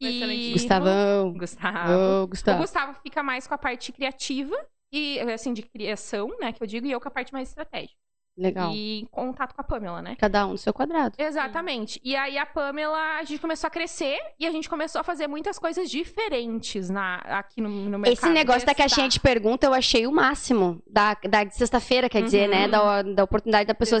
Excelente. E... Gustavão. Gustavo. Ô, O Gustavo. Gustavo fica mais com a parte criativa e assim de criação, né, que eu digo, e eu com a parte mais estratégica. Legal. E em contato com a Pamela, né? Cada um no seu quadrado. Exatamente. E aí a Pamela, a gente começou a crescer e a gente começou a fazer muitas coisas diferentes na, aqui no, no mercado. Esse negócio da caixinha de pergunta eu achei o máximo. Da, da sexta-feira, quer dizer, Uhum. né? Da, da oportunidade da pessoa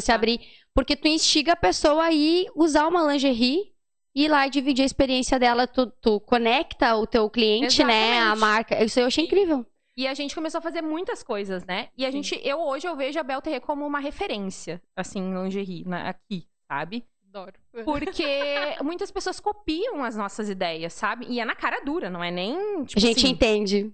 se Testar. abrir. Porque tu instiga a pessoa a ir usar uma lingerie e ir lá e dividir a experiência dela. Tu, tu conecta o teu cliente, né? A Exatamente. marca. Isso eu achei incrível. E a gente começou a fazer muitas coisas, né? E a Sim. gente, eu hoje eu vejo a Belterre como uma referência, assim, em lingerie, né, aqui, sabe? Adoro. Porque muitas pessoas copiam as nossas ideias, sabe? E é na cara dura, não é nem, tipo A gente assim, entende.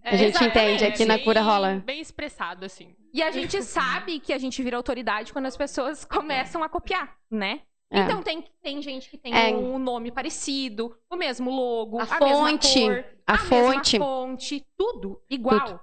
A É, gente exatamente, entende. Aqui na bem- cura rola. Bem expressado, assim. E a gente sabe que a gente vira autoridade quando as pessoas começam a copiar, né? É. Então tem, tem gente que tem É. um nome parecido, o mesmo logo, A a, fonte, mesma cor, a mesma fonte. fonte, tudo igual. Tudo.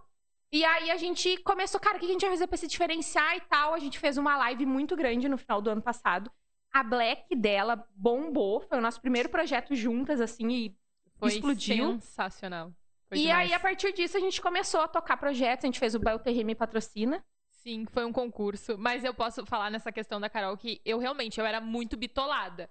E aí a gente começou, cara, o que a gente vai fazer pra se diferenciar e tal? A gente fez uma live muito grande no final do ano passado. A Black dela bombou, foi o nosso primeiro projeto juntas, assim, e Foi Explodiu. sensacional. Foi e demais. aí, a partir disso, a gente começou a tocar projetos. A gente fez o Belterre Me Patrocina. Sim, foi um concurso. Mas eu posso falar nessa questão da Carol que eu realmente eu era muito bitolada.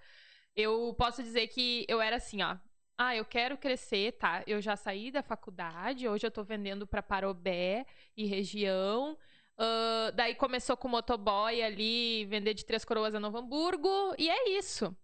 Eu posso dizer que eu era assim, ó. Ah, eu quero crescer, tá? Eu já saí da faculdade, hoje eu tô vendendo pra Parobé e região. Ah, daí começou com motoboy ali, vender de Três Coroas a Novo Hamburgo, e é isso.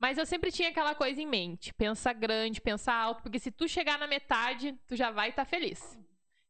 Mas eu sempre tinha aquela coisa em mente: pensa grande, pensa alto, porque se tu chegar na metade, tu já vai estar feliz.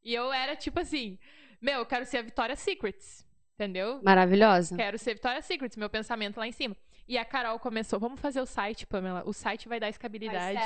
E eu era tipo assim: meu, eu quero ser a Victoria's Secrets, entendeu? Maravilhosa. Quero ser Victoria's Secrets, meu pensamento lá em cima. E a Carol começou: vamos fazer o site, Pamela. O site vai dar escabilidade.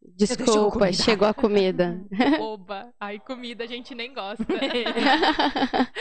Desculpa, comida. chegou a comida. Oba. Aí comida a gente nem gosta.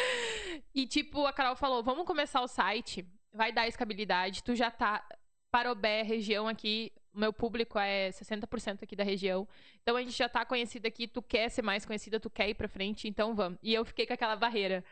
e tipo, a Carol falou: vamos começar o site, vai dar escabilidade. Tu já tá. Parobé, região aqui, o meu público é 60% aqui da região. Então a gente já tá conhecida aqui, tu quer ser mais conhecida, tu quer ir pra frente, então vamos. E eu fiquei com aquela barreira.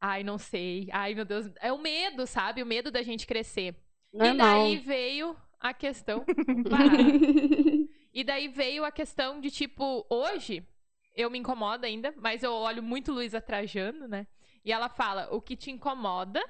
Ai, não sei. Ai, meu Deus. É o medo, sabe? O medo da gente crescer. E Normal. daí veio a questão. E daí veio a questão de, tipo, hoje eu me incomodo ainda, mas eu olho muito Luísa Trajano, né? E ela fala: o que te incomoda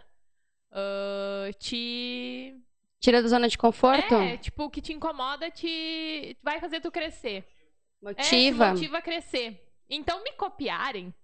ah, te. Tira da zona de conforto? É, tipo, o que te incomoda te vai fazer tu crescer. É, te Motiva. motiva a crescer. Então, me copiarem.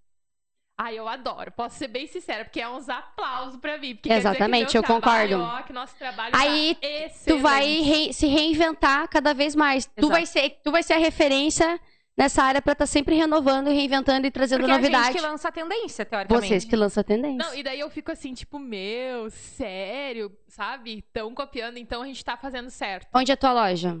Ai, eu adoro. Posso ser bem sincera, porque é uns aplausos pra mim. Exatamente, eu concordo. trabalho, ó, que nosso trabalho Aí, tá Tu vai re- se reinventar cada vez mais. Tu vai, ser, tu vai ser a referência nessa área pra estar sempre renovando, reinventando e trazendo Porque novidade. gente que lança a tendência, teoricamente. Vocês que lançam a tendência. Não, e daí eu fico assim, tipo, meu, sério, sabe? Tão copiando, então a gente tá fazendo certo. Onde é a tua loja?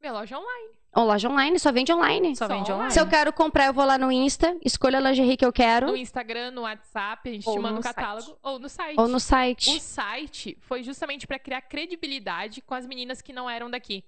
Minha loja online. Ou loja online, só vende online. Só Só vende online. Se eu quero comprar, eu vou lá no Insta, escolho a lingerie que eu quero, No Instagram, no WhatsApp, a gente Ou te manda no um catálogo. Ou no site. ou no site. O site foi justamente pra criar credibilidade com as meninas que não eram daqui.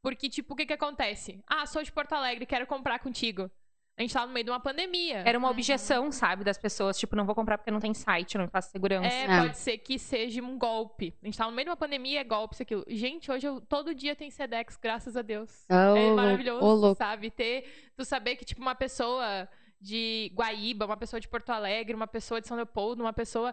Porque, tipo, o que que acontece? Ah, sou de Porto Alegre, quero comprar contigo. A gente tava no meio de uma pandemia. Era uma objeção, sabe, das pessoas. Tipo, não vou comprar porque não tem site, não faço segurança. É, É. pode ser que seja um golpe. A gente tava no meio de uma pandemia, é golpe, isso aquilo. Gente, hoje eu todo dia tem Sedex, graças a Deus. Ô, é maravilhoso, louco. sabe? Ter, tu saber que, tipo, uma pessoa de Guaíba, uma pessoa de Porto Alegre, uma pessoa de São Leopoldo, uma pessoa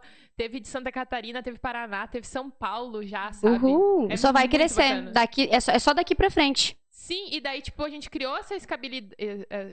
teve de Santa Catarina, teve Paraná, teve São Paulo já, sabe? Uhul. É só vai muito crescer. bacana. Daqui, é, só, é só daqui pra frente. Sim, e daí, tipo, a gente criou essa escabilidade.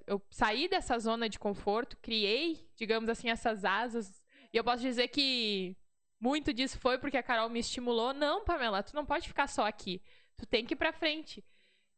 Eu saí dessa zona de conforto, criei, digamos assim, essas asas. E eu posso dizer que muito disso foi porque a Carol me estimulou. Não, Pamela, tu não pode ficar só aqui. Tu tem que ir pra frente.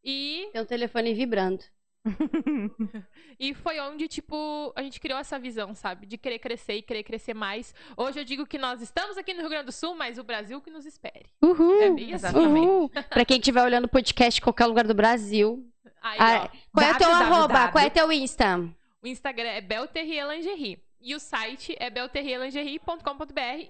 E, Tem um telefone vibrando. e foi onde, tipo, a gente criou essa visão, sabe? De querer crescer e querer crescer mais. Hoje eu digo que nós estamos aqui no Rio Grande do Sul, mas o Brasil que nos espere. Uhul. É bem assim. Exatamente. Uhul. pra quem estiver olhando o podcast em qualquer lugar do Brasil. Aí, Ah, qual é o teu arroba? Qual é teu Insta? O Instagram é Belterrier Lingerie. E o site é belterrierlingerie.com.br.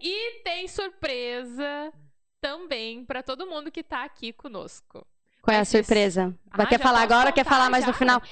E tem surpresa também pra todo mundo que tá aqui conosco. Qual é a surpresa? Vai Ah, quer falar agora ou quer falar mais no já? final?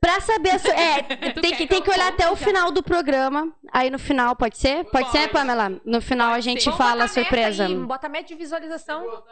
Pra saber a su... É, tem que, que tem que olhar até o final do programa. Aí no final, pode ser? Pode, ser, Pode. Pamela? No final a Pode gente ser. Vamos fala a surpresa. aí, Bota meta de visualização.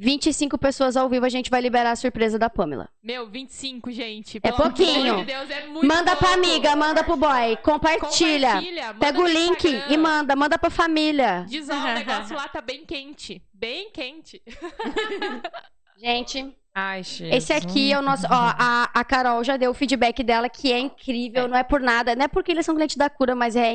25 pessoas ao vivo, a gente vai liberar a surpresa da Pamela. Meu, 25, gente. É Pelo pouquinho. amor de Deus, é muito Manda pra pouco. amiga, manda pro boy, compartilha. Compartilha, Pega o link Instagram. e manda, manda pra família. Diz, ó, o negócio lá tá bem quente. Bem quente. Gente, Ai, gente. esse aqui é o nosso. Ó, a, a Carol já deu o feedback dela, que é incrível, não é por nada. Não é porque eles são clientes da cura, mas é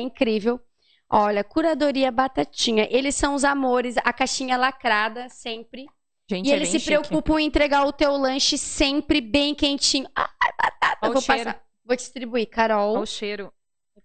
incrível. Olha, curadoria batatinha. Eles são os amores, a caixinha lacrada, sempre. Gente, E é eles se chique. preocupam em entregar o teu lanche sempre bem quentinho. Ai, batata, Olha eu vou o cheiro. passar. Vou distribuir, Carol. Olha o cheiro.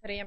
Peraí.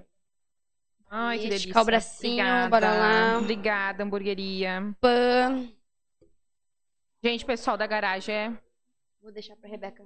Ai, que delícia. o bracinho, Obrigada. bora lá. Obrigada, hamburgueria. Pã. Gente, pessoal da garagem é... Vou deixar pra Rebeca.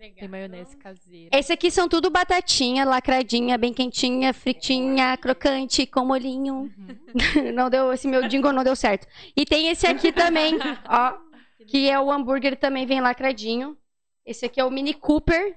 Tem maionese caseira. Esse aqui são tudo batatinha, lacradinha, bem quentinha, fritinha, crocante, com molhinho. não deu, esse meu jingle não deu certo. E tem esse aqui também, ó, que é o hambúrguer também vem lacradinho. Esse aqui é o Mini Cooper.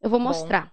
Eu vou Bom. mostrar.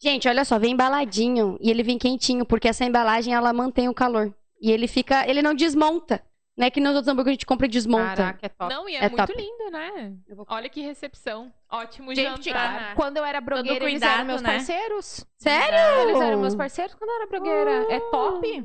Gente, olha só, vem embaladinho e ele vem quentinho, porque essa embalagem ela mantém o calor. E ele fica, ele não desmonta. Não é que nos outros hambúrgueres a gente compra e desmonta. Caraca, é top. Não, e é, É muito top. lindo, né? Vou- Olha que recepção. Ótimo Gente, jantar. quando eu era blogueira, eles cuidado, eram meus né? parceiros. Sério? Eles eram meus parceiros quando eu era blogueira. É top.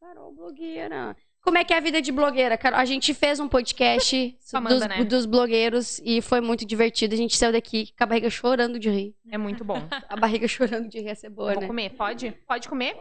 Carol, blogueira. Como é que é a vida de blogueira, Carol? A gente fez um podcast Amanda, dos, né? dos blogueiros e foi muito divertido. A gente saiu daqui com a barriga chorando de rir. É muito bom. A barriga chorando de rir ia ser boa, Vou né? comer, pode? Pode comer?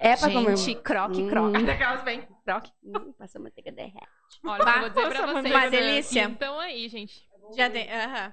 É pra comer. Gente, croque, Hum. croque. Daquelas bem. Croque. Hum, passa a manteiga derrete. Olha, eu vou dizer pra vocês. uma né? delícia. Então aí, gente. Já tem. Aham.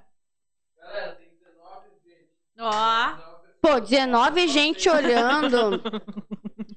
Ó. Pô, 19 gente olhando.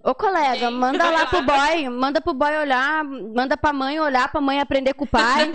Ô, colega, manda lá pro boy. Manda pro boy olhar. Manda pra mãe olhar, pra mãe aprender com o pai.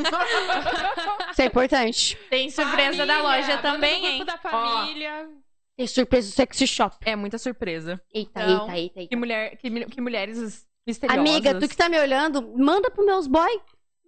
Isso é importante. Tem surpresa da Família, loja manda no também, grupo hein? da família. Tem surpresa do sexy shop. É muita surpresa. Eita, Então, eita, eita, Que, eita. mulher, que, que mulheres misteriosas. Amiga, tu que tá me olhando, manda pro meus boy.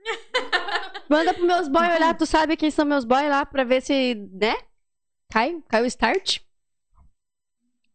manda pro meus boy olhar. Tu sabe quem são meus boy lá pra ver se, né? Cai, cai o start.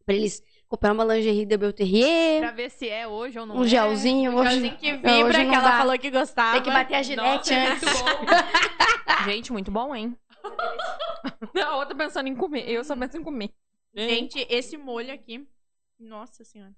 Pra eles comprar uma lingerie da Belterrier, Pra ver se é hoje ou não um é. gelzinho. Hoje, Gelzinho que Não, vibra, hoje que ela dá. falou que gostava. Tem que bater a Nossa, gilete é antes. muito bom. Gente, muito bom, hein? Não, a outra pensando em comer. Eu só penso em comer. Gente, esse molho aqui. Nossa senhora.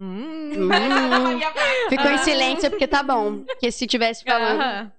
Hum. Hum. Ficou em silêncio porque tá bom. Porque se tivesse falando.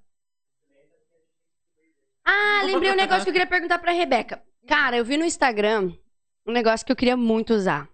Ah, lembrei um negócio que eu queria perguntar pra Rebeca. Cara, eu vi no Instagram um negócio que eu queria muito usar.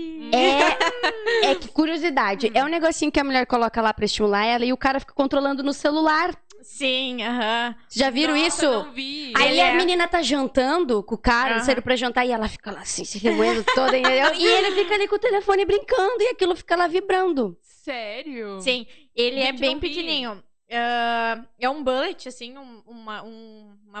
É, é que curiosidade. É um negocinho que a mulher coloca lá pra estimular ela e o cara fica controlando no celular. Sim, aham. Vocês já viram Nossa, isso? eu Não vi. Aí Ele a é- menina tá jantando com o cara, Aham. saindo pra jantar, e ela fica lá assim, se remoendo toda? E ele fica ali com o telefone brincando, e aquilo fica lá vibrando. Sério? Sim, ele é bem pequenininho. Ah, é um bullet, assim, um- uma, um- uma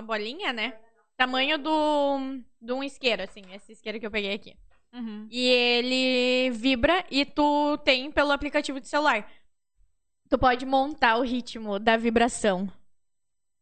bolinha, né? Tamanho do, de um isqueiro, assim, esse isqueiro que eu peguei aqui. Uhum. E ele vibra e tu tem pelo aplicativo de celular. Tu pode montar o ritmo da vibração.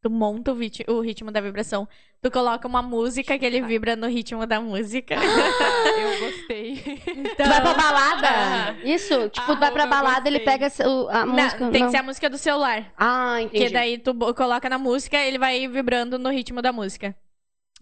Tu monta o, vit- o ritmo da vibração. Tu coloca uma música que ele vibra no ritmo da música. Eu gostei. Então, Tu vai pra balada? Ah. Isso? Tipo, Ah, tu vai pra balada, ele pega a Não, música. tem não. que ser a música do celular. Ah, entendi. Porque daí tu coloca na música, ele vai vibrando no ritmo da música.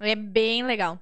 É bem legal.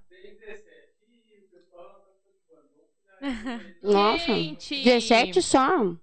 Nossa. Gente. 17 só.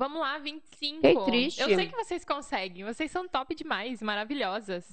Vamos lá, 25. Que triste. Eu sei que vocês conseguem. Vocês são top demais, maravilhosas.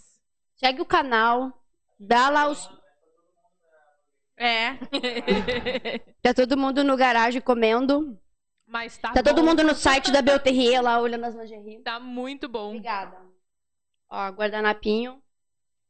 Segue o canal. Dá lá os. É. Tá todo mundo no garagem comendo. Mas tá Tá todo bom. mundo no site da Belterrier lá olhando as lingerie. Tá muito bom. Obrigada. Ó, guardanapinho.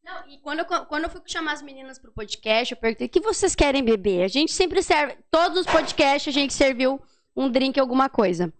Não, e quando eu, quando eu fui chamar as meninas pro podcast, eu perguntei: o que vocês querem beber? A gente sempre serve. Todos os podcasts a gente serviu um drink, alguma coisa.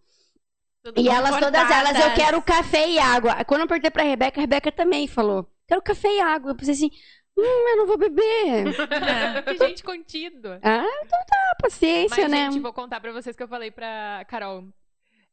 Tudo E elas, todas elas, eu quero café e água. Quando eu perguntei pra Rebeca, a Rebeca também falou: quero café e água. Eu pensei assim: hum, eu não vou beber. que gente contido. ah, então tá, paciência, Mas, né? gente, vou contar pra vocês que eu falei pra Carol.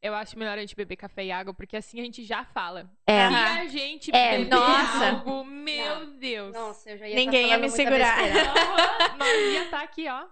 Eu acho melhor a gente beber café e água, porque assim a gente já fala. É. Se a gente É, beber nossa. algo, meu Deus. Nossa, eu já ia Ninguém tá ia me segurar. Aham, Nós ia estar aqui, ó.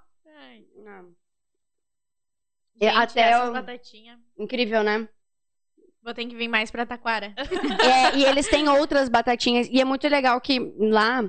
Não. Gente, Até essas eu- batatinhas. Incrível, né? Vou ter que vir mais pra Taquara. É, e eles têm outras batatinhas. E é muito legal que lá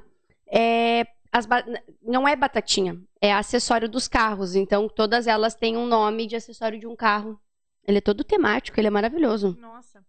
é, as ba- não é batatinha, é acessório dos carros. Então, todas elas têm um nome de acessório de um carro. Ele é todo temático, ele é maravilhoso. Nossa.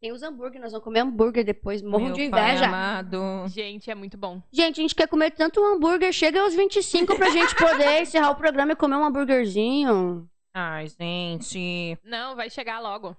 Tem os hambúrguer, nós vamos comer hambúrguer depois. Morro Meu de pai inveja. amado. Gente, é muito bom. Gente, a gente quer comer tanto hambúrguer. Chega aos 25 pra gente poder encerrar o programa e comer um hambúrguerzinho. Ai, gente. Não, vai chegar logo.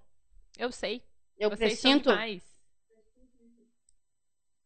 Eu sei. Eu Vocês são presinto. demais.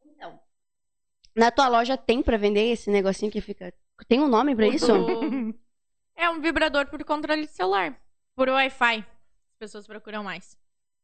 Então, na tua loja tem pra vender esse negocinho que fica. Tem um nome pra O isso? É um vibrador por controle de celular. Por Wi-Fi. As pessoas procuram mais.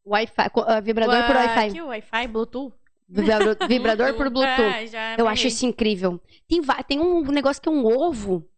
Wi-Fi, ah, vibrador por Wi-Fi. Que Wi-Fi, Bluetooth. Vibrador, por Bluetooth. Ah, Eu acho isso incrível. Tem, tem um negócio que é um ovo.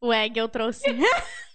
O egg eu trouxe.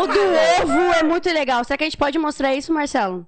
O do ovo é muito legal. Será que a gente pode mostrar isso, Marcelo?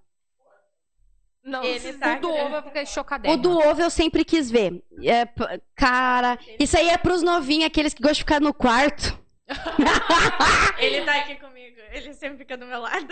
Não, Ele tá- O do ovo eu fiquei. O do ovo eu sempre quis ver. É, p- cara, isso aí é pros novinhos, aqueles que gostam de ficar no quarto. Ele tá aqui comigo. Ele sempre fica do meu lado.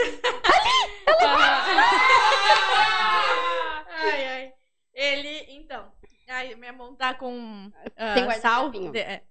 ai, ai. Ele, então. Ai, minha mão tá com ah, Tem sal. De- é.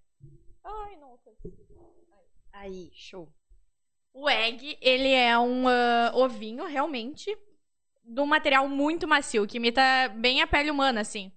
Ai, nossa. Aí, show. O egg, ele é um ah, ovinho, realmente, de um material muito macio, que imita bem a pele humana, assim.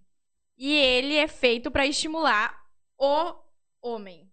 E ele é feito pra estimular o homem.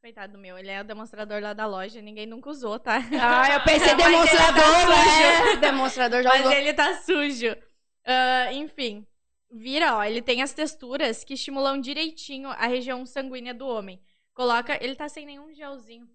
Coitado do meu, ele é o demonstrador lá da loja, ninguém nunca usou, tá? Ah, eu pensei Mas demonstrador, tá né? Demonstrador já Mas usou. ele tá sujo. Ah, enfim, vira, ó, ele tem as texturas que estimulam direitinho a região sanguínea do homem. Coloca, ele tá sem nenhum gelzinho.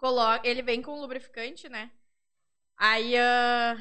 Coloca, ele vem com lubrificante, né? Aí ah,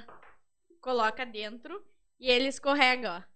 coloca dentro e ele escorrega, ó.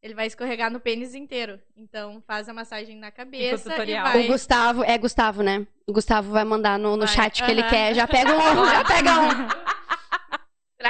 Ele vai escorregar no pênis inteiro. Então faz a massagem na cabeça e tutorial. O vai. Gustavo, é Gustavo, né? O Gustavo vai mandar no, no Vai, chat que ele aham. quer. Já pega um, já pega um.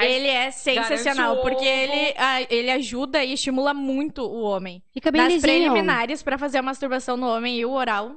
Ele é sensacional, porque ele, ah, ele ajuda e estimula muito o homem. Fica bem Nas lisinho. preliminares pra fazer a masturbação no homem e o oral,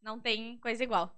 não tem coisa igual.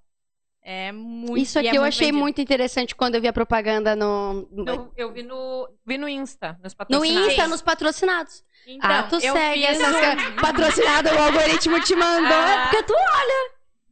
É muito Isso e aqui é eu muito achei vendido. muito interessante quando eu vi a propaganda no, Eu, eu vi no, vi no Insta, nos no patrocinados. Insta, nos patrocinados. Então, ah, tu eu segue essas coisas. Patrocinado, o algoritmo te mandou. É Ah. porque tu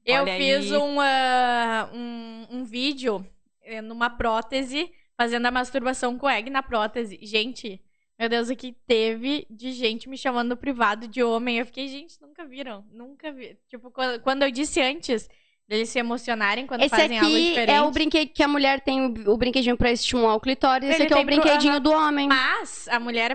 eu Olha fiz um, ah, um, um vídeo eh, numa prótese, fazendo a masturbação com egg na prótese. Gente, meu Deus, o que teve de gente me chamando no privado de homem. Eu fiquei, gente, nunca viram. Nunca vi. Tipo, quando eu disse antes Eles se emocionarem quando Esse fazem algo aqui diferente. é o brinquedo que a mulher tem o, o brinquedinho pra estimular o clitóris. Esse aqui é o pro- brinquedinho aham. do homem. Mas a mulher é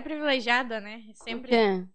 privilegiada, né? Sempre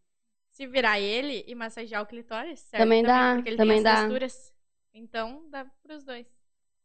se virar ele e massagear o clitóris, serve Também dá, porque ele também tem dá. texturas. Então, dá pros dois.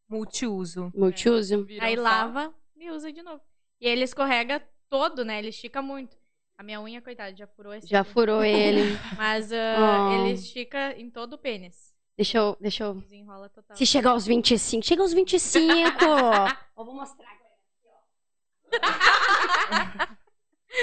Multiuso. Multiuso. Viram Aí lava e usa de novo. E ele escorrega todo, né? Ele estica muito. A minha unha, coitada, já furou esse. Já aqui. furou ele. Mas ah, Oh. ele estica em todo o pênis. Deixa eu, deixa eu. Desenrola total. Se chegar aos 25, chega aos 25. eu vou mostrar agora.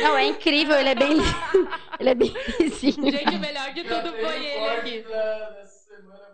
Não, é incrível, ele é bem ele é bem lisinho. Gente, o melhor de tudo foi ele aqui.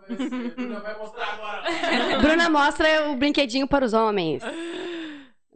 Bruna mostra o brinquedinho para os homens.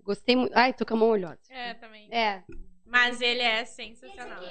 Gostei muito. Ai, tô com a mão olhosa. É, também. É. Mas ele é sensacional.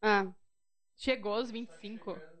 Ah, Chegou aos 25.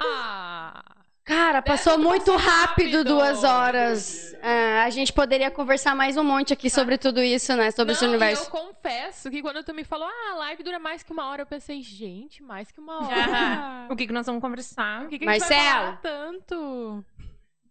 Ah. Cara, passou muito passou rápido rápido. duas horas. Ah, a gente poderia conversar mais um monte aqui sobre tudo isso, né? Sobre esse Não, e universo. eu confesso que quando tu me falou, ah, a live dura mais que uma hora, eu pensei, gente, mais que uma hora. O que, que nós vamos conversar? Por que, que a gente vai Marcelo. falar tanto?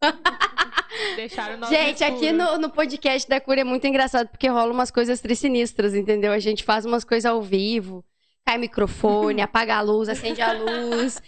Deixaram o nosso Gente, aqui escuro. no, no podcast da Cura é muito engraçado porque rola umas coisas trisinistras, entendeu? A gente faz umas coisas ao vivo, cai microfone, apaga a luz, acende a luz,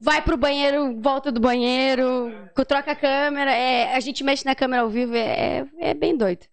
vai pro banheiro, volta do banheiro, troca a câmera. É, a gente mexe na câmera ao vivo, é, é, é bem doido.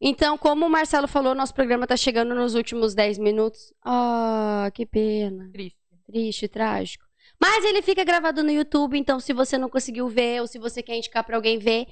Então, como o Marcelo falou, nosso programa tá chegando nos últimos 10 minutos. Ah, que pena. Triste. Triste, trágico. Mas ele fica gravado no YouTube, então se você não conseguiu ver ou se você quer indicar pra alguém ver,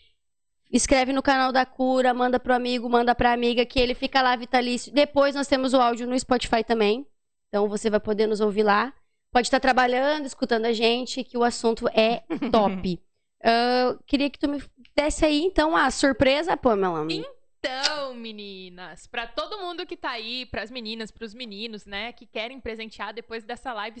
escreve no canal da Cura, manda pro amigo, manda pra amiga, que ele fica lá vitalício. Depois nós temos o áudio no Spotify também, então você vai poder nos ouvir lá. Pode estar trabalhando, escutando a gente, que o assunto é top. Ah, queria que tu me desse aí, então, a surpresa, Pamela. Então, meninas, pra todo mundo que tá aí, pras meninas, pros meninos, né, que querem presentear depois dessa live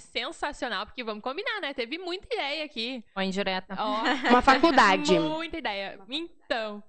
sensacional, porque vamos combinar, né? Teve muita ideia aqui. Ó, indireta. Ó, Uma faculdade. muita ideia. Então,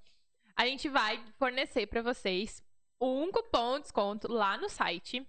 a gente vai fornecer pra vocês um cupom de desconto lá no site.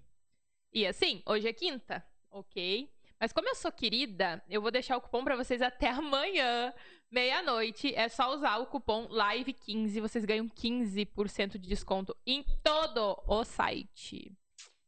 E assim, hoje é quinta, ok? Mas como eu sou querida, eu vou deixar o cupom pra vocês até amanhã, meia-noite. É só usar o cupom LIVE15, vocês ganham 15% de desconto em todo o site.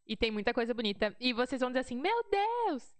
E tem muita coisa bonita. E vocês vão dizer assim: Meu Deus!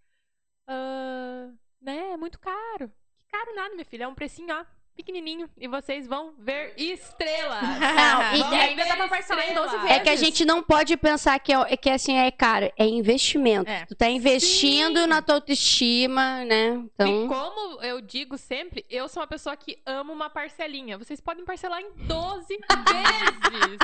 ah, né? É muito caro. Que caro nada, minha filha. É um precinho, ó, pequenininho. E vocês vão ver estrelas. Não, e é- ainda dá pra parcelar em 12 estrelas. É que a gente não pode pensar que, é, que assim é caro, é investimento. É. Tu tá investindo Sim. na tua autoestima, né? E Então, como eu digo sempre, eu sou uma pessoa que ama uma parcelinha. Vocês podem parcelar em 12 vezes.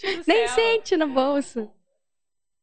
Gente do nem céu. sente no bolso.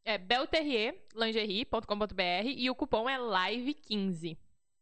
É belterrier.lingerie.com.br e o cupom é live15.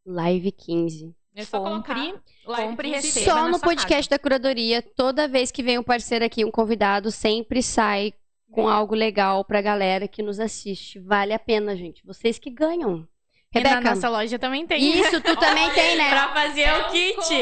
Live 15. É só Compre, colocar compre e 15. receba. Só no podcast da curadoria, toda vez que vem um parceiro aqui, um convidado, sempre sai com algo legal pra galera que nos assiste. Vale a pena, gente. Vocês que ganham. E na Rebeca, nossa loja também tem. isso tu também tem, né? pra fazer É o um kit.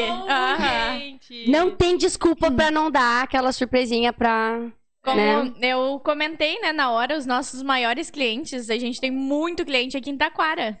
gente. Não tem desculpa pra não dar aquela surpresinha pra. Como Né? eu comentei, né, na hora, os nossos maiores clientes, a gente tem muito cliente aqui em Taquara.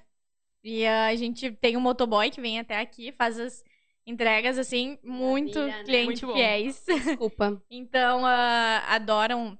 E a gente tem um motoboy que vem até aqui, faz as entregas, assim, muito Maravilha, né? clientes Muito fiéis. Desculpa. Então, ah, adoram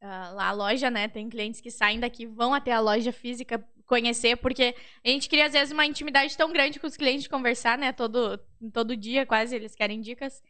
ah, lá a loja, né? Tem clientes que saem daqui, vão até a loja física conhecer, porque a gente cria, às vezes, uma intimidade tão grande com os clientes de conversar, né? Todo, todo dia, quase, eles querem dicas.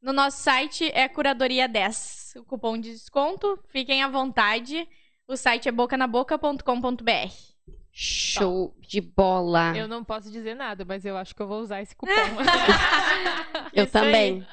No nosso site é Curadoria 10, o cupom de desconto. Fiquem à vontade. O site é bocanaboca.com.br. Show de bola. Eu não posso dizer nada, mas eu acho que eu vou usar esse cupom. Eu Isso aí. também.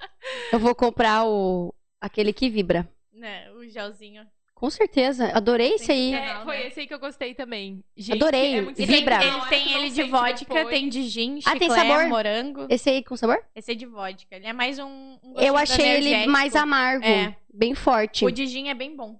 Eu vou comprar o aquele que vibra. Né, o gelzinho. Com certeza. Adorei esse aí. É, foi né? esse aí que eu gostei também. Gente, Adorei. É muito Vibra. tem, ele tem ele de vodka, depois. tem de gin, Ah, tem sabor? morango. Esse aí com sabor? Esse é de vodka. Ele é mais um. um Eu achei ele mais amargo. É. Bem forte. O de gin é bem bom.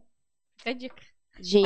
Fica a dica. Gin.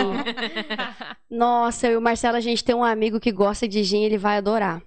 Nossa, eu e o Marcelo, a gente tem um amigo que gosta de gin, ele vai adorar.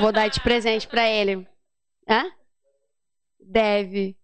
Vou dar de presente pra ele. Hã? Deve.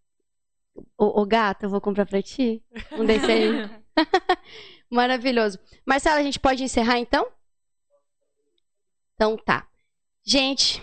Ô, ô gata, eu vou comprar pra ti. Um aí. Maravilhoso. Marcelo, a gente pode encerrar então? Então tá. Gente,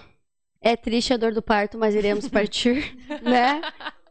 é triste a dor do parto, mas iremos partir, né?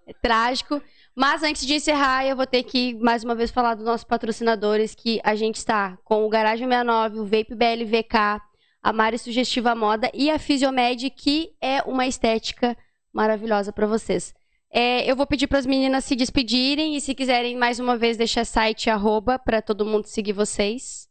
É trágico. Mas antes de encerrar, eu vou ter que mais uma vez falar dos nossos patrocinadores, que a gente está com o Garagem 69, o Vape BLVK, a Mari Sugestiva Moda e a Fisiomed, que é uma estética maravilhosa para vocês. É, eu vou pedir para as meninas se despedirem e se quiserem mais uma vez deixar site arroba para todo mundo seguir vocês.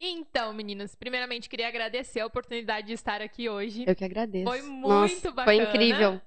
Então, meninas, primeiramente queria agradecer a oportunidade de estar aqui hoje. Eu que agradeço. Foi muito Nossa, bacana. Foi incrível.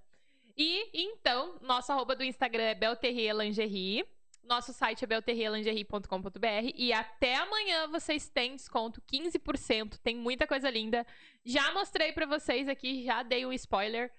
E então, nosso arroba do Instagram é Belterrier Lingerie. Nosso site é belterrierlingerie.com.br. E até amanhã vocês têm desconto 15%. Tem muita coisa linda. Já mostrei para vocês aqui, já dei um spoiler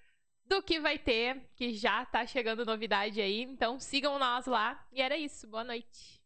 do que vai ter, que já tá chegando novidade aí. Então sigam nós lá. E era isso. Boa noite.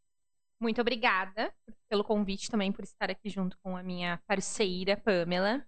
Muito obrigada pelo convite também, por estar aqui junto com a minha parceira, Pamela.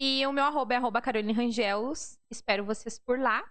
E o meu arroba é arroba Caroline Rangelos. Espero vocês por lá.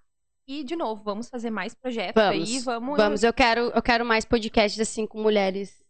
E, de novo, vamos fazer mais projetos Vamos. aí. Vamos. Vamos, eu quero, eu quero mais podcasts assim com mulheres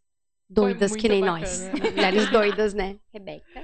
doidas que nem bacana. nós. mulheres doidas, né? Rebeca.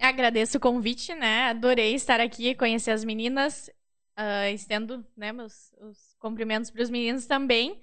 Agradeço o convite, né? Adorei estar aqui, conhecer as meninas. Ah, estendo né, meus os cumprimentos para os meninos também.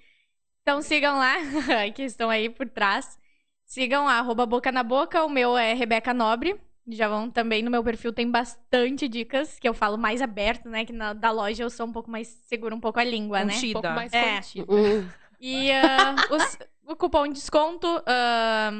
Então sigam lá, que estão aí por trás. Sigam a arroba Boca na Boca, o meu é Rebeca Nobre. Já vão também no meu perfil, tem bastante dicas, que eu falo mais aberto, né? Que na da loja eu sou um pouco mais segura um pouco a língua, né? Um pouco mais É. contido. Hum, E ah, os- o cupom de desconto, ah,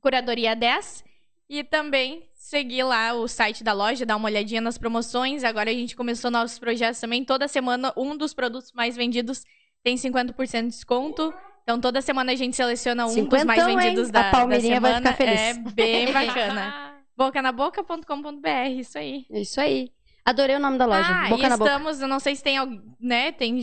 Curadoria 10. E também seguir lá o site da loja, dar uma olhadinha nas promoções. Agora a gente começou nossos projetos também. Toda semana, um dos produtos mais vendidos tem 50% de desconto. Então, toda semana a gente seleciona um dos mais hein? vendidos A da, da Palmeirinha vai semana. ficar feliz. É bem bacana. bocanaboca.com.br, isso aí. é isso aí. Adorei o nome da loja. Ah, Boca e na boca. estamos, eu não sei se tem, né, tem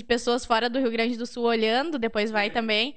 pessoas fora do Rio Grande do Sul olhando, depois vai também.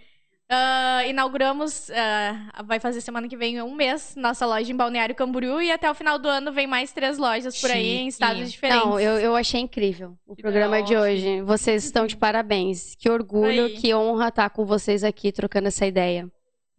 Ah, inauguramos, ah, vai fazer semana que vem um mês, nossa loja em Balneário Camboriú e até o final do ano vem mais três lojas por aí em estados diferentes. Não, eu, eu achei incrível o Que programa de hoje. Vocês estão de parabéns. Que orgulho, Aí. que honra estar com vocês aqui trocando essa ideia.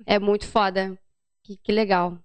É muito foda. Que, que legal.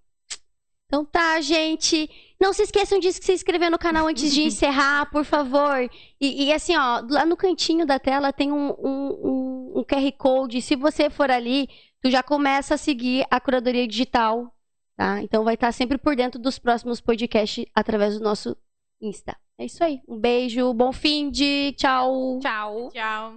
Então tá, gente. Não se esqueçam de se inscrever no canal antes de encerrar, por favor. E, e assim, ó, lá no cantinho da tela tem um, um, um- um QR Code. Se você for ali, tu já começa a seguir a curadoria digital, tá? Então vai estar sempre por dentro dos próximos podcasts através do nosso Insta. É isso aí. Um beijo, bom fim de tchau. Tchau. Tchau.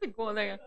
Ficou, né?